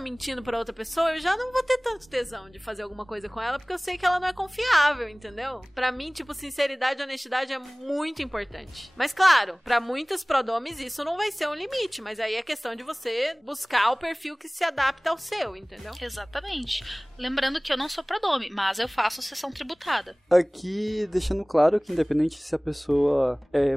mentindo pra outra pessoa, eu já não vou ter tanto tesão de fazer alguma coisa com ela, porque eu sei que ela não é confiável, entendeu? Pra mim, tipo, sinceridade e honestidade é muito importante. Mas claro, pra muitas prodomes isso não vai ser um limite, mas aí é questão de você buscar o perfil que se adapta ao seu, entendeu? Exatamente. Lembrando que eu não sou prodome, mas eu faço sessão tributada. Aqui, deixando claro que independente se a pessoa é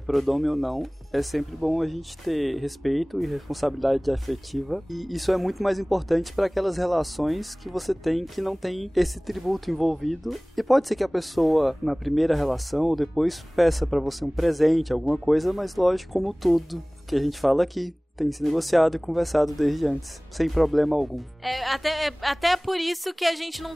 prodome ou não, é sempre bom a gente ter respeito e responsabilidade afetiva. E isso é muito mais importante para aquelas relações que você tem que não tem esse tributo envolvido. E pode ser que a pessoa, na primeira relação ou depois, peça para você um presente, alguma coisa, mas lógico, como tudo que a gente fala aqui, tem se negociado e conversado desde antes, sem problema algum. É, até, é, até por isso que a gente não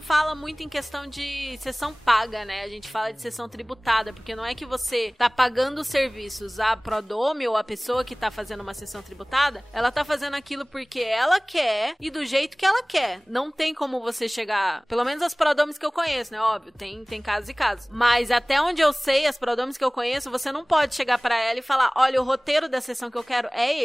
fala muito em questão de sessão paga, né? A gente fala de sessão tributada, porque não é que você tá pagando os serviços, a Prodome ou a pessoa que tá fazendo uma sessão tributada, ela tá fazendo aquilo porque ela quer e do jeito que ela quer. Não tem como você chegar, pelo menos as Prodomes que eu conheço, né? Óbvio, tem, tem casos e casos. Mas até onde eu sei, as Prodomes que eu conheço, você não pode chegar pra ela e falar: olha, o roteiro da sessão que eu quero é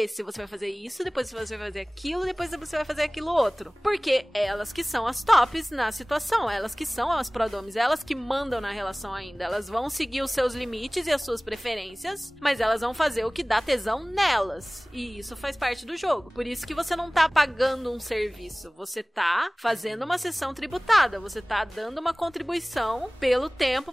esse. Você vai fazer isso, depois você vai fazer aquilo, depois você vai fazer aquilo outro. Porque elas que são as tops na situação, elas que são as prodomes, elas que mandam na relação ainda. Elas vão seguir os seus limites e as suas preferências, mas elas vão fazer o que dá tesão nelas. E isso faz parte do jogo. Por isso que você não tá pagando um serviço, você tá fazendo uma sessão tributada, você tá dando uma contribuição pelo tempo,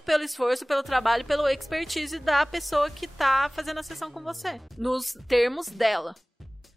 pelo esforço, pelo trabalho, pelo expertise da pessoa que tá fazendo a sessão com você, nos termos dela.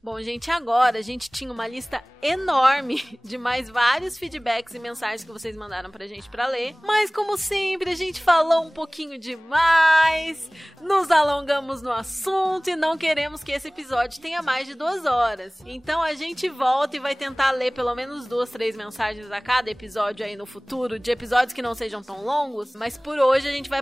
Bom, gente, agora a gente tinha uma lista enorme de mais vários feedbacks e mensagens que vocês mandaram pra gente pra ler. Mas, como sempre, a gente falou um pouquinho demais, nos alongamos no assunto e não queremos que esse episódio tenha mais de duas horas. Então a gente volta e vai tentar ler pelo menos duas, três mensagens a cada episódio aí no futuro, de episódios que não sejam tão longos. Mas por hoje a gente vai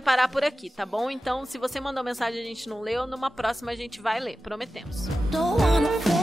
parar por aqui, tá bom? Então, se você mandou mensagem e a gente não leu, numa próxima a gente vai ler, prometemos. Don't wanna.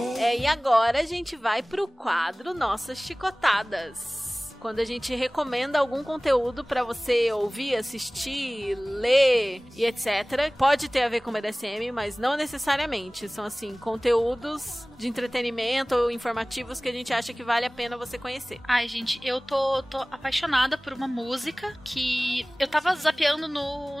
É, e agora a gente vai pro quadro Nossas Chicotadas. Quando a gente recomenda algum conteúdo pra você ouvir, assistir, ler e etc. Pode ter a ver com BDSM, mas não necessariamente. São assim, conteúdos de entretenimento ou informativos que a gente acha que vale a pena você conhecer. Ai, gente, eu tô, tô apaixonada por uma música que eu tava zapeando no,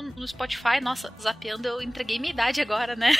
no Spotify. Nossa, zapeando eu entreguei minha idade agora, né?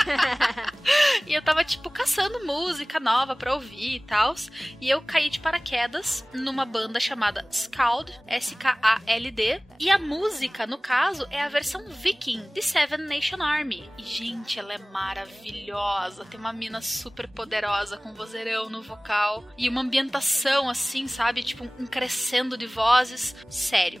e eu tava, tipo, caçando música nova pra ouvir e tal. E eu caí de paraquedas numa banda chamada Scald, S-K-A-L-D. E a música, no caso, é a versão Viking de Seven Nation Army. E, gente, ela é maravilhosa. Tem uma mina super poderosa com vozeirão no vocal. E uma ambientação, assim, sabe? Tipo, um crescendo de vozes. Sério,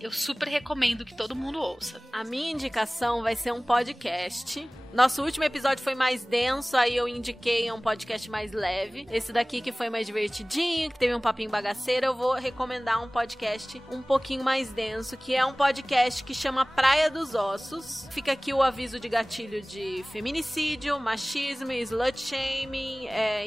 eu super recomendo que todo mundo ouça. A minha indicação vai ser um podcast. Nosso último episódio foi mais denso, aí eu indiquei um podcast mais leve. Esse daqui que foi mais divertidinho, que teve um papinho bagaceiro, eu vou recomendar um podcast um pouquinho mais denso, que é um podcast que chama Praia dos Ossos. Fica aqui o aviso de gatilho de feminicídio, machismo, slut shaming, é,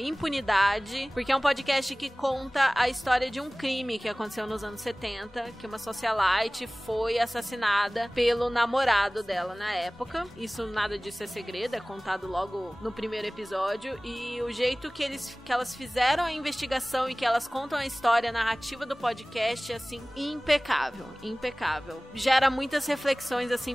impunidade, porque é um podcast que conta a história de um crime que aconteceu nos anos 70, que uma socialite foi assassinada pelo namorado dela na época. Isso nada disso é segredo, é contado logo no primeiro episódio. E o jeito que, eles, que elas fizeram a investigação e que elas contam a história, a narrativa do podcast é assim, impecável. Impecável. Gera muitas reflexões, assim,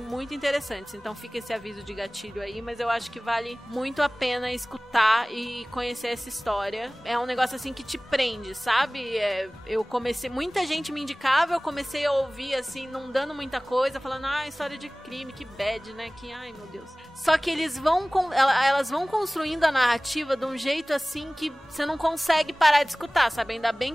muito interessantes. Então fica esse aviso de gatilho aí, mas eu acho que vale muito a pena escutar e conhecer essa história. É um negócio assim que te prende, sabe? É, eu comecei. Muita gente me indicava, eu comecei a ouvir, assim, não dando muita coisa, falando, ah, história de crime, que bad, né? Que, ai meu Deus. Só que eles vão. Elas vão construindo a narrativa de um jeito assim que você não consegue parar de escutar, sabe? Ainda bem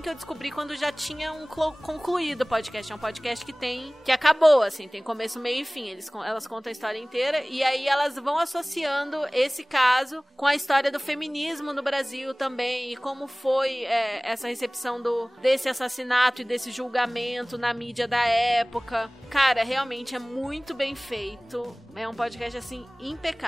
que eu descobri quando já tinha um concluído o podcast. É um podcast que tem. que acabou, assim, tem começo, meio e fim. Eles, elas contam a história inteira e aí elas vão associando esse caso com a história do feminismo no Brasil também e como foi é, essa recepção do, desse assassinato e desse julgamento na mídia da época. Cara, realmente é muito bem feito. É um podcast assim impecável.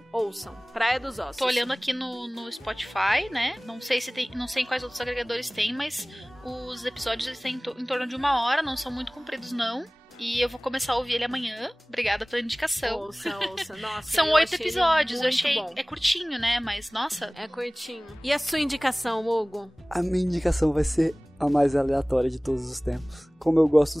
Ouçam. Praia dos Ossos. Tô olhando aqui no, no Spotify, né? Não sei se tem. Não sei em quais outros agregadores tem, mas os episódios eles têm em, to- em torno de uma hora, não são muito compridos, não. E eu vou começar a ouvir ele amanhã. Obrigada pela indicação. Ouça, ouça. Nossa, São oito episódios, eu achei. bom. É curtinho, né? Mas, nossa. É curtinho. E a sua indicação, Hugo? A minha indicação vai ser a mais aleatória de todos os tempos. Como eu gosto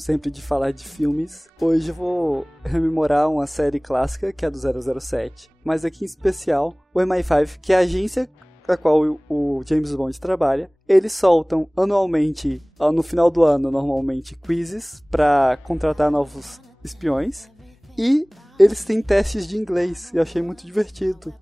sempre de falar de filmes, hoje vou rememorar uma série clássica que é do 007, mas aqui em especial o MI5, que é a agência a qual o- o James Bond trabalha. Eles soltam anualmente, ah, no final do ano, normalmente, quizzes para contratar novos espiões. E eles têm testes de inglês. Eu achei muito divertido.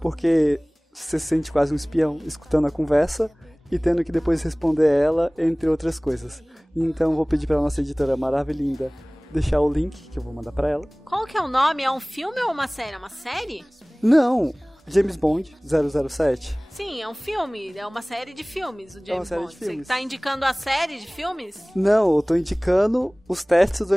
Porque você se sente quase um espião escutando a conversa e tendo que depois responder ela, entre outras coisas. Então vou pedir para nossa editora maravilhinda deixar o link que eu vou mandar para ela. Qual que é o nome? É um filme ou uma série? É uma série? Não, James Bond 007. Sim, é um filme. É uma série de filmes, o James É uma série Bond. de filmes. Você tá indicando a série de filmes? Não, eu tô indicando os testes do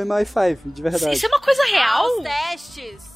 MI5, de verdade. Isso é uma coisa Ah, real? os testes.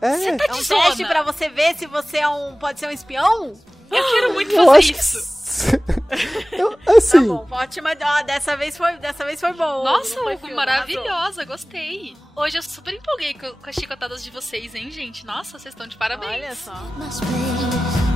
É, Você tá É um de teste pra você ver se você é um, pode ser um espião? Eu quero muito eu fazer acho isso. eu, Tá assim, bom, ótima. Ó, dessa vez foi, dessa vez foi bom. Nossa, foi filme, maravilhosa, gostei. Hoje eu super empolguei com, com as chicotadas de vocês, hein, gente? Nossa, vocês estão de parabéns. Olha só.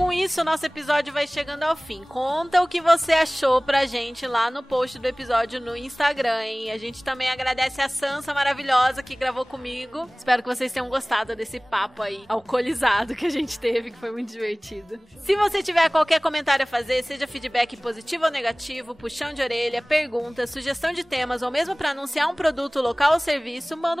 Com isso, nosso episódio vai chegando ao fim. Conta o que você achou pra gente lá no post do episódio no Instagram, hein? A gente também agradece a Sansa maravilhosa que gravou comigo. Espero que vocês tenham gostado desse papo aí alcoolizado que a gente teve, que foi muito divertido. Se você tiver qualquer comentário a fazer, seja feedback positivo ou negativo, puxão de orelha, pergunta, sugestão de temas ou mesmo para anunciar um produto local ou serviço, manda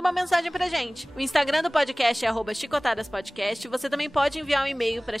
uma mensagem pra gente. O Instagram do podcast é chicotadaspodcast. Você também pode enviar um e-mail para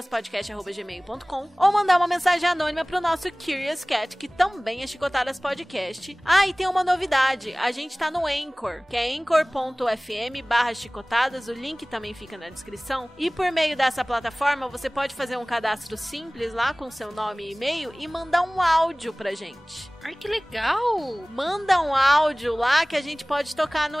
chicotadaspodcast.gmail.com ou mandar uma mensagem anônima pro nosso Curious Cat, que também é Chicotadas Podcast. Ah, e tem uma novidade. A gente tá no Anchor, que é anchor.fm barra chicotadas. O link também fica na descrição. E por meio dessa plataforma, você pode fazer um cadastro simples lá com seu nome e e-mail e mandar um áudio pra gente. Ai, que legal! Manda um áudio lá que a gente pode tocar no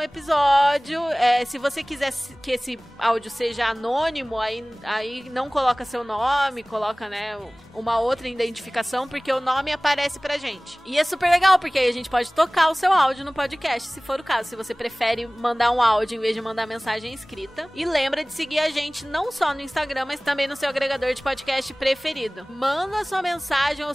episódio. É, se você quiser que esse áudio seja anônimo, aí, aí não coloca seu nome, coloca, né, uma outra identificação, porque o nome aparece pra gente. E é super legal, porque aí a gente pode tocar o seu áudio no podcast, se for o caso. Se você prefere mandar um áudio em vez de mandar mensagem escrita. E lembra de seguir a gente não só no Instagram, mas também no seu agregador de podcast preferido. Manda sua mensagem ou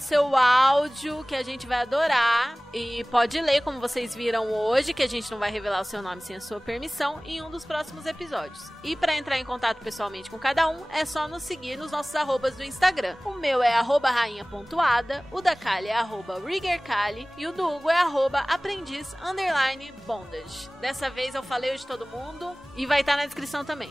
seu áudio que a gente vai adorar adorar e pode ler, como vocês viram hoje, que a gente não vai revelar o seu nome sem a sua permissão, em um dos próximos episódios. E para entrar em contato pessoalmente com cada um, é só nos seguir nos nossos arrobas do Instagram. O meu é arroba rainha.ada, o da Kali é arroba riggerkali e o do Hugo é arroba aprendiz underline bondage. Dessa vez eu falei o de todo mundo e vai estar na descrição também.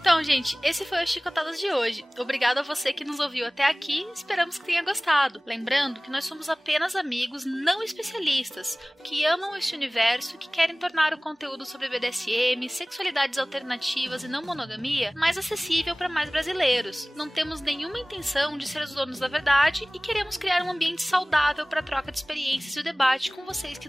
Então, gente, esse foi o Chicotadas de hoje. Obrigado a você que nos ouviu até aqui, esperamos que tenha gostado. Lembrando que nós somos apenas amigos, não especialistas que amam este universo que querem tornar o conteúdo sobre BDSM, sexualidades alternativas e não monogamia mais acessível para mais brasileiros. Não temos nenhuma intenção de ser os donos da verdade e queremos criar um ambiente saudável para troca de experiências e o debate com vocês que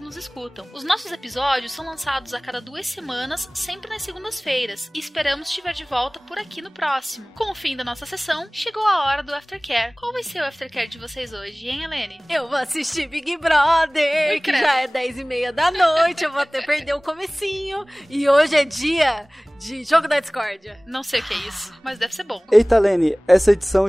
nos escutam. Os nossos episódios são lançados a cada duas semanas, sempre nas segundas-feiras, e esperamos estiver de volta por aqui no próximo. Com o fim da nossa sessão, chegou a hora do Aftercare. Qual vai ser o Aftercare de vocês hoje, hein, Helene? Eu vou assistir Big Brother, que já é 10 e meia da noite, eu vou até perder o comecinho. E hoje é dia de Jogo da Discórdia. Não sei o que é isso, mas deve ser bom. Eita, Lene, essa edição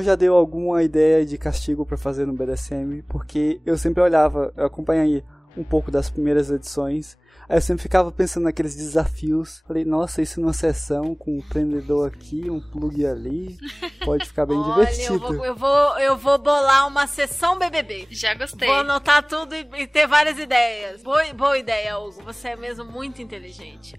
já deu alguma ideia de castigo pra fazer no BDSM? Porque eu sempre olhava, eu acompanhei um pouco das primeiras edições Aí eu sempre ficava pensando naqueles desafios. Falei, nossa, isso numa sessão com um prendedor aqui, um plug ali, pode ficar bem Olha, divertido. Eu vou, eu, vou, eu vou bolar uma sessão BBB. Já gostei. Vou anotar tudo e, e ter várias ideias. Boa, boa ideia, Hugo. Você é mesmo muito inteligente.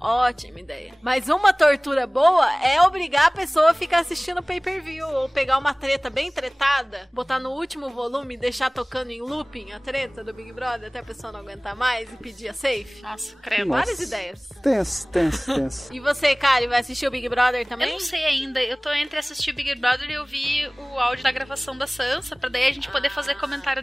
Ótima ideia. Mas uma tortura boa é obrigar a pessoa a ficar assistindo pay-per-view ou pegar uma treta bem tretada, botar no último volume e deixar tocando em looping a treta do Big Brother até a pessoa não aguentar mais e pedir a safe. Nossa, Nossa. Várias ideias. Tenso, tenso, tenso. E você, Kari, vai assistir o Big Brother também? Eu não sei ainda. Eu tô entre assistir Big Brother e ouvir o áudio da gravação da Sansa, pra daí a gente poder fazer comentário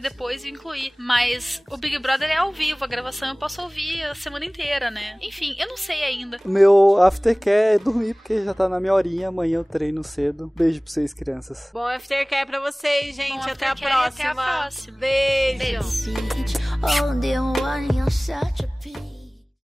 depois e incluir. Mas o Big Brother é ao vivo, a gravação eu posso ouvir a semana inteira, né? Enfim, eu não sei ainda. O meu aftercare é dormir, porque já tá na minha horinha. Amanhã eu treino cedo. Beijo pra vocês, crianças. Bom aftercare pra vocês, gente. Bom até, a próxima. até a próxima. Beijo. Beijo.